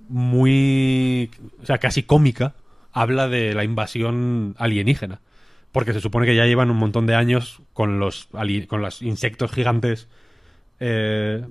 muy, o sea, casi cómica, habla de la invasión alienígena. Porque se supone que ya llevan un montón de años con los, con los insectos gigantes eh,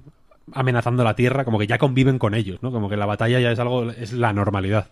amenazando la Tierra, como que ya conviven con ellos, ¿no? Como que la batalla ya es algo, es la normalidad.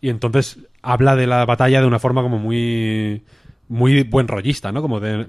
Y entonces habla de la batalla de una forma como muy, muy buen rollista, ¿no? Como de,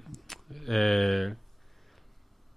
eh,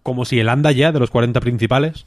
como si el anda ya de los 40 principales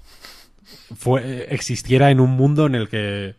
existiera en un mundo en el que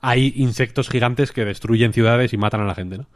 hay insectos gigantes que destruyen ciudades y matan a la gente, ¿no?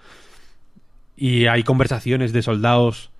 Y hay conversaciones de soldados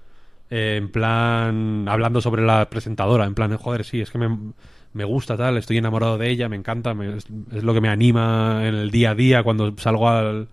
eh, en plan hablando sobre la presentadora, en plan, joder, sí, es que me, me gusta tal, estoy enamorado de ella, me encanta, me- es, es lo que me anima en el día a día cuando salgo al,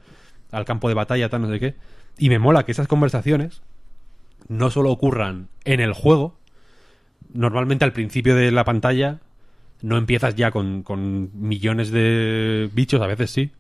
al campo de batalla, tal, no sé qué. Y me mola que esas conversaciones no solo ocurran en el juego, normalmente al principio de la pantalla no empiezas ya con, con millones de bichos, a veces sí,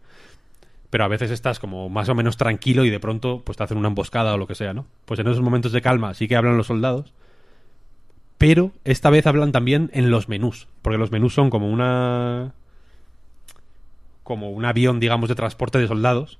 pero a veces estás como más o menos tranquilo y de pronto pues te hacen una emboscada o lo que sea, ¿no? Pues en esos momentos de calma sí que hablan los soldados, pero esta vez hablan también en los menús, porque los menús son como una como un avión, digamos, de transporte de soldados.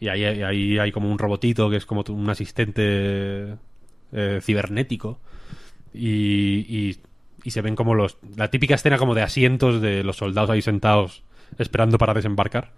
Y ahí, ahí hay como un robotito que es como un asistente eh, cibernético. Y, y, y se ven como los. La típica escena como de asientos de los soldados ahí sentados esperando para desembarcar.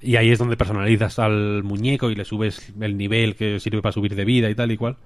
Y ahí es donde personalizas al muñeco y le subes el nivel que sirve para subir de vida y tal y cual.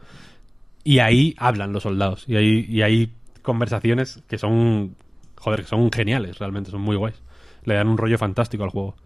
Y ahí hablan los soldados. Y hay, y hay conversaciones que son. Joder, que son geniales, realmente, son muy guays. Le dan un rollo fantástico al juego.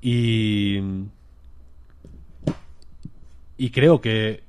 Y. Y creo que.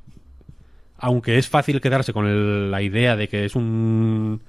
Aunque es fácil quedarse con el- la idea de que es un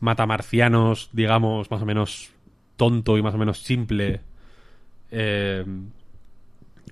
matamarcianos, digamos, más o menos tonto y más o menos simple, eh,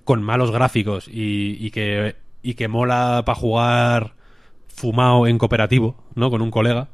con malos gráficos y, que mola para jugar fumado en cooperativo, ¿no? Con un colega.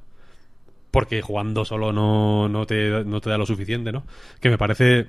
Porque jugando solo no, no, te, no te da lo suficiente, ¿no? Que me parece.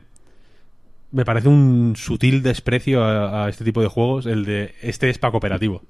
Me parece un sutil desprecio a, a este tipo de juegos, el de este es para cooperativo.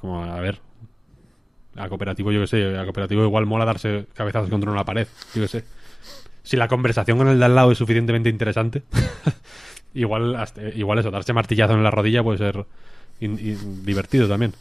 Como, a ver. A cooperativo, yo que sé, a cooperativo igual mola darse cabezazos contra una pared, yo que sé. Si la conversación con el de al lado es suficientemente interesante, igual, hasta- igual eso, darse martillazo en la rodilla puede ser in- in- divertido también.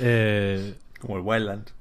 Eh, Como el Wildlands.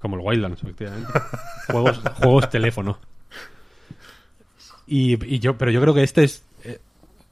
como el Wildlands, efectivamente. juegos, juegos teléfono. Y, y yo, pero yo creo que este es. eh,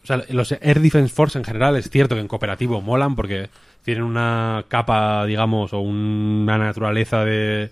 o sea, los Air Defense Force en general es cierto que en cooperativo molan porque tienen una capa, digamos, o una naturaleza de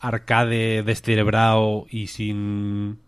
arcade descerebrado y sin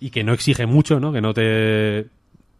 y que no exige mucho, ¿no? Que no te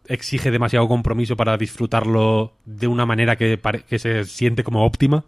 exige demasiado compromiso para disfrutarlo de una manera que, que se siente como óptima.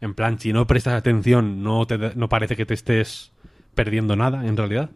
En plan, si no prestas atención, no, te, no parece que te estés perdiendo nada, en realidad.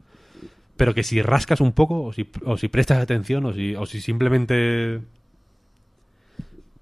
Pero que si rascas un poco, o si, o si prestas atención, o si, o si simplemente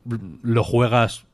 lo juegas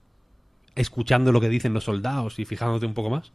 escuchando lo que dicen los soldados y fijándote un poco más,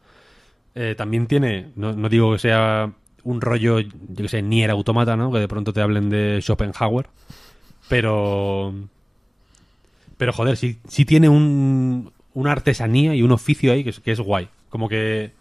eh, también tiene, no, no digo que sea un rollo, yo que sé, Nier Automata, ¿no? Que de pronto te hablen de Schopenhauer, pero... Pero joder, sí, sí tiene un, una artesanía y un oficio ahí que es, que es guay. Como que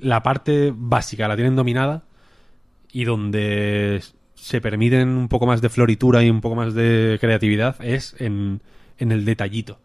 la parte básica la tienen dominada y donde se permiten un poco más de floritura y un poco más de creatividad es en, en el detallito.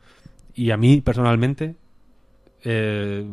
Y a mí, personalmente, eh,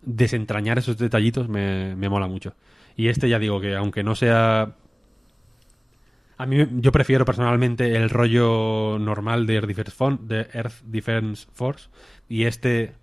desentrañar esos detallitos me, me mola mucho. Y este ya digo que aunque no sea... A mí yo prefiero personalmente el rollo normal de Earth Defense, Force y este,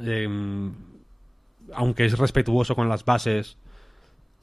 em, aunque es respetuoso con las bases,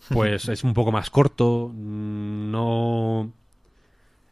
pues es un poco más corto. No.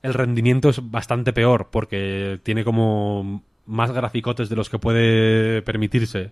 El rendimiento es bastante peor porque tiene como más graficotes de los que puede permitirse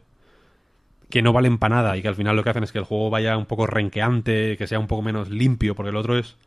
que no valen para nada y que al final lo que hacen es que el juego vaya un poco renqueante, que sea un poco menos limpio, porque el otro es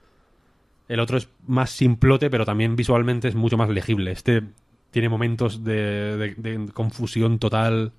el otro es más simplote, pero también visualmente es mucho más legible. Este tiene momentos de, de- confusión total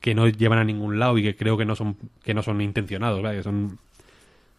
que no llevan a ningún lado y que creo que no son que no son intencionados, que son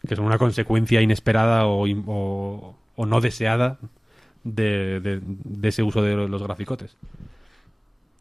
que son una consecuencia inesperada o, o- no deseada de, de- ese uso de los graficotes.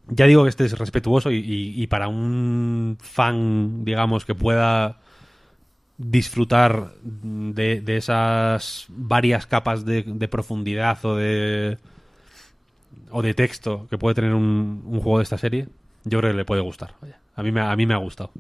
Ya digo que este es respetuoso y, y- para un fan, digamos, que pueda disfrutar de, de esas varias capas de, profundidad o de o de texto que puede tener un, juego de esta serie, yo creo que le puede gustar. A mí me, a mí me ha gustado.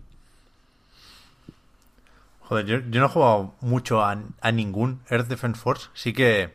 Yo, no he jugado mucho a, ningún Earth Defense Force. Sí que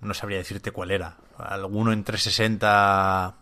no sabría decirte cuál era. Alguno en 360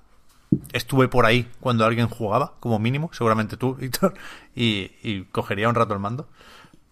estuve por ahí cuando alguien jugaba, como mínimo, seguramente tú, Víctor, y, cogería un rato el mando.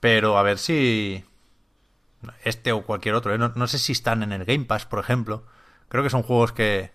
Pero a ver si este o cualquier otro, ¿eh? no, sé si están en el Game Pass, por ejemplo. Creo que son juegos que,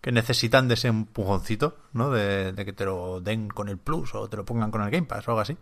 que necesitan de ese empujoncito, ¿no? De que te lo den con el Plus o te lo pongan con el Game Pass o algo así.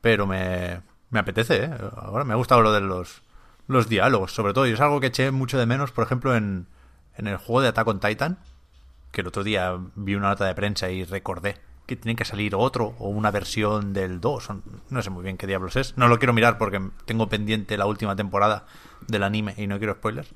Pero me, me apetece, ¿eh? Ahora me ha gustado lo de los, los diálogos, sobre todo. Y es algo que eché mucho de menos, por ejemplo, en, en el juego de Attack on Titan, que el otro día vi una nota de prensa y recordé que tiene que salir otro o una versión del 2. o No sé muy bien qué diablos es. No lo quiero mirar porque tengo pendiente la última temporada del anime y no quiero spoilers.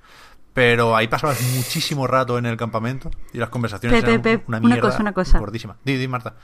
Pero ahí pasabas muchísimo rato en el campamento y las conversaciones eran una cosa, una cosa. gordísima. Di, di, Marta.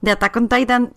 De Attack on Titan,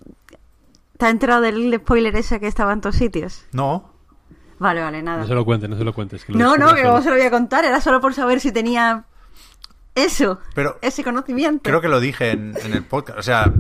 ¿te has enterado del spoiler ese que estaba en todos sitios? No, Vale, vale, nada. No se lo cuentes, no se lo cuentes. que lo No, no, que solo. no se lo voy a contar, era solo por saber si tenía eso, Pero- ese conocimiento. Creo que lo dije en, en el podcast. O sea,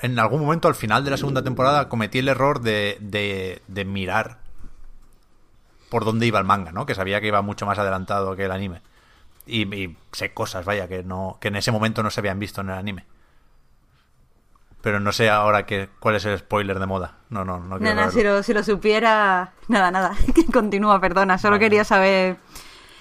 en algún momento al final de la segunda temporada cometí el error de, de, de mirar por dónde iba el manga, ¿no? Que sabía que iba mucho más adelantado que el anime. Y, y sé cosas, vaya, que no que en ese momento no se habían visto en el anime. Pero no sé ahora que, cuál es el spoiler de moda. No, no, no quiero Nada, si lo, si lo supiera... Nada, nada, continúa, perdona, solo Vale. quería saber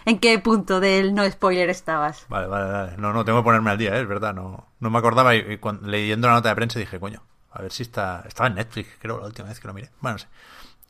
en qué punto del no spoiler estabas. Vale, vale, vale. No, no, tengo que ponerme al día, ¿eh? es verdad. No, no me acordaba y, y cuando- leyendo la nota de prensa dije, coño, a ver si está... Estaba en Netflix, creo, la última vez que lo miré. Bueno, no sé.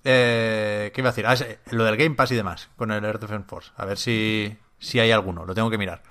Eh, ¿Qué iba a decir? Ah, sí, lo del Game Pass y demás, con el Earth Defense Force. A ver si, si hay alguno, lo tengo que mirar.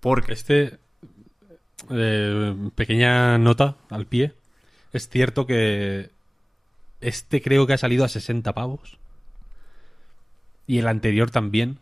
Porque... Este, eh, pequeña nota al pie. Es cierto que este creo que ha salido a 60 pavos. Y el anterior también.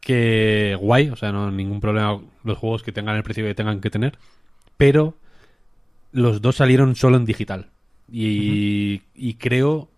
Que guay, o sea, no ningún problema los juegos que tengan el precio que tengan que tener. Pero los dos salieron solo en digital. Y, y creo.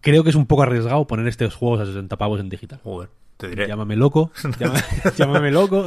Creo que es un poco arriesgado poner estos juegos a 60 pavos en digital. Joder, te diré. Llámame loco. llámame loco.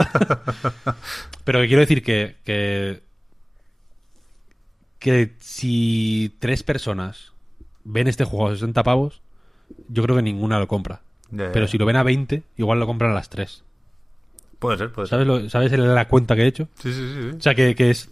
Pero que quiero decir que, que. que si tres personas ven este juego a 60 pavos, yo creo que ninguna lo compra. Pero si lo ven a 20, igual lo compran a las tres. Puede ser, puede ser. ¿Sabes, lo- ¿Sabes la cuenta que he hecho? Sí, sí, sí. sí. O sea, que, que es.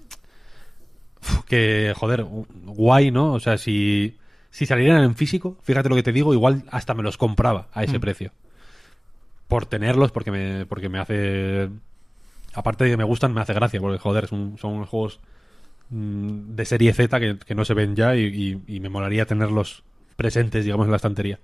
Que, joder, guay, ¿no? O sea, si, si salieran en físico, fíjate lo que te digo, igual hasta me los compraba a ese precio. Por tenerlos, porque me, porque me hace. Aparte de que me gustan, me hace gracia, porque, joder, son, son juegos mm, de serie Z que, que no se ven ya y, y- y me molaría tenerlos presentes, digamos, en la estantería.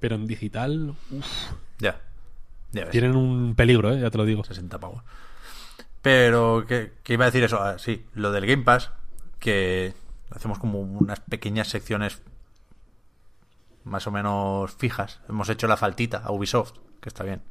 Pero en digital, uf, Ya. Ya ves. tienen un peligro, ¿eh? Ya te lo digo. 60 pavos. Pero, ¿qué, qué iba a decir eso? Ah, sí, lo del Game Pass, que hacemos como unas pequeñas secciones más o menos fijas. Hemos hecho la faltita a Ubisoft, que está bien.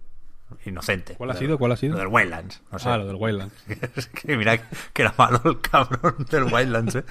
Inocente. ¿Cuál ha sido? ¿Cuál ha sido? Lo del Wildlands. No sé. Ah, lo del Wildlands. Es que mira que era malo el cabrón del Wildlands, ¿eh?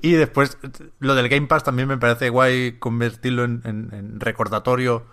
Y después, lo del Game Pass también me parece guay convertirlo en, en- en recordatorio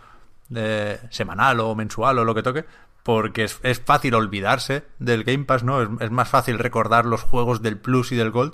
eh, semanal o mensual o lo que toque, porque es, es fácil olvidarse del Game Pass, ¿no? Es, es más fácil recordar los juegos del Plus y del Gold,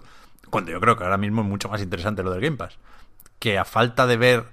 cuando yo creo que ahora mismo es mucho más interesante lo del Game Pass. Que a falta de ver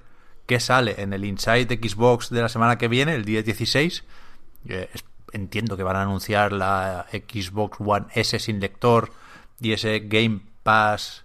qué sale en el Inside Xbox de la semana que viene, el día 16, eh, entiendo que van a anunciar la Xbox One S sin lector y ese Game Pass.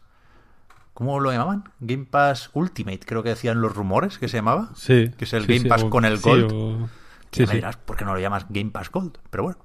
¿Cómo lo llamaban? Game Pass Ultimate, creo que decían los rumores que se llamaba. Sí. Que es el sí, Game sí, Pass o- con el sí, Gold. o- Que Sí, me dirás, ¿por qué no lo llamas Game Pass Gold? Pero bueno,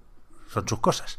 son sus cosas.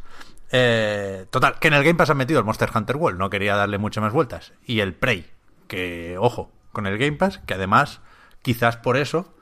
Eh, total, que en el Game Pass han metido el Monster Hunter World, no quería darle muchas más vueltas. Y el Prey, que, ojo, con el Game Pass, que además, quizás por eso,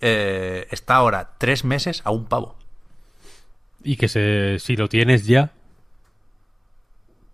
eh, está ahora tres meses a un pavo. Y que se, si lo tienes ya,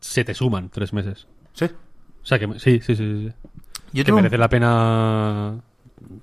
se te suman tres meses. Sí. O sea que sí, sí, sí. sí. Yo Que un- merece la pena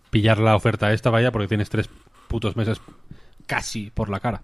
pillar la oferta esta, vaya, porque tienes tres putos meses casi por la cara.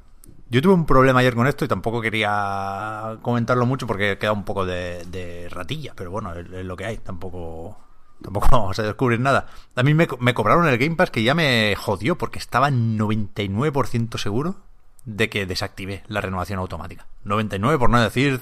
Yo tuve un problema ayer con esto y tampoco quería comentarlo mucho porque queda un poco de, de ratilla, pero bueno, es, es lo que hay, tampoco tampoco vamos a descubrir nada. A mí me, me cobraron el Game Pass que ya me jodió porque estaba 99% seguro de que desactivé la renovación automática. 99 por no decir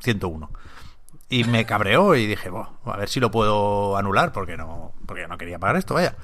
101. Y me cabreó y dije, "Buah, a ver si lo puedo anular porque no porque no quería pagar esto, vaya.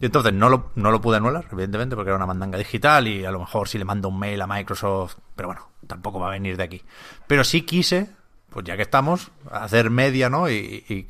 Y entonces no lo, no lo pude anular, evidentemente, porque era una mandanga digital y a lo mejor si le mando un mail a Microsoft, pero bueno, tampoco va a venir de aquí. Pero sí quise, pues ya que estamos, hacer media, ¿no? Y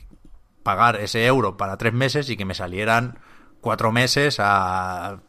pagar ese euro para tres meses y que me salieran cuatro meses a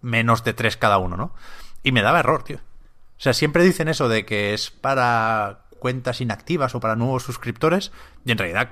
menos de tres cada uno, ¿no? Y me daba error, tío. O sea, siempre dicen eso de que es para cuentas inactivas o para nuevos suscriptores y en realidad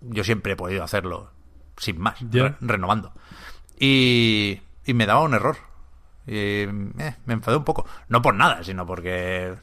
yo siempre he podido hacerlo sin más, re- renovando. Y, y me daba un error. Y, eh, me enfadé un poco. No por nada, sino porque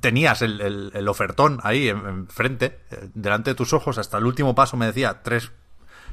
tenías el, el- ofertón ahí en- enfrente, eh, delante de tus ojos, hasta el último paso me decía tres.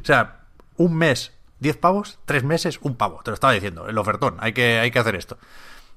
O sea, un mes, diez pavos, tres meses, un pavo. Te lo estaba diciendo, el ofertón, hay que, hay que hacer esto.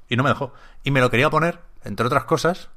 Y no me dejó. Y me lo quería poner, entre otras cosas.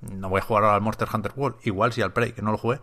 No voy a jugar ahora al Monster Hunter World, igual si al Prey, que no lo jugué.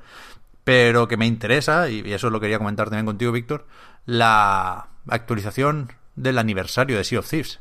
Pero que me interesa, y eso lo quería comentar también contigo, Víctor, la actualización del aniversario de Sea of Thieves.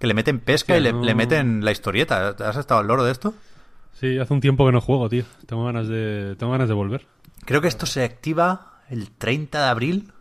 Que le meten pesca Hostia, y le, no. le meten la historieta. ¿Has estado al loro de esto? Sí, hace un tiempo que no juego, tío. Tengo ganas de, tengo ganas de volver. Creo que esto se activa el 30 de abril.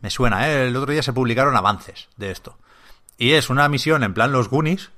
Me suena, ¿eh? El otro día se publicaron avances de esto. Y es una misión en plan los Goonies,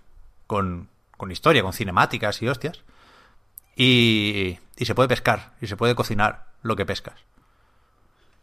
con, con historia, con cinemáticas y hostias. Y, y se puede pescar, y se puede cocinar lo que pescas.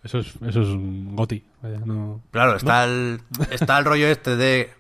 Eso es, eso es un goti. Vaya, no... Claro, está, el, está el rollo este de...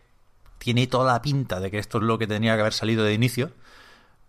Tiene toda la pinta de que esto es lo que tenía que haber salido de inicio,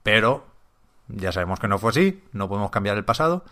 pero ya sabemos que no fue así, no podemos cambiar el pasado,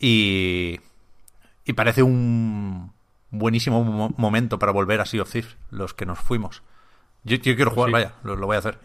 y, y parece un buenísimo mo- momento para volver a Sea of Thieves, los que nos fuimos. Yo, yo quiero jugar, sí. vaya, lo, lo voy a hacer.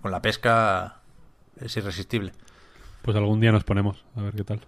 Con la pesca es irresistible. Pues algún día nos ponemos, a ver qué tal.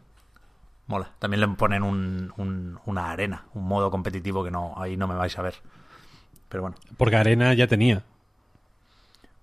Mola. También le ponen un, un- una arena, un modo competitivo que no, ahí no me vais a ver. Pero bueno. Porque arena ya tenía.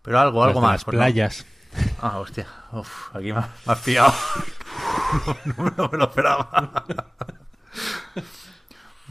Pero algo, algo más. Las pues no. playas. Ah, hostia. Uf, aquí me, ha- me has pillado. No, no me lo esperaba.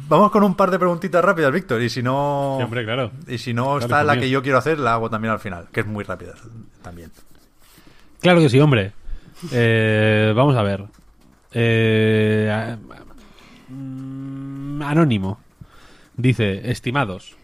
Vamos con un par de preguntitas rápidas, Víctor. Y si no. Sí, hombre, claro. Y si no Claro, está la mío. que yo quiero hacer, la hago también al final, que es muy rápida también. Claro que sí, hombre. Eh, vamos a ver. Eh, mm, anónimo. Dice, estimados.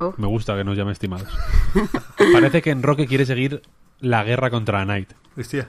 Oh. Me gusta que nos llame estimados. Parece que Enroque quiere seguir la guerra contra Knight. Hostia,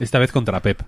Esta vez contra Pep.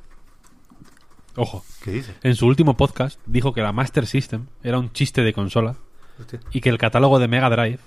Ojo. ¿qué dices? En su último podcast dijo que la Master System era un chiste de consola Hostia. y que el catálogo de Mega Drive,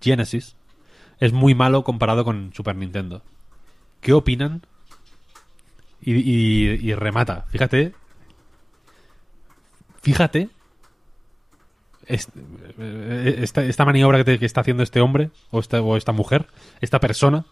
Genesis, es muy malo comparado con Super Nintendo. ¿Qué opinan? Y, y- y remata. Fíjate. Fíjate. Eh, esta, esta maniobra que, te- que está haciendo este hombre o esta, o esta mujer, esta persona,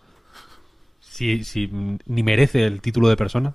si, si ni merece el título de persona,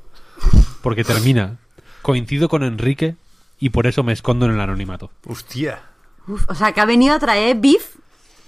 porque termina. Coincido con Enrique y por eso me escondo en el anonimato. Hostia. Uf, o sea, que ha venido a traer beef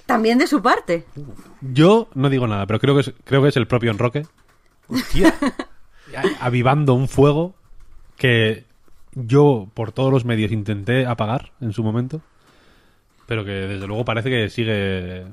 también de su parte. Yo no digo nada, pero creo que es, creo que es el propio Enroque Hostia. avivando un fuego que yo por todos los medios intenté apagar en su momento, pero que desde luego parece que sigue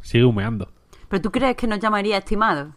sigue humeando ¿Pero tú crees que nos llamaría estimado?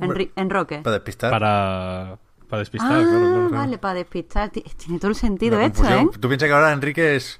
Enri- Enroque. Para despistar. para para despistar. Ah, claro, claro, claro. vale, para despistar. Ti- Tiene todo el sentido esto, ¿eh? Tú piensas que ahora Enrique es.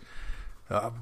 ah,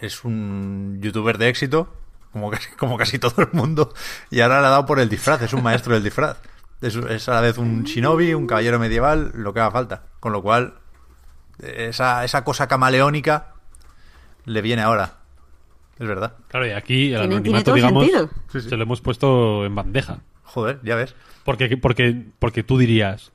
Es un youtuber de éxito, como casi, como casi todo el mundo, y ahora le ha dado por el disfraz, es un maestro del disfraz. Es, es a la vez un shinobi, un caballero medieval, lo que haga falta. Con lo cual, esa, esa cosa camaleónica le viene ahora. Es verdad. Claro, y aquí el Tiene- tiene anonimato, digamos. Sí, sí. se lo hemos puesto en bandeja. Joder, ya ves. Porque, porque, porque tú dirías,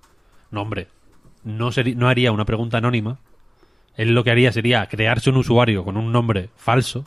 no hombre, no, seri- no haría una pregunta anónima. Él lo que haría sería crearse un usuario con un nombre falso,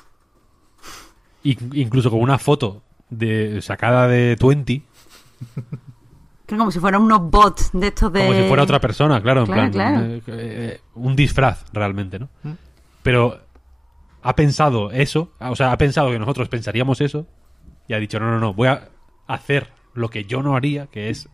y- incluso con una foto de sacada de 20, Que como si fueran unos bots de estos de... como si fuera otra persona, claro, en plan, claro. eh, eh, un disfraz realmente, ¿no? Pero ha pensado eso, o sea, ha pensado que nosotros pensaríamos eso, y ha dicho, no, no, no, voy a hacer lo que yo no haría, que es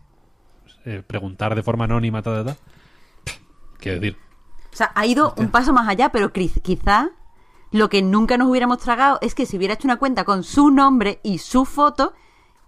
eh, preguntar de forma anónima, ta, ta, ta. Quiero decir, O sea, ha ido un paso más allá, pero quizá lo que nunca nos hubiéramos tragado es que se hubiera hecho una cuenta con su nombre y su foto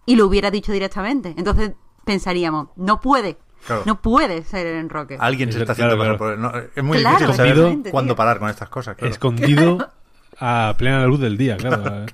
y lo hubiera dicho directamente. Entonces pensaríamos, no puede, Claro. no puede ser el enroque. Alguien se Es- está haciendo claro, pasar por no, Es muy Claro, difícil saber cuándo parar con estas cosas. claro. escondido a plena luz del día, claro.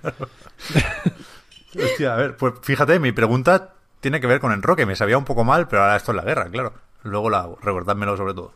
Hostia, a ver, pues fíjate, mi pregunta tiene que ver con Enroque. Me sabía un poco mal, pero ahora esto es la guerra, claro. Luego la hago, recordádmelo sobre todo.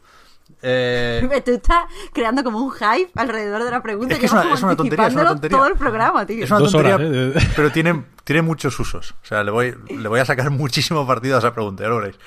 Eh, Tú estás creando como un hype alrededor de la pregunta. Es que es una- es una tontería, es una tontería. todo el programa, tío. es una Dos tontería, horas, ¿eh? pero tiene, tiene muchos usos. O sea, le voy, le voy a sacar muchísimo partido a esa pregunta, ya lo veréis.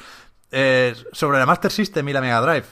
Eh, sobre la Master System y la Mega Drive.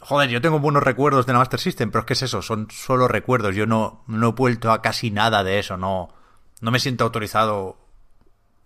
Joder, yo tengo buenos recuerdos de la Master System, pero es que es eso, son solo recuerdos. Yo no, no he vuelto a casi nada de eso, no, no me siento autorizado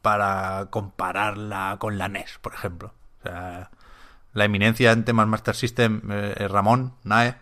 para compararla con la NES, por ejemplo. O sea, la eminencia en temas Master System eh, Ramón, Nae,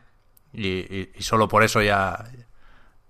y, solo por eso ya,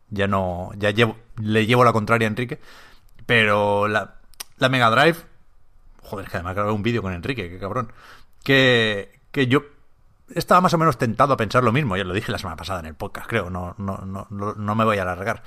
ya no, ya llevo, le llevo la contraria a Enrique. Pero la, la Mega Drive, joder, que además grabé un vídeo con Enrique, qué cabrón, que, que yo estaba más o menos tentado a pensar lo mismo, ya lo dije la semana pasada en el podcast, creo, no, no, no, no, no me voy a alargar.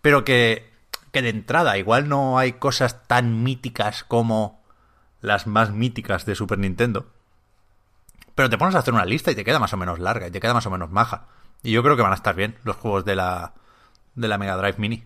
Pero que, que de entrada igual no hay cosas tan míticas como las más míticas de Super Nintendo. Pero te pones a hacer una lista y te queda más o menos larga y te queda más o menos maja. Y yo creo que van a estar bien los juegos de la, de la Mega Drive Mini.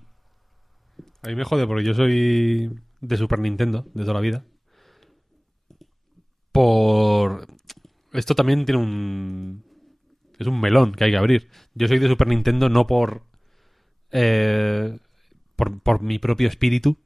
A mí me jode porque yo soy de Super Nintendo de toda la vida. Por... Esto también tiene un... Es un melón que hay que abrir. Yo soy de Super Nintendo no por... eh, por, por mi propio espíritu,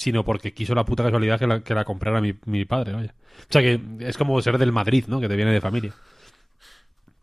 sino porque quiso la puta casualidad que la, que la comprara mi, mi padre, vaya. O sea que es como ser del Madrid, ¿no? Que te viene de familia.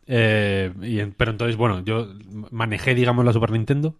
Eh, pero entonces, bueno, yo manejé, digamos, la Super Nintendo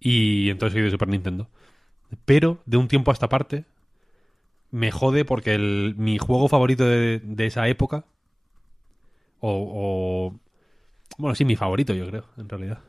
y entonces soy de Super Nintendo. Pero de un tiempo a esta parte me jode porque el- mi juego favorito de, de esa época, o- Bueno, sí, mi favorito, yo creo, en realidad.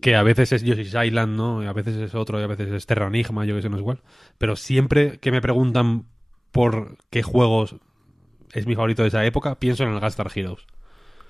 Que a veces es Yoshi's Island, ¿no? Y a veces es otro, y a veces es Terra Enigma, yo que sé, no es igual. Pero siempre que me preguntan por qué juegos es mi favorito de esa época, pienso en el Gunstar Heroes.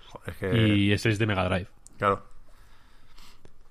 Joder, es que... Y ese es de Mega Drive. Claro.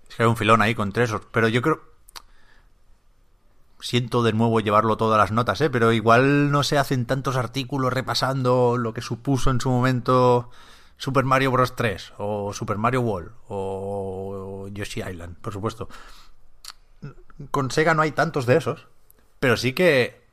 Es que hay un filón ahí con tres. Pero yo creo. Siento de nuevo llevarlo todas las notas, ¿eh? Pero igual no se hacen tantos artículos repasando lo que supuso en su momento Super Mario Bros. 3 o Super Mario World o Yoshi Island, por supuesto. Con Sega no hay tantos de esos, pero sí que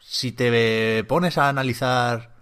si te pones a analizar,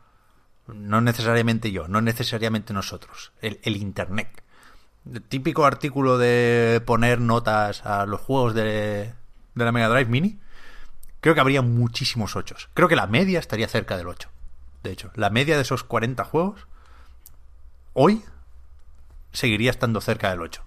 no necesariamente yo, no necesariamente nosotros, el, Internet. Típico artículo de poner notas a los juegos de, de la Mega Drive Mini, creo que habría muchísimos 8. Creo que la media estaría cerca del 8. De hecho, la media de esos 40 juegos hoy seguiría estando cerca del 8.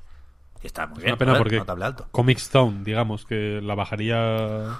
Y está muy Es bien. una pena porque notable alto. Comic Stone, digamos, que la bajaría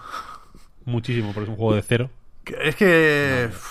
muchísimo porque es un juego de cero. Es que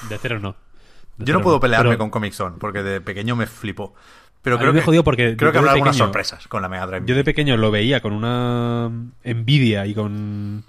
De cero no. De yo no puedo pelearme Pero con Comic Zone porque de pequeño me flipó. Pero A creo me que, porque creo que habrá algunas sorpresas con la Mega Drive. Yo de pequeño lo veía con una envidia y con...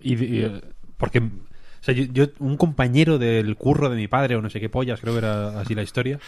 Y, y, porque... O sea, yo, yo- un compañero del curro de mi padre o no sé qué pollas, creo que era así la historia,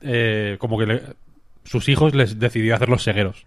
eh, como que le- sus hijos les decidió hacer los segueros.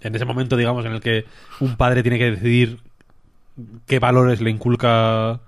En ese momento, digamos, en el que un padre tiene que decidir qué valores le inculca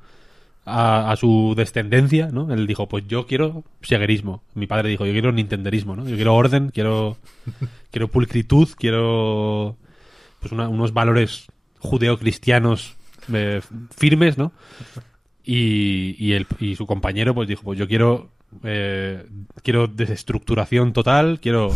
a, a su descendencia, ¿no? Él dijo, pues yo quiero seguerismo. Mi padre dijo, yo quiero nintenderismo, ¿no? Yo quiero orden, quiero, quiero pulcritud, quiero pues una- unos valores judeocristianos eh, firmes, ¿no? Y, y, el- y su compañero pues dijo, pues yo quiero eh, quiero desestructuración total, quiero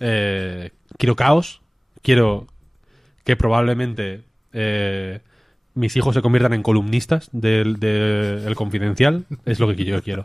eh, quiero caos, quiero que probablemente eh, mis hijos se conviertan en columnistas del de El Confidencial, es lo que yo quiero.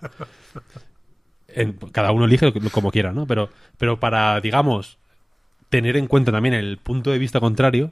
Cada uno elige como quiera, ¿no? Pero, pero para, digamos, tener en cuenta también el punto de vista contrario,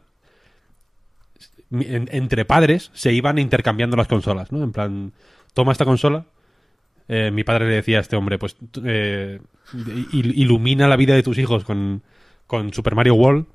entre padres se iban intercambiando las consolas, ¿no? En plan, toma esta consola. Eh, mi padre le decía a este hombre, pues eh, il- ilumina la vida de tus hijos con, con Super Mario World,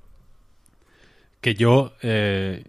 que yo, eh,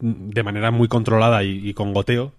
de manera muy controlada y, con goteo,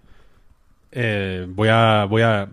voy a voy a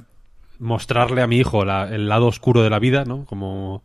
mostrarle a mi hijo el lado oscuro de la vida, ¿no? Como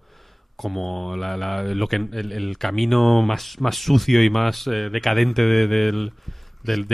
como lo que el, camino más, más sucio y más decadente de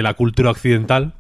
la cultura occidental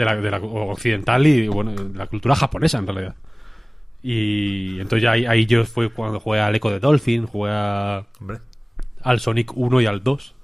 de la, de la occidental y bueno la cultura japonesa en realidad y entonces ya ahí, ahí yo fue cuando jugué al Echo de Dolphin jugué a- Hombre, al Sonic 1 y al 2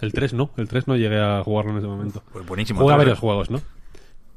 el 3 no el 3 no llegué a jugarlo en ese momento pues buenísimo. Juega Entonces, varios juegos, ¿no?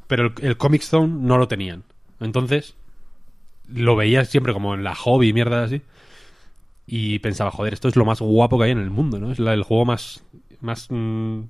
Pero el, el Comic Zone no lo tenían. Entonces, lo veía siempre como en la hobby, mierda así. Y pensaba, joder, esto es lo más guapo que hay en el mundo, ¿no? Es la- el juego más. más. mm,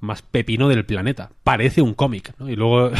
más pepino del planeta. Parece un cómic, ¿no? Y luego.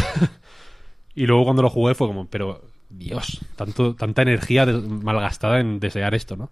y luego cuando lo jugué fue como, pero. Dios, tanto, tanta energía malgastada en desear esto, ¿no?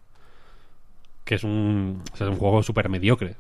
Que es un, o sea, es un juego súper mediocre.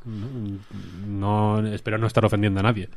¿no? Espero no estar ofendiendo a nadie.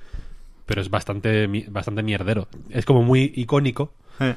Pero es bastante, bastante mierdero. Es como muy icónico, eh,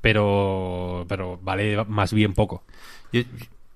pero, pero vale más bien poco. yo-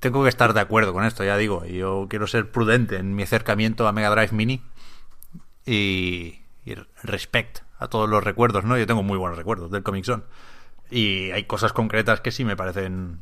tengo que estar de acuerdo con esto, ya digo. y Yo quiero ser prudente en mi acercamiento a Mega Drive Mini y, y respect a todos los recuerdos, ¿no? Yo tengo muy buenos recuerdos del Comic Zone. Y hay cosas concretas que sí me parecen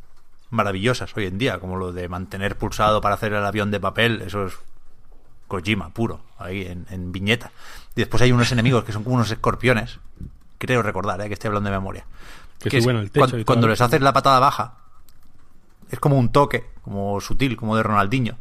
maravillosas hoy en día, como lo de mantener pulsado para hacer el avión de papel, eso es Kojima puro, ahí en, en viñeta. Y después hay unos enemigos que son como unos escorpiones, creo recordar, ¿eh? que estoy hablando de memoria. Que es suben al techo cuando les haces la patada baja, es como un toque, como sutil, como de Ronaldinho,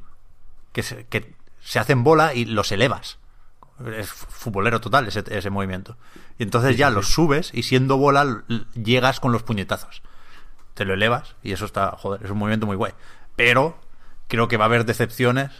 que se, que se hacen bola y los elevas. Es futbolero total ese, ese movimiento. Y entonces ya los subes y siendo bola llegas con los puñetazos. Te lo elevas y eso está, joder, es un movimiento muy guay. Pero creo que va a haber decepciones,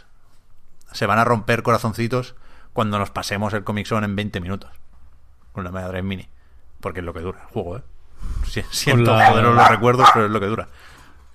se van a romper corazoncitos cuando nos pasemos el Comic Zone en 20 minutos con la Mega Drive Mini. Porque es lo que dura el juego, ¿eh? Si- Siento la- joderos los recuerdos, pero es lo que dura.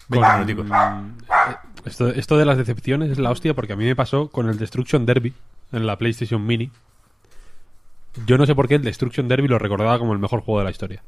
20 Con- minuticos. eh, esto, esto de las decepciones es la hostia porque a mí me pasó con el Destruction Derby en la PlayStation Mini. Yo no sé por qué el Destruction Derby lo recordaba como el mejor juego de la historia.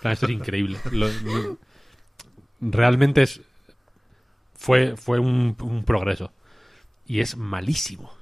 Plan, Esto es increíble. Lo- lo- realmente es fue, fue un, un progreso. Y es malísimo.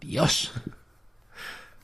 Dios.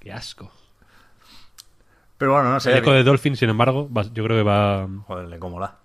Qué asco. Pero bueno, no sé. El eco de Dolphin, sin embargo, va- yo creo que va. Joder, cómo la.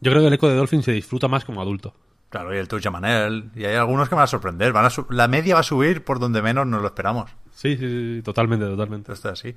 Yo creo que el eco de Dolphin se disfruta más como adulto. Claro, y el Touch Manel. Y hay algunos que van a sorprender. Van a su- la media va a subir por donde menos nos lo esperamos. Sí, sí, sí, totalmente, totalmente. Esto es así.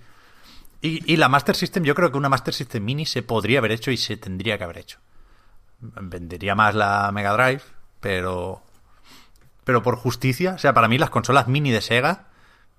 Y, y la Master System, yo creo que una Master System Mini se podría haber hecho y se tendría que haber hecho. Vendería más la Mega Drive, pero. Pero por justicia, o sea, para mí las consolas mini de Sega,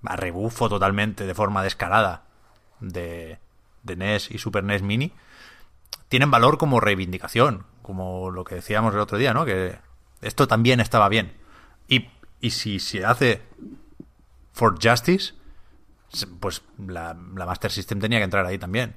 a rebufo totalmente de forma descarada de, de NES y Super NES Mini, tienen valor como reivindicación, como lo que decíamos el otro día, ¿no? Que esto también estaba bien. Y, y si se hace for Justice, pues la, la Master System tenía que entrar ahí también.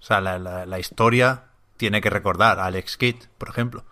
O sea, la, la- la historia tiene que recordar a Alex Kidd, por ejemplo.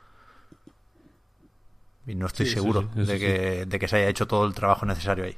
Y no estoy Sí, eso seguro sí, eso de, sí. que, de que se haya hecho todo el trabajo necesario ahí.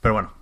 Pero bueno,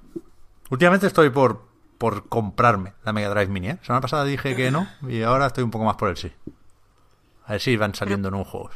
últimamente estoy por, por comprarme la Mega Drive Mini. ¿eh? La semana pasada dije que no y ahora estoy un poco más por el sí. A ver si van saliendo nuevos juegos.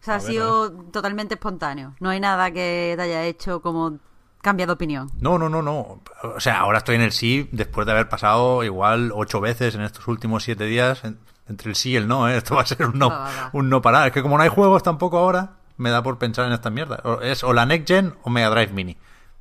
O sea, ha sido totalmente espontáneo. No hay nada que te haya hecho como cambia de opinión. No, no, no, no. O sea, ahora estoy en el sí después de haber pasado igual ocho veces en estos últimos siete días en- entre el sí y el no. ¿eh? Esto va a ser un no, un no parar. Es que como no hay juegos tampoco ahora, me da por pensar en esta mierda. O- Es o la Next Gen o Mega Drive Mini.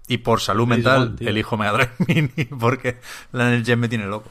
Y por salud mental, tío. elijo Mega Drive Mini porque la Next Gen me tiene loco.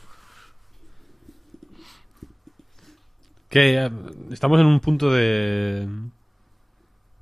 Que eh, estamos en un punto de.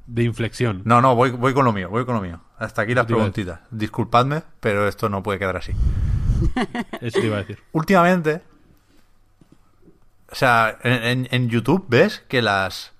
De inflexión. No, no, voy, voy con lo mío, voy con lo mío. Hasta aquí las preguntitas. Disculpadme, pero esto no puede quedar así. Eso te iba a decir. últimamente, o sea, en, en- en YouTube ves que las,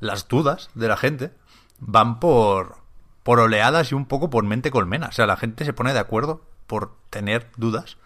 las dudas de la gente van por, por oleadas y un poco por mente colmena. O sea, la gente se pone de acuerdo por tener dudas.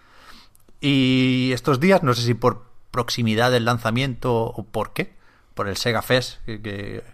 Y estos días, no sé si por proximidad del lanzamiento o por qué, por el Sega Fest que, que-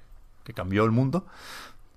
que cambió el mundo,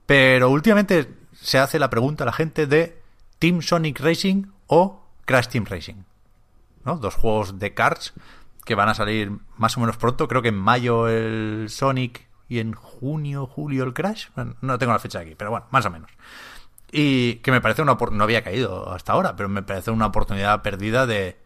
pero últimamente se hace la pregunta a la gente de Team Sonic Racing o Crash Team Racing. ¿no? Dos juegos de karts que van a salir más o menos pronto. Creo que en mayo el Sonic y en junio, julio el Crash. Bueno, No tengo la fecha aquí, pero bueno, más o menos. Y que me parece una opor- no había caído hasta ahora, pero me parece una oportunidad perdida de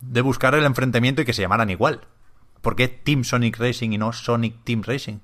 de buscar el enfrentamiento y que se llamaran igual. ¿Por qué Team Sonic Racing y no Sonic Team Racing?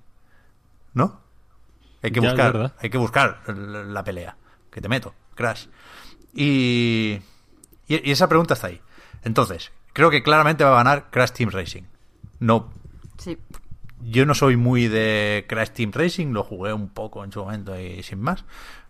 ¿No? Hay que Ya, buscar, hay que buscar la la pelea. Que te meto, Crash. Y, y y esa pregunta está ahí. Entonces, creo que claramente va a ganar Crash Team Racing. No, Sí. yo no soy muy de Crash Team Racing, lo jugué un poco en su momento y sin más.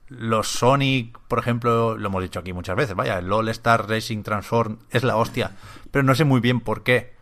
Los Sonic, por ejemplo, lo hemos dicho aquí muchas veces, vaya, el All Star Racing Transform es la hostia, pero no sé muy bien por qué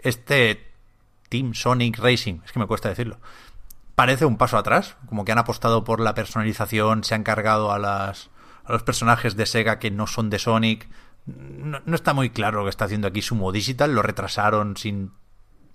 este Team Sonic Racing, es que me cuesta decirlo, parece un paso atrás, como que han apostado por la personalización, se han cargado a las a los personajes de Sega que no son de Sonic. No, está muy claro lo que está haciendo aquí Sumo Digital, lo retrasaron sin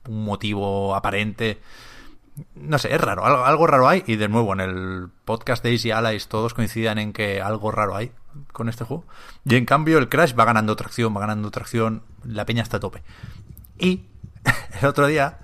un motivo aparente. No sé, es raro, algo, algo raro hay. Y de nuevo, en el podcast de Easy Allies todos coincidan en que algo raro hay con este juego. Y en cambio el Crash va ganando tracción, va ganando tracción, la peña está a tope. Y el otro día,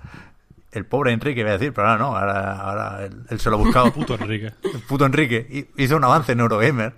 el pobre Enrique, voy a decir, pero ahora no, ahora, ahora él, él se lo ha buscado. Puto Enrique. El puto Enrique hi- hizo un avance en Eurogamer,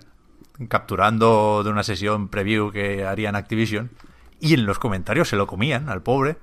capturando de una sesión preview que haría en Activision, y en los comentarios se lo comían al pobre,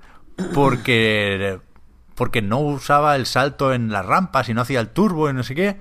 porque, porque no usaba el salto en las rampas y no hacía el turbo y no sé qué.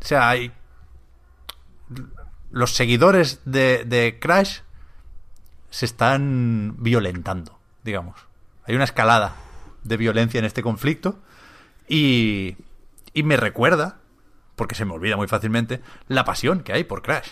O sea, hay... los seguidores de, de Crash se están violentando, digamos. Hay una escalada de violencia en este conflicto y, y me recuerda, porque se me olvida muy fácilmente, la pasión que hay por Crash.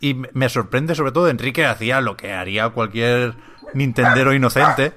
Y me- sorprende sobre todo Enrique hacía lo que haría cualquier Nintendero inocente.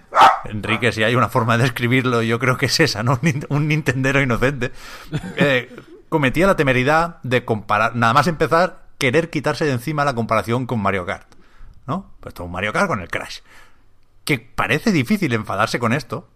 Enrique, si hay una forma de describirlo, yo creo que es esa, ¿no? Un Nintendero inocente. Eh, cometía la temeridad de comparar, nada más empezar, querer quitarse de encima la comparación con Mario Kart. ¿No? Pues todo un Mario Kart con el Crash. Que parece difícil enfadarse con esto,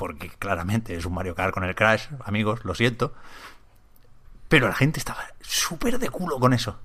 porque claramente es un Mario Kart con el Crash, amigos, lo siento. Pero la gente estaba súper de culo con eso.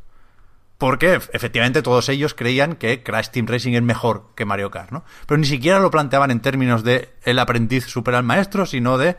Porque ef- efectivamente todos ellos creían que Crash Team Racing es mejor que Mario Kart, ¿no? Pero ni siquiera lo planteaban en términos de el aprendiz supera al maestro, sino de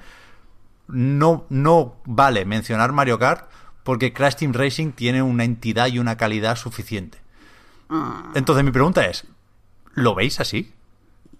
no, no vale mencionar Mario Kart porque Crash Team Racing tiene una entidad y una calidad suficiente. Entonces mi pregunta es, ¿lo veis así?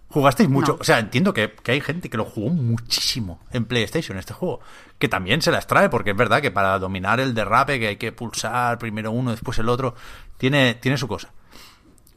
¿Jugasteis mucho? No. O sea, entiendo que, que hay gente que lo jugó muchísimo en PlayStation, este juego. Que también se las trae, porque es verdad que para dominar el derrape, que hay que pulsar primero uno, después el otro, tiene, tiene su cosa.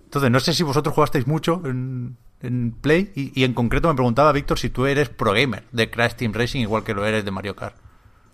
Entonces, no sé si vosotros jugasteis mucho en, en Play y, y en concreto me preguntaba Víctor si tú eres pro gamer de Crash Team Racing igual que lo eres de Mario Kart.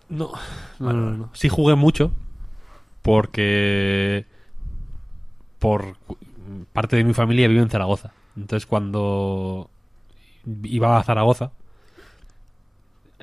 No, no, no, no. Sí jugué mucho porque por parte de mi familia vive en Zaragoza. Entonces cuando iba a Zaragoza,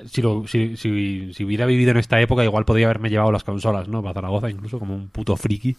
si, lo- si, si- si hubiera vivido en esta época, igual podría haberme llevado las consolas, ¿no? Para Zaragoza, incluso como un puto friki.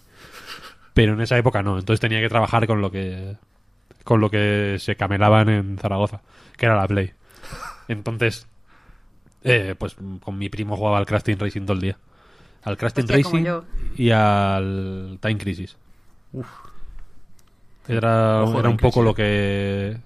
Pero en esa época no. Entonces tenía que trabajar con lo que con lo que se camelaban en Zaragoza, que era la Play. Entonces, eh, pues con mi primo jugaba al Crash Team Racing todo el día. Al Crash Team Hostia, Racing y al Time Crisis. Era, Ojo, era un poco lo que...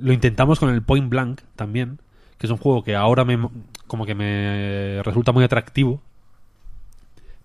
Lo intentamos con el Point Blank también, que es un juego que ahora me, como que me resulta muy atractivo,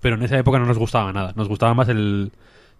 pero en esa época no nos gustaba nada. Nos gustaba más el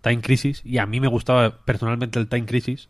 Time Crisis y a mí me gustaba personalmente el Time Crisis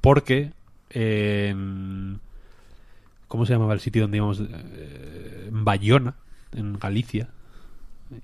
porque en... ¿Cómo se llamaba el sitio donde íbamos? Eh, En Bayona, en Galicia.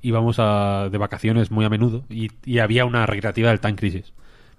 Íbamos a, de vacaciones muy a menudo y, y había una recreativa del Time Crisis.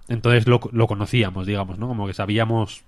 Entonces lo, lo conocíamos, digamos, ¿no? Como que sabíamos,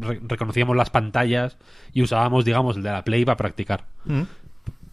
re- reconocíamos las pantallas y usábamos, digamos, el de la Play para practicar.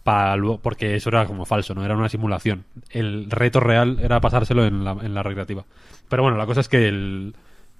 Pa luego- porque eso era como falso, ¿no? Era una simulación. El reto real era pasárselo en la, en la recreativa. Pero bueno, la cosa es que el,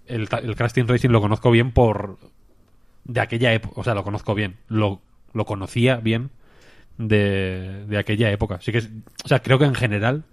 el, el Crash Team Racing lo conozco bien por... De aquella época, o sea, lo conozco bien. Lo, lo conocía bien de, de aquella época. Así que, es- o sea, creo que en general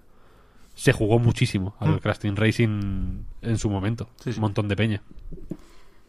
se jugó muchísimo al Crash Team Racing en su momento. Sí, sí. Un montón de peña.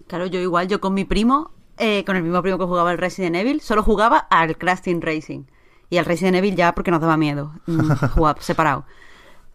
Claro, yo igual, yo con mi primo, eh, con el mismo primo que jugaba al Resident Evil, solo jugaba al Crash Team Racing. Y al Resident Evil ya porque nos daba miedo mm, jugar separado.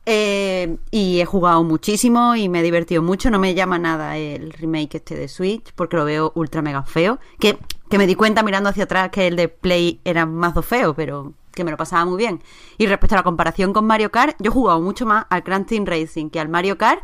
Eh, y he jugado muchísimo y me he divertido mucho. No me llama nada el remake este de Switch porque lo veo ultra mega feo. Que, que me di cuenta mirando hacia atrás que el de Play era mazo feo, pero que me lo pasaba muy bien. Y respecto a la comparación con Mario Kart, yo he jugado mucho más al Crash Team Racing que al Mario Kart.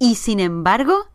Y sin embargo,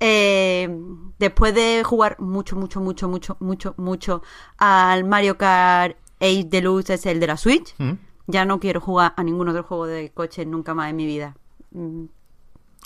eh, después de jugar mucho, mucho, mucho, mucho, mucho, mucho al Mario Kart 8 Deluxe, es el de la Switch, ¿Mm? ya no quiero jugar a ningún otro juego de coche nunca más en mi vida. Mm,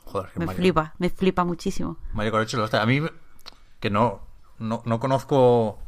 Joder, Me Mario, flipa, me flipa muchísimo. Mario Kart 8 lo está. A mí, que no, no, no conozco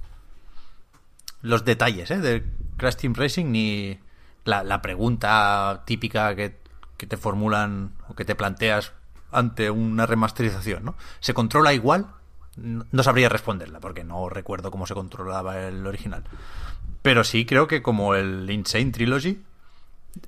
los detalles ¿eh? de Crash Team Racing ni la, la pregunta típica que, que te formulan o que te planteas ante una remasterización, ¿no? ¿Se controla igual? No sabría responderla porque no recuerdo cómo se controlaba el original. Pero sí creo que como el Insane Trilogy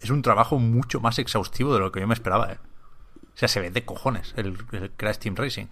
es un trabajo mucho más exhaustivo de lo que yo me esperaba, ¿eh? O sea, se ve de cojones el, el Crash Team Racing.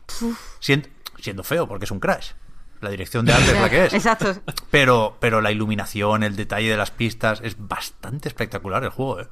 Siendo, siendo feo, porque es un Crash. La dirección de arte es la que es. Exacto. Pero, pero la iluminación, el detalle de las pistas, es bastante espectacular el juego, ¿eh?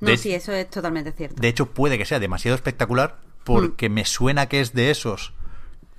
No, De- sí, eso es totalmente cierto. De hecho, puede que sea demasiado espectacular porque me suena que es de esos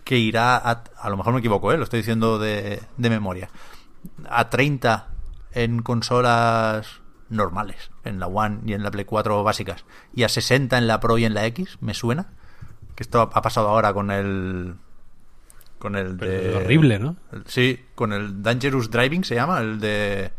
que irá a... A lo mejor me equivoco, ¿eh? Lo estoy diciendo de, de memoria. A 30 en consolas normales, en la One y en la Play 4 básicas, y a 60 en la Pro y en la X, me suena. Que esto ha pasado ahora con el... Con el Pero de... horrible, ¿no? el- Sí, con el Dangerous Driving se llama, el de...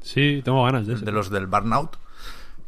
Sí, tengo ganas de eso. de los del Burnout.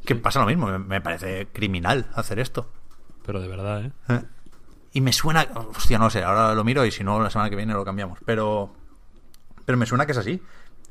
Que pasa lo mismo, me, me parece criminal hacer esto. Pero de verdad, ¿eh? Eh. Y me suena. Hostia, no sé, ahora lo miro y si no, la semana que viene lo cambiamos. Pero. Pero me suena que es así.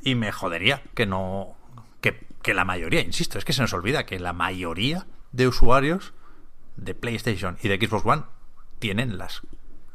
Y me jodería que no. Que, que la mayoría, insisto, es que se nos olvida que la mayoría de usuarios de PlayStation y de Xbox One tienen las,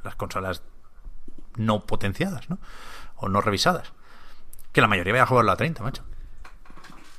las consolas no potenciadas, ¿no? O no revisadas. Que la mayoría vaya a jugarlo a 30, macho.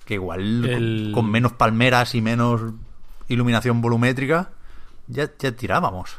Que igual El- con, con menos palmeras y menos iluminación volumétrica ya, ya tirábamos.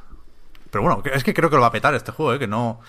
Pero bueno, es que creo que lo va a petar este juego, ¿eh? que no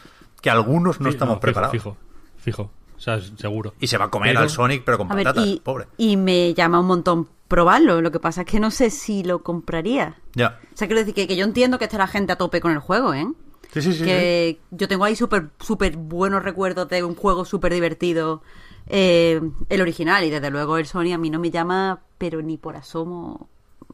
que algunos no Sí, estamos fijo, preparados. Fijo, fijo. O sea, seguro. Y se va a comer Pero- al Sonic, pero con A ver, patatas, y, pobre. y me llama un montón probarlo. Lo que pasa es que no sé si lo compraría. Ya. O sea, quiero decir que, que yo entiendo que está la gente a tope con el juego, ¿eh? Sí, sí, sí. sí. que yo tengo ahí súper súper buenos recuerdos de un juego súper divertido, eh, el original, y desde luego el Sony a mí no me llama, pero ni por asomo.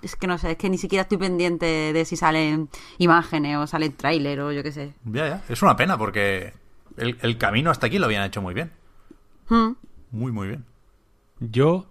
Es que no sé, es que ni siquiera estoy pendiente de si salen imágenes o salen tráiler o yo qué sé. Ya, ya. Es una pena porque el, el camino hasta aquí lo habían hecho muy bien. Hmm. Muy, muy bien. Yo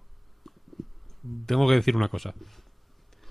tengo que decir una cosa.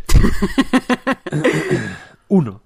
Uno.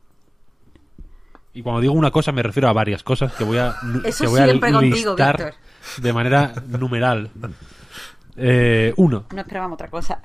Y cuando digo una cosa me refiero a varias cosas que voy a, Eso que voy a contigo, listar de manera numeral. Eh, uno. No esperábamos otra cosa.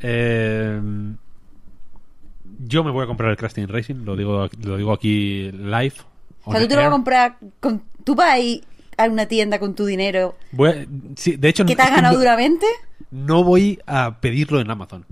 Eh, yo me voy a comprar el Crash Team Racing, lo digo, lo digo aquí live. O sea, tú te lo vas a comprar. Con... Tú vas a ir a una tienda con tu dinero Voy a- sí, de hecho, que te has ganado no, duramente. no voy a pedirlo en Amazon.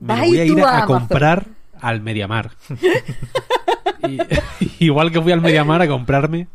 Me voy a ir a a, comprar al Mediamar. Y- igual que fui al Mediamar a comprarme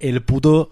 el puto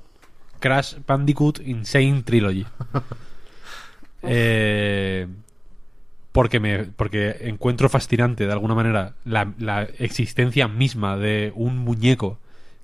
Crash Bandicoot Insane Trilogy. Eh, porque me porque encuentro fascinante de alguna manera la, la existencia misma de un muñeco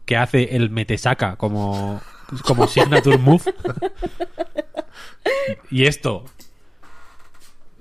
que hace el metesaca como como signature move y esto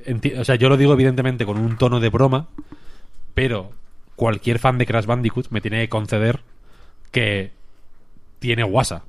enti- o sea yo lo digo evidentemente con un tono de broma pero cualquier fan de Crash Bandicoot me tiene que conceder que tiene guasa.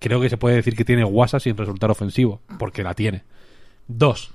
Creo que se puede decir que tiene guasa sin resultar ofensivo porque la tiene. Dos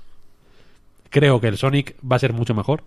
creo que el Sonic va a ser mucho mejor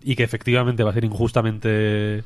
y que efectivamente va a ser injustamente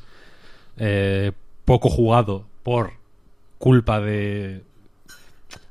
eh, poco jugado por culpa de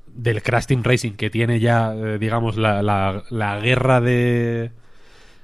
del Crash Team Racing que tiene ya eh, digamos la, la, guerra de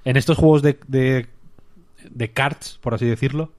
en estos juegos de de karts por así decirlo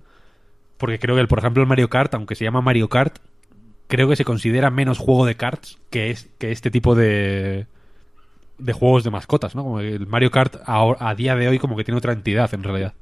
porque creo que el, por ejemplo el Mario Kart aunque se llama Mario Kart creo que se considera menos juego de karts que es que este tipo de de juegos de mascotas, ¿no? Como el Mario Kart a, a día de hoy como que tiene otra entidad en realidad.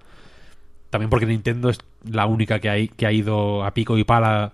También porque Nintendo es la única que, hay, que ha ido a pico y pala,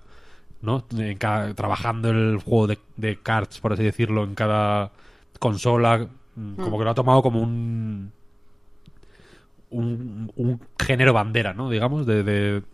¿no? En cada- trabajando el juego de, de karts, por así decirlo, en cada consola. mm, Como que lo ha tomado como un un, género bandera, ¿no? Digamos, de,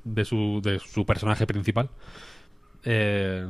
de, su, de su personaje principal. Eh,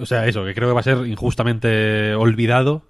o sea, eso, que creo que va a ser injustamente olvidado.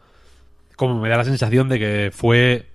Como me da la sensación de que fue.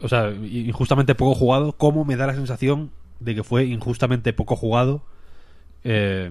O sea, injustamente poco jugado. Como me da la sensación de que fue injustamente poco jugado. eh,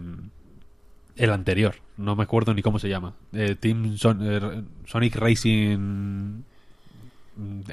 el anterior. No me acuerdo ni cómo se llama. Eh, Team eh, Sonic Racing.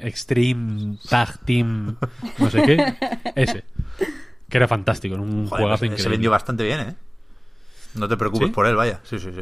Extreme Tag Team. No sé qué. Ese. Que era fantástico. Un Joder, juegazo pues, increíble. se vendió bastante bien, ¿eh? No te preocupes ¿Sí? por él, vaya. Sí, sí, sí.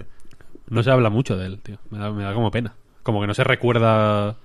No se habla mucho de él, tío. Me da, me da como pena. Como que no se recuerda.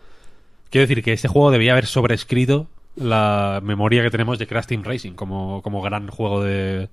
Quiero decir que este juego debía haber sobrescrito la memoria que tenemos de Crash Team Racing como, como gran juego de,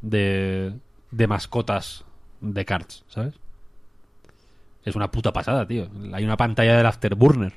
de. de mascotas de karts, ¿sabes? Es una puta pasada, tío. Hay una pantalla del Afterburner.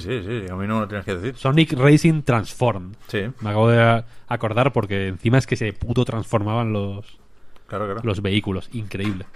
Sí, sí, sí. A mí no me lo tienes que decir. Sonic Racing Transformed. Sí, Me acabo de acordar porque encima es que se puto transformaban los, claro, claro. los vehículos. Increíble.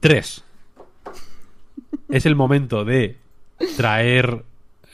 Tres. Es el momento de traer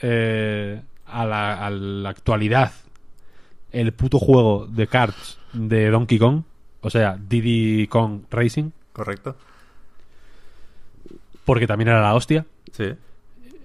eh, a, la, a la actualidad el puto juego de karts de Donkey Kong. O sea, Diddy Kong Racing. Correcto. Porque también era la hostia. Sí.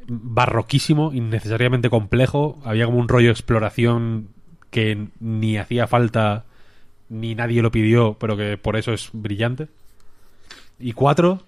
Barroquísimo, innecesariamente complejo. Había como un rollo de exploración que ni hacía falta ni nadie lo pidió, pero que por eso es brillante. Y cuatro,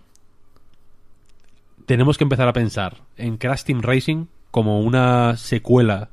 tenemos que empezar a pensar en Crash Team Racing como una secuela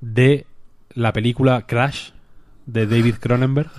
de la película Crash de David Cronenberg,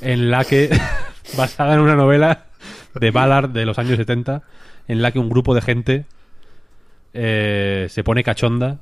en la que, basada en una novela de Ballard de los años 70, en la que un grupo de gente eh, se pone cachonda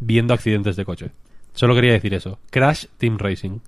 viendo accidentes de coche. Solo quería decir eso. Crash Team Racing.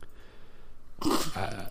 Ah,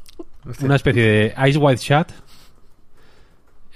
una especie de Ice White Shot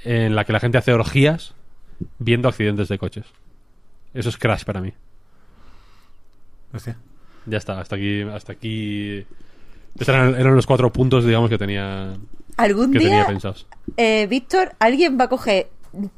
en la que la gente hace orgías viendo accidentes de coches. Eso es Crash para mí. Hostia. Ya está, hasta aquí, hasta aquí. Estos eran, eran los cuatro puntos, digamos, que tenía, Algún que tenía día, pensados. eh, Víctor, alguien va a coger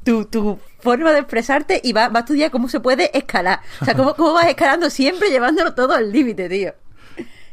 tu, tu forma de expresarte y va, va a estudiar cómo se puede escalar. O sea, cómo, cómo vas escalando siempre llevándolo todo al límite, tío.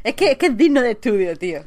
Es que, es que es digno de estudio, tío.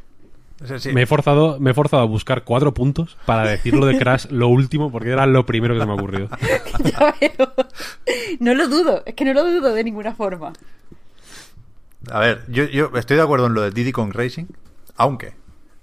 Sí, sí. Me he forzado, me he forzado a buscar cuatro puntos para decirlo de Crash lo último, porque era lo primero que se me ha ocurrido. No lo dudo, es que no lo dudo de ninguna forma. A ver, yo, yo estoy de acuerdo en lo de Diddy Kong Racing, aunque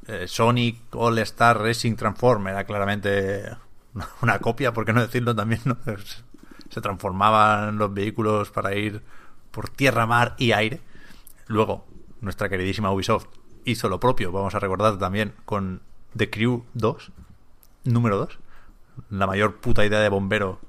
eh, Sonic All Star Racing Transform era claramente una, copia, ¿por qué no decirlo también? se transformaban los vehículos para ir por tierra, mar y aire. Luego, nuestra queridísima Ubisoft hizo lo propio, vamos a recordar también, con The Crew 2, número 2, la mayor puta idea de bombero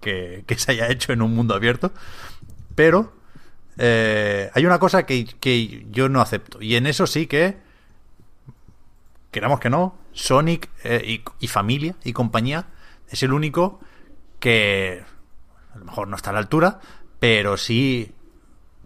que, que se haya hecho en un mundo abierto. Pero eh, hay una cosa que, que yo no acepto, y en eso sí que, queramos que no, Sonic eh, y familia y compañía es el único que a lo mejor no está a la altura, pero sí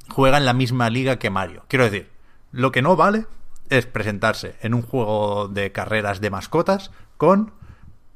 juega en la misma liga que Mario. Quiero decir, lo que no vale es presentarse en un juego de carreras de mascotas con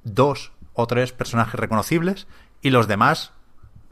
dos o tres personajes reconocibles y los demás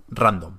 random.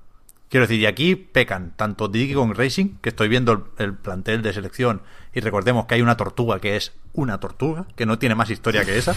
Quiero decir, y aquí pecan tanto Diddy Racing, que estoy viendo el, plantel de selección, y recordemos que hay una tortuga que es una tortuga, que no tiene más historia que esa.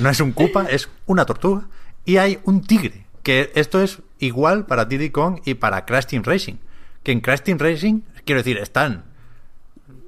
No, es un Koopa, es una tortuga. Y hay un tigre, que esto es igual para Diddy Kong y para Crash Team Racing. Que en Crash Team Racing, quiero decir, están.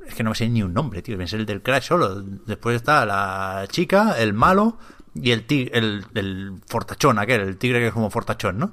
Es que no me sé ni un nombre, tío. Me sé el del Crash solo. Después está la chica, el malo y el, tigre, el, el fortachón, aquel, el tigre que es como fortachón, ¿no?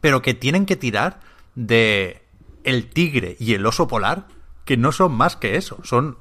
Pero que tienen que tirar de el tigre y el oso polar, que no son más que eso. Son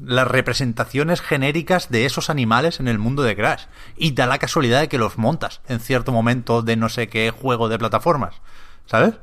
las representaciones genéricas de esos animales en el mundo de Crash. Y da la casualidad de que los montas en cierto momento de no sé qué juego de plataformas. ¿Sabes?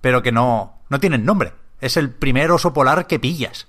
Pero que no, no tienen nombre. Es el primer oso polar que pillas.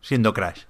Siendo Crash.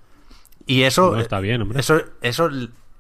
Y eso. No está bien, hombre. Eso, eso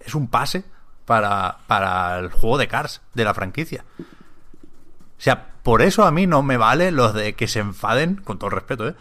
es un pase para, para el juego de Cars de la franquicia. O sea, por eso a mí no me vale los de que se enfaden, con todo respeto, ¿eh?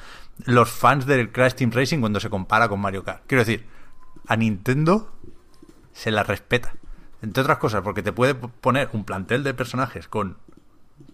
Los fans del Crash Team Racing cuando se compara con Mario Kart. Quiero decir, a Nintendo se la respeta. Entre otras cosas, porque te puede poner un plantel de personajes con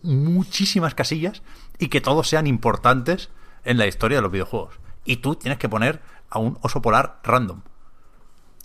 muchísimas casillas y que todos sean importantes en la historia de los videojuegos. Y tú tienes que poner a un oso polar random.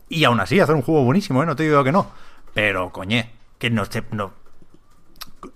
Y aún así hacer un juego buenísimo, ¿eh? no te digo que no. Pero, coñé, que no te... No.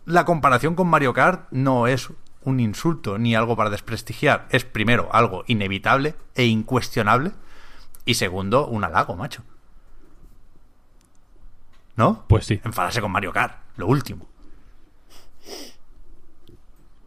La comparación con Mario Kart no es un insulto ni algo para desprestigiar. Es primero algo inevitable e incuestionable. Y segundo, un halago, macho. ¿No? Pues sí. Enfadarse con Mario Kart, lo último.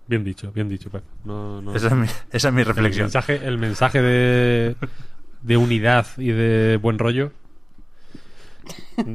Bien dicho, bien dicho, Pep. No, no. Esa, es mi, esa es mi El reflexión. mensaje, el mensaje de, de unidad y de buen rollo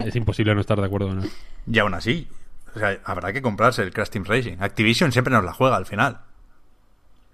es imposible no estar de acuerdo con él. Y aún así, o sea, habrá que comprarse el Crash Team Racing. Activision siempre nos la juega al final.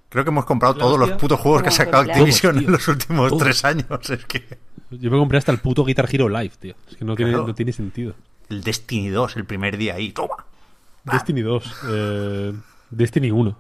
Creo que hemos comprado todos los putos juegos que ha sacado Activision Todos, en los últimos Todos. tres años. Es que Yo me compré hasta el puto Guitar Hero Live, tío. Es que no tiene, no tiene sentido. el Destiny 2, el primer día ahí, toma. Destiny 2, eh, Destiny 1,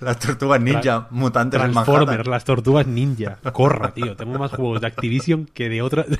Las tortugas ninja mutantes en Transformers, las tortugas ninja. Corra, tío. Tengo más juegos de Activision que de otra.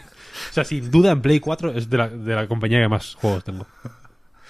O sea, sin duda en Play 4 es de la, de la compañía que más juegos tengo.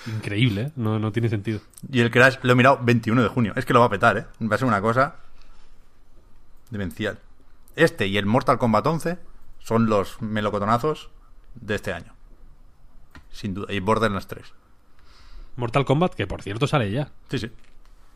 Increíble, ¿eh? No, no tiene sentido. Y el Crash lo he mirado 21 de junio. Es que lo va a petar, ¿eh? Va a ser una cosa demencial. Este y el Mortal Kombat 11 son los melocotonazos de este año. Sin duda. Y Borderlands 3. Mortal Kombat, que por cierto sale ya. Sí, sí.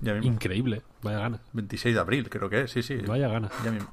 Ya mismo. Increíble. Vaya gana. 26 de abril, creo que es. Sí, sí. Vaya gana. Ya mismo.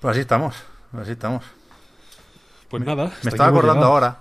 Pues así estamos. Así estamos. Pues nada. Me estaba acordando llegado. ahora,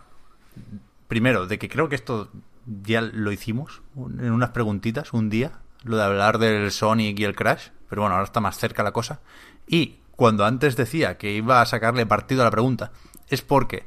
primero, de que creo que esto ya lo hicimos en unas preguntitas un día, lo de hablar del Sonic y el Crash, pero bueno, ahora está más cerca la cosa. Y cuando antes decía que iba a sacarle partido a la pregunta, es porque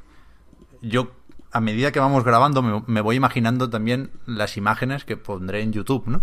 yo, a medida que vamos grabando, me, me voy imaginando también las imágenes que pondré en YouTube, ¿no?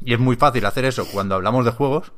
Y es muy fácil hacer eso cuando hablamos de juegos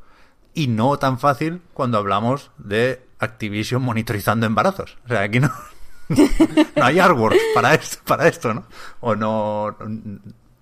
y no tan fácil cuando hablamos de Activision monitorizando embarazos. O sea, aquí no, no hay artworks para esto, para esto, ¿no? O no,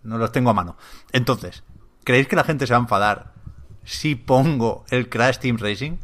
no los tengo a mano. Entonces, ¿creéis que la gente se va a enfadar si pongo el Crash Team Racing?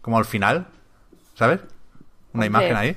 Como al final, ¿sabes? Una Hombre. imagen ahí.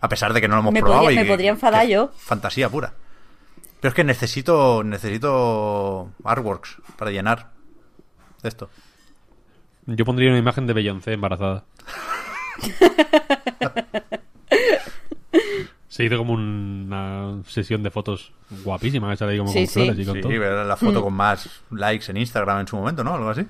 A pesar de que no lo hemos Me probado. podría- y me que- podría enfadar yo. Fantasía pura. Pero es que necesito, necesito artworks para llenar esto. Yo pondría una imagen de Beyoncé embarazada. Se hizo como una sesión de fotos guapísima que sale ahí como Sí, con sí. flores y con Sí, todo. era la foto con más likes en Instagram en su momento, ¿no? Algo así.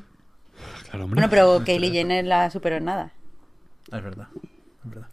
Claro, hombre. Bueno, pero Kylie Jenner la superó en nada. Es verdad. Es verdad.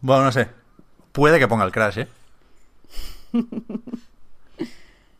Bueno, no sé. puede que ponga el Crash, ¿eh?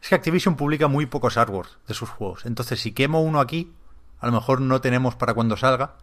Es que Activision publica muy pocos artworks de sus juegos. Entonces, si quemo uno aquí, a lo mejor no tenemos para cuando salga.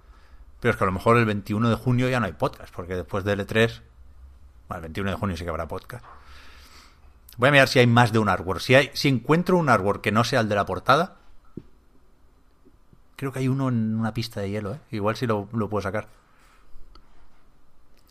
Pero es que a lo mejor el 21 de junio ya no hay podcast, porque después del E3. Bueno, el 21 de junio sí que habrá podcast. Voy a mirar si hay más de un artwork. Si, hay, si encuentro un artwork que no sea el de la portada. Creo que hay uno en una pista de hielo, ¿eh? Igual si lo, lo puedo sacar.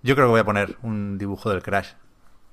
Yo creo que voy a poner un dibujo del Crash.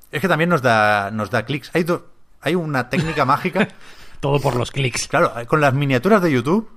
Es que también nos da, nos da clics. Hay, do- hay una técnica mágica. Todo por los clics. Claro, con las miniaturas de YouTube.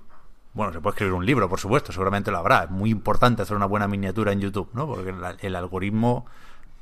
Bueno, se puede escribir un libro, por supuesto, seguramente lo habrá. Es muy importante hacer una buena miniatura en YouTube, ¿no? Porque el algoritmo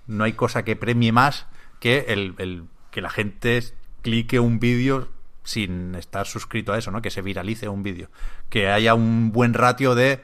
no hay cosa que premie más que el, el- que la gente clique un vídeo sin estar suscrito a eso, ¿no? Que se viralice un vídeo. Que haya un buen ratio de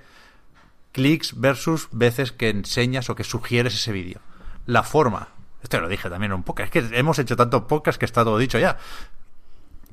clics versus veces que enseñas o que sugieres ese vídeo. La forma, esto lo dije también en un podcast, es que hemos hecho tantos podcasts que está todo dicho ya.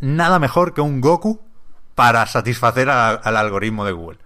Nada mejor que un Goku para satisfacer a- al algoritmo de Google.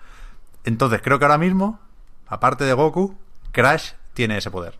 Entonces creo que ahora mismo, aparte de Goku, Crash tiene ese poder.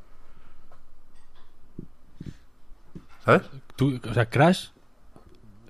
¿Sabes? Tú- o sea, Crash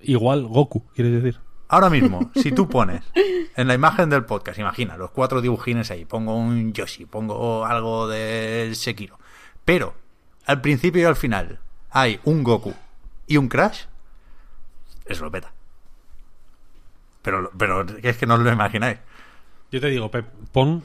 igual Goku, quieres decir. Ahora mismo, si tú pones en la imagen del podcast, imagina, los cuatro dibujines ahí, pongo un Yoshi, pongo algo de Sekiro, pero al principio y al final hay un Goku y un Crash, eso lo peta. Pero, pero es que no os lo imagináis. Yo te digo, Pep, pon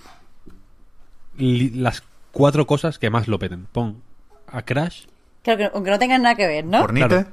las cuatro cosas que más lo peten. Pon a Crash, Claro que aunque no tengan nada que ver, ¿no? Fornite, Claro.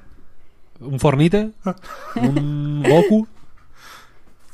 un Fornite, un Goku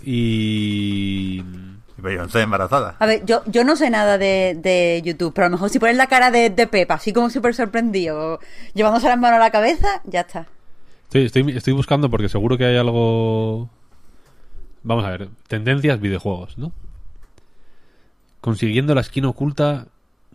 y... y Beyoncé embarazada. A ver, yo, yo no sé nada de, de YouTube, pero a lo mejor si pones la cara de, de Pepa, así como súper sorprendido, llevándose las manos a la cabeza, ya está. Estoy, estoy, estoy buscando porque seguro que hay algo... Vamos a ver, tendencias videojuegos, ¿no? Consiguiendo la esquina oculta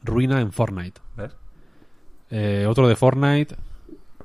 ruina en Fortnite. ¿Ves? Eh, otro de Fortnite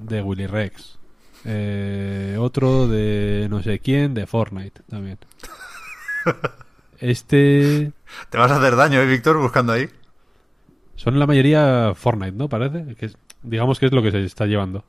de Willy Rex. Eh, otro de no sé quién de Fortnite también. Este Te vas a hacer daño, ¿eh, Víctor, buscando ahí? son la mayoría Fortnite, ¿no? Parece que es- digamos que es lo que se está llevando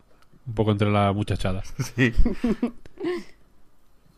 un poco entre la muchachada. Sí.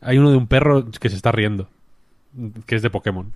Hay uno de un perro que se está riendo, que es de Pokémon.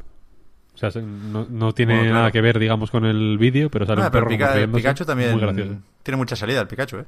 O sea, se- no, no tiene Bueno, claro. nada que ver, digamos, con el vídeo, pero sale Ah, un pero perro Pica-. Pikachu también Muy gracioso. tiene mucha salida, el Pikachu, ¿eh?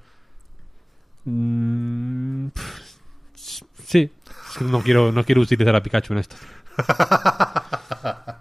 Mm, sí, Es que no quiero, no quiero utilizar a Pikachu en esto.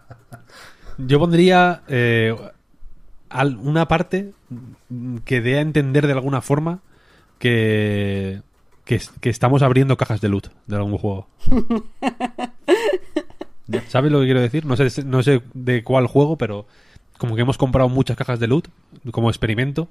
Yo pondría eh, una parte que dé a entender de alguna forma que, que, es- que estamos abriendo cajas de loot de algún juego. ¿Sabes lo que quiero decir? No sé, no sé de cuál juego, pero como que hemos comprado muchas cajas de loot como experimento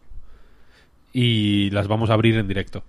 y las vamos a abrir en directo.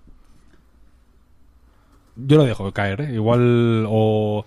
Yo lo dejo caer, ¿eh? Igual o...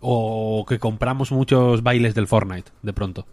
O que compramos muchos bailes del Fortnite, de pronto.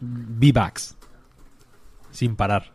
V-Bucks. Sin parar.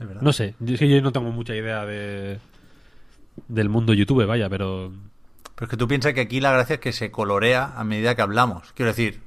Es verdad. No sé, yo- es que yo no tengo mucha idea de... Del mundo YouTube, vaya, pero... Pero es que tú piensas que aquí la gracia es que se colorea a medida que hablamos. Quiero decir,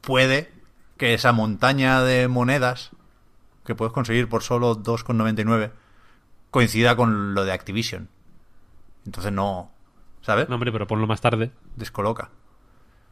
puede que esa montaña de monedas que puedes conseguir por solo 2,99 coincida con lo de Activision. Entonces no, ¿sabes? No, hombre, pero ponlo más tarde. Descoloca.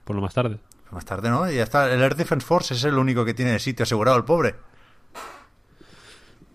Ponlo más tarde. Más tarde, ¿no? Y ya está. El Air Defense Force es el único que tiene el sitio asegurado, el pobre.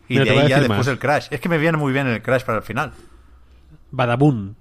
Y Mira, de ahí ya después más. el Crash. Es que me viene muy bien el Crash para el final. Badaboom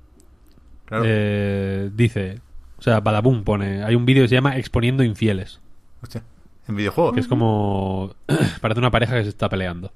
Claro. eh, dice... O sea, Badaboom pone... Hay un vídeo que se llama Exponiendo Infieles. Hostia, en videojuegos. Que es como... parece una pareja que se está peleando.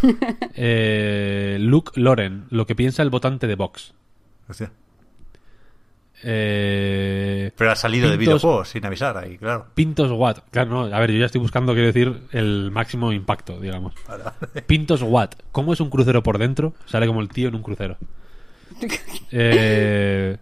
Eh, Luke Loren, lo que piensa el votante de Vox. Hostia. Eh, Pero ha salido de Pintos- videojuegos sin avisar ahí, claro. Pintos Watt. Claro, no, a ver, yo ya estoy buscando, quiero decir, el máximo impacto, digamos. Pintos Watt. ¿Cómo es un crucero por dentro? Sale como el tío en un crucero. Eh,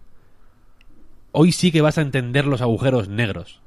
hoy sí que vas a entender los agujeros negros.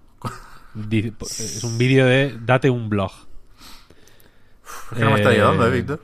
Es un vídeo de Date un blog. Es que no me está Eh, ayudando, ¿eh, Víctor?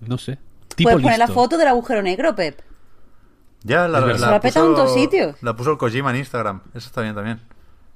No sé. Tipo Puedes poner la foto del agujero negro, Pep. Ya la, es verdad. Se lo ha petado en puso- todos sitios. La puso el Kojima en Instagram. Eso está bien también.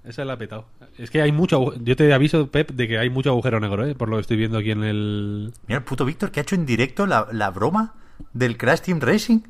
Esa la ha petado. Es que hay mucho. Yo te aviso, Pep, de que hay mucho agujero negro, ¿eh? Por lo que estoy viendo aquí en el. Mira el puto Víctor que ha hecho en directo la, la broma del Crash Team Racing.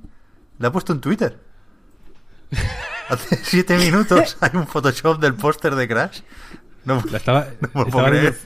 La ha puesto en Twitter. Hace siete minutos hay un Photoshop del póster de Crash. No, La estaba, No me lo estaba, puedo haciendo,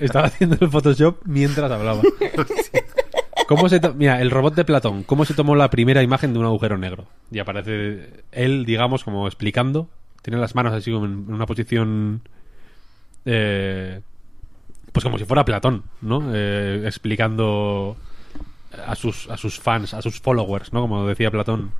estaba haciendo el Photoshop mientras hablaba. ¿Cómo se Mira, el robot de Platón, ¿cómo se tomó la primera imagen de un agujero negro? Y aparece él, digamos, como explicando. Tiene las manos así en una posición. eh, pues como si fuera Platón, ¿no? Eh, explicando a sus, a sus fans, a sus followers, ¿no? Como decía Platón,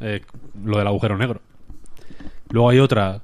eh, lo del agujero negro. Luego hay otra.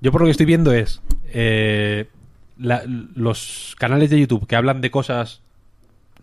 Yo por lo que estoy viendo es eh, los canales de YouTube que hablan de cosas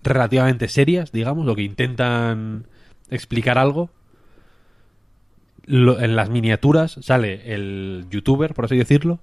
relativamente serias, digamos, o que intentan explicar algo. Lo- en las miniaturas sale el youtuber, por así decirlo,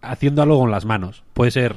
haciendo algo con las manos. Puede ser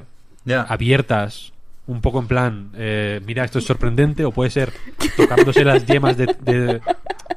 abiertas, un poco en plan, eh, mira, esto es sorprendente, o puede ser tocándose las yemas de, de-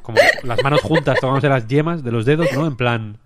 como las manos juntas, tocándose las yemas de los dedos, ¿no? En plan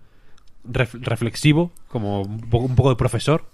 ref- reflexivo, como un poco, un poco de profesor.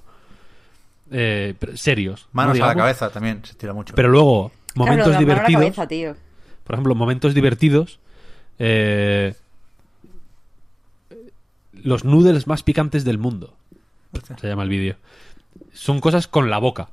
Eh, serios. ¿no? Manos a la cabeza también se tira mucho. Pero luego, momentos Claro, la mano a la divertidos. cabeza, tío. Por ejemplo, momentos divertidos. eh, los noodles más picantes del mundo. Se llama el vídeo. Son cosas con la boca.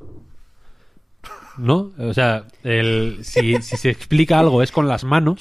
¿No? O sea, el- si, si se explica algo es con las manos.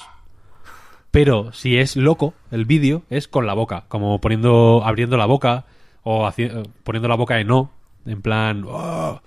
Pero si es loco, el vídeo es con la boca. Como poniendo, abriendo la boca. O haci- poniendo la boca en O. En plan. "Oh",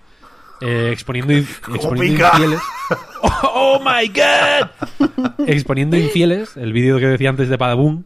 eh, exponiendo, exponiendo infieles. ¡Oh, my god! Exponiendo infieles, el vídeo que decía antes de Padaboom,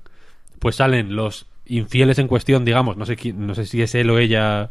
pues salen los infieles en cuestión, digamos, no sé, quién- no sé si es él o ella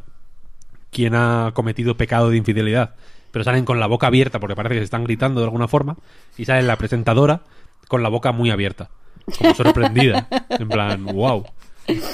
quien ha cometido pecado de infidelidad, pero salen con la boca abierta porque parece que se están gritando de alguna forma, y sale la presentadora con la boca muy abierta, como sorprendida, en plan, wow,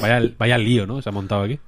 vaya, vaya lío, ¿no? Se ha montado aquí.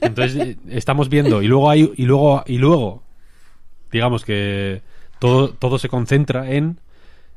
Entonces estamos viendo, y luego hay, y luego, y luego, digamos que todo, todo se concentra en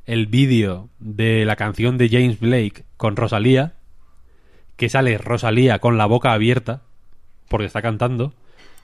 el vídeo de la canción de James Blake con Rosalía, que sale Rosalía con la boca abierta, porque está cantando,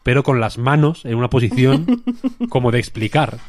pero con las manos en una posición como de explicar.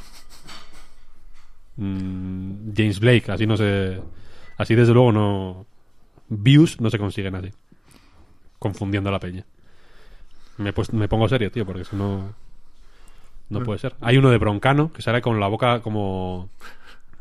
Mm, James Blake, así no se. Así desde luego no. Views no se consiguen así. Confundiendo a la peña. Me, pongo serio, tío, porque si no. No puede ser. Hay uno de Broncano que sale con la boca como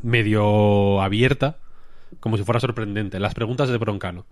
medio abierta, como si fuera sorprendente. Las preguntas de Broncano.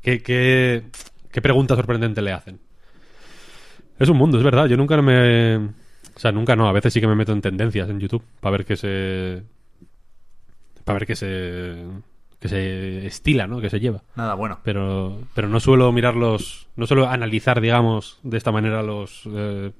¿Qué, qué, qué pregunta sorprendente le hacen? Es un mundo, es verdad. Yo nunca me. O sea, nunca no. A veces sí que me meto en tendencias en YouTube para ver qué se. Para ver qué se. Que se estila, ¿no? Que se lleva. Nada bueno. Pero, pero no suelo mirarlos. No suelo analizar, digamos, de esta manera los. eh,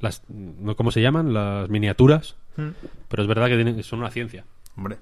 las, ¿no? ¿Cómo se llaman? Las miniaturas. Pero es verdad que tienen- son una ciencia. Hombre,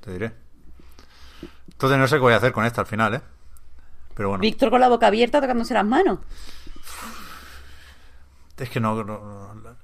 te diré. Entonces no sé qué voy a hacer con esta al final, ¿eh? Pero bueno, Víctor con la boca abierta tocándose las manos. es que no... no- no-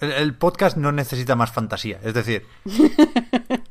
el, el podcast no necesita más fantasía. Es decir,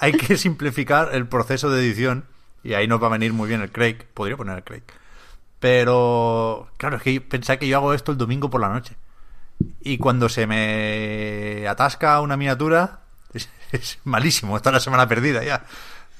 hay, que simplificar el proceso de edición y ahí nos va a venir muy bien el Craig. Podría poner el Craig. Pero, claro, es que pensé que yo hago esto el domingo por la noche. Y cuando se me atasca una miniatura, es, es malísimo. Está la semana perdida ya.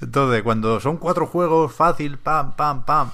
Entonces, cuando son cuatro juegos, fácil, pam, pam, pam.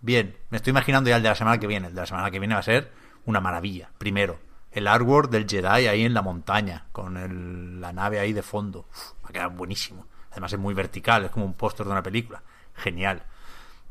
Bien, me estoy imaginando ya el de la semana que viene. El de la semana que viene va a ser una maravilla. Primero, el artwork del Jedi ahí en la montaña, con el- la nave ahí de fondo. Uf, va a quedar buenísimo. Además es muy vertical, es como un póster de una película. Genial.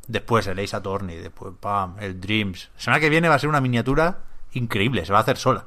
Después el Ace Attorney, después pam, el Dreams. La semana que viene va a ser una miniatura increíble, se va a hacer sola.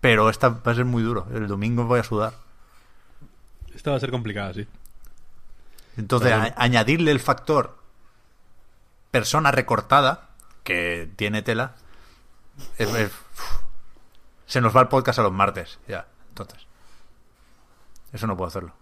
Pero esta va a ser muy duro. El domingo voy a sudar. Esta va a ser complicada, sí. Entonces, Pero- a- añadirle el factor persona recortada, que tiene tela, es-. Se nos va el podcast a los martes. Ya, entonces. Eso no puedo hacerlo.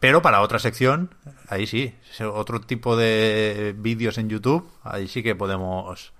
Pero para otra sección, ahí sí. Otro tipo de vídeos en YouTube, ahí sí que podemos.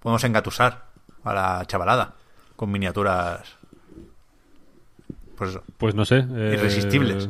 Podemos engatusar a la chavalada con miniaturas. Pues eso. Pues no sé. eh, Irresistibles.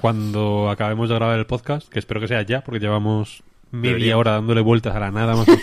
cuando acabemos de grabar el podcast, que espero que sea ya, porque llevamos media Debería. hora dándole vueltas a la nada más.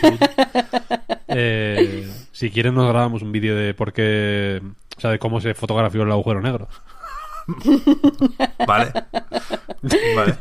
Eh, si quieren nos grabamos un vídeo de por qué, o sea, de cómo se fotografió el agujero negro. Vale. vale.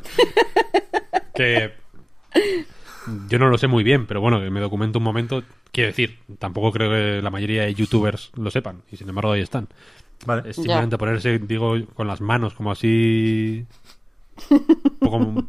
Que yo no lo sé muy bien, pero bueno, que me documento un momento. Quiero decir, tampoco creo que la mayoría de youtubers lo sepan, y sin embargo ahí están. Vale. Es simplemente ponerse, digo, con las manos como así. un poco como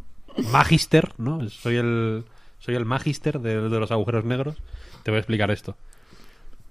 magister, ¿no? Soy el, soy el magister de, de los agujeros negros. Te voy a explicar esto.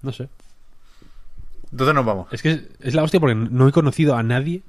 No sé. Entonces nos vamos. Es que es, es la hostia porque no he conocido a nadie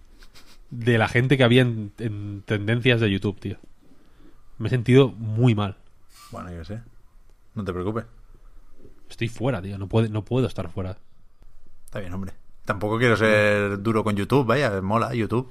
de la gente que había en, en tendencias de YouTube, tío. Me he sentido muy mal. Bueno, yo sé. No te preocupes. Estoy fuera, tío. No puedo, no puedo estar fuera. Está bien, hombre. Tampoco quiero ser duro con YouTube, vaya, mola YouTube.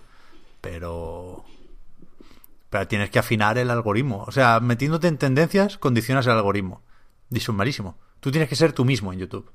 Pero. Pero tienes que afinar el algoritmo. O sea, metiéndote en tendencias, condicionas el algoritmo. Y son malísimo. Tú tienes que ser tú mismo en YouTube.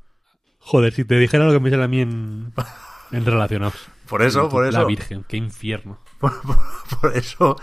Joder, si te dijera lo que me sale a mí en, en relacionados. Por eso, por eso. La Virgen, qué infierno. Por, por- por eso,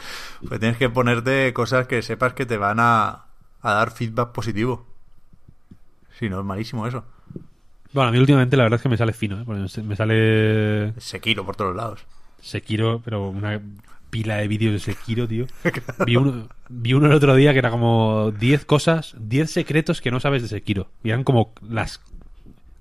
pues tienes que ponerte cosas que sepas que te van a, a dar feedback positivo. Si no, es malísimo eso. Bueno, a mí últimamente la verdad es que me sale fino, ¿eh? Porque me- me sale Sekiro por todos lados. Sekiro, pero una pila de vídeos de Sekiro, tío. Vi, uno, vi uno el otro día que era como 10 cosas, 10 secretos que no sabes de Sekiro. Y eran como las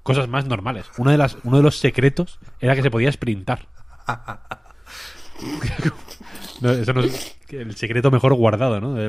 cosas más normales. Uno de, las, uno de los secretos era que se podía sprintar. No, eso no es el secreto mejor guardado, ¿no?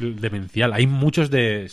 Demencial. Hay muchos de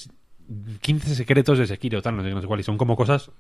15 secretos de Sekiro, tal, no sé, no sé cuál. Y son como cosas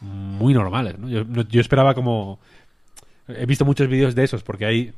muy normales, ¿no? Yo, esperaba como... He visto muchos vídeos de esos porque hay...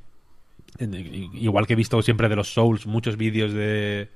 Igual que he visto siempre de los Souls, muchos vídeos de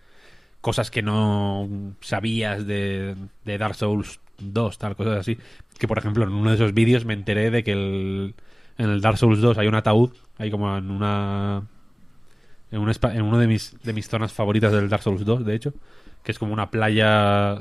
cosas que no sabías de, de Dark Souls 2, tal, cosas así. Que por ejemplo, en uno de esos vídeos me enteré de que el, en el Dark Souls 2 hay un ataúd, hay como en una... En, un en uno de mis, de mis zonas favoritas del Dark Souls 2, de hecho, que es como una playa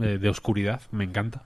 eh, de oscuridad, me encanta.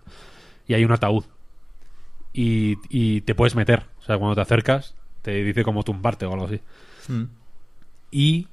Y hay un ataúd. Y, y te puedes meter. O sea, cuando te acercas, te dice como tumbarte o algo así. Mm. Y,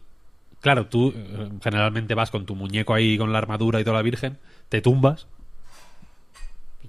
claro, tú eh, generalmente vas con tu muñeco ahí con la armadura y toda la virgen, te tumbas,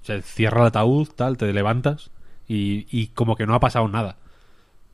se cierra el ataúd, tal, te levantas y, y como que no ha pasado nada.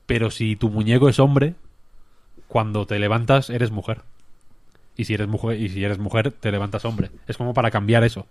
Pero si tu muñeco es hombre, cuando te levantas eres mujer. Y si eres mujer, y si eres mujer, te levantas hombre. Es como para cambiar eso.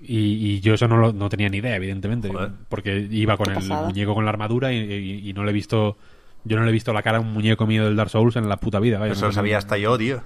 Y, y yo eso no, lo, no tenía ni idea, evidentemente. Joder. Porque iba con el muñeco con la armadura y, y- y no le he visto. Yo no le he visto la cara a un muñeco mío del Dark Souls en la puta vida. vaya, Eso no- lo sabía hasta yo, tío.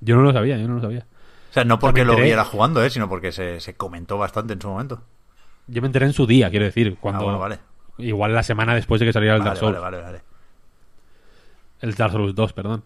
Yo no lo sabía, yo no lo sabía. O sea, no porque lo viera jugando, ¿eh? sino porque se, se comentó bastante en su momento. Yo me enteré en su día, quiero decir. Cuando, Ah, bueno, vale. Igual la semana después de que saliera el Vale, Dark Souls. vale, vale, vale. El Dark Souls 2, perdón.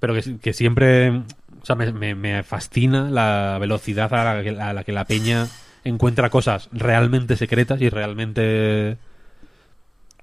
Pero que, que siempre. O sea, me, me- me fascina la velocidad a la, que, a la que la peña encuentra cosas realmente secretas y realmente.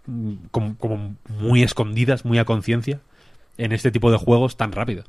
Mm, Como, como muy escondidas, muy a conciencia, en este tipo de juegos tan rápido.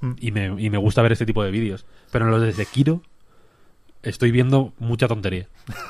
Mm. Y me, y me gusta ver este tipo de vídeos. Pero en los de Sekiro estoy viendo mucha tontería.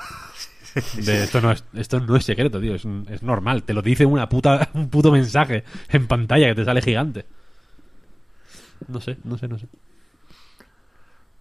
De esto no es esto no es secreto, tío, es, es normal, te lo dice una puta un puto mensaje en pantalla que te sale gigante. No sé, no sé, no sé.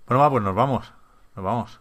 Bueno, va, pues nos vamos. Nos vamos.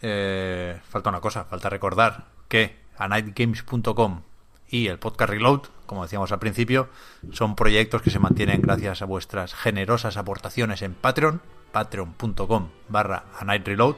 Eh, falta una cosa, falta recordar que a nightgames.com y el podcast Reload, como decíamos al principio, son proyectos que se mantienen gracias a vuestras generosas aportaciones en Patreon, patreon.com barra a night reload.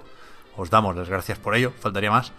Os damos las gracias por ello, faltaría más.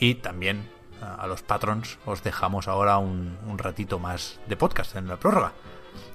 Y también a los patrons os dejamos ahora un, un ratito más de podcast en la prórroga.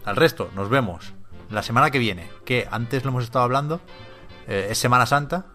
Al resto, nos vemos la semana que viene, que antes lo hemos estado hablando, eh, es Semana Santa,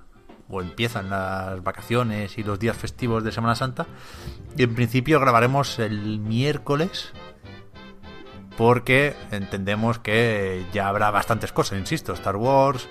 o empiezan las vacaciones y los días festivos de Semana Santa, y en principio grabaremos el miércoles, porque entendemos que ya habrá bastantes cosas, insisto, Star Wars,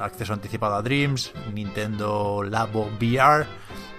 acceso anticipado a Dreams, Nintendo Labo VR,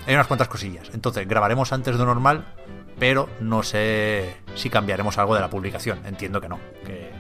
hay unas cuantas cosillas. Entonces, grabaremos antes de lo normal, pero no sé si cambiaremos algo de la publicación. Entiendo que no, que,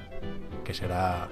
que será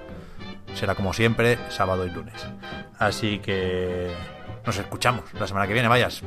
será como siempre sábado y lunes. Así que nos escuchamos la semana que viene. Vayas,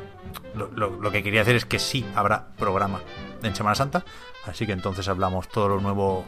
lo, lo- lo que quería hacer es que sí habrá programa en Semana Santa. Así que entonces hablamos todo lo nuevo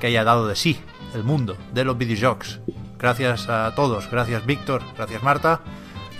que haya dado de sí el mundo de los videojuegos. Gracias a todos. Gracias, Víctor. Gracias, Marta.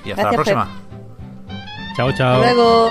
Y hasta la próxima. Chao, chao. Luego.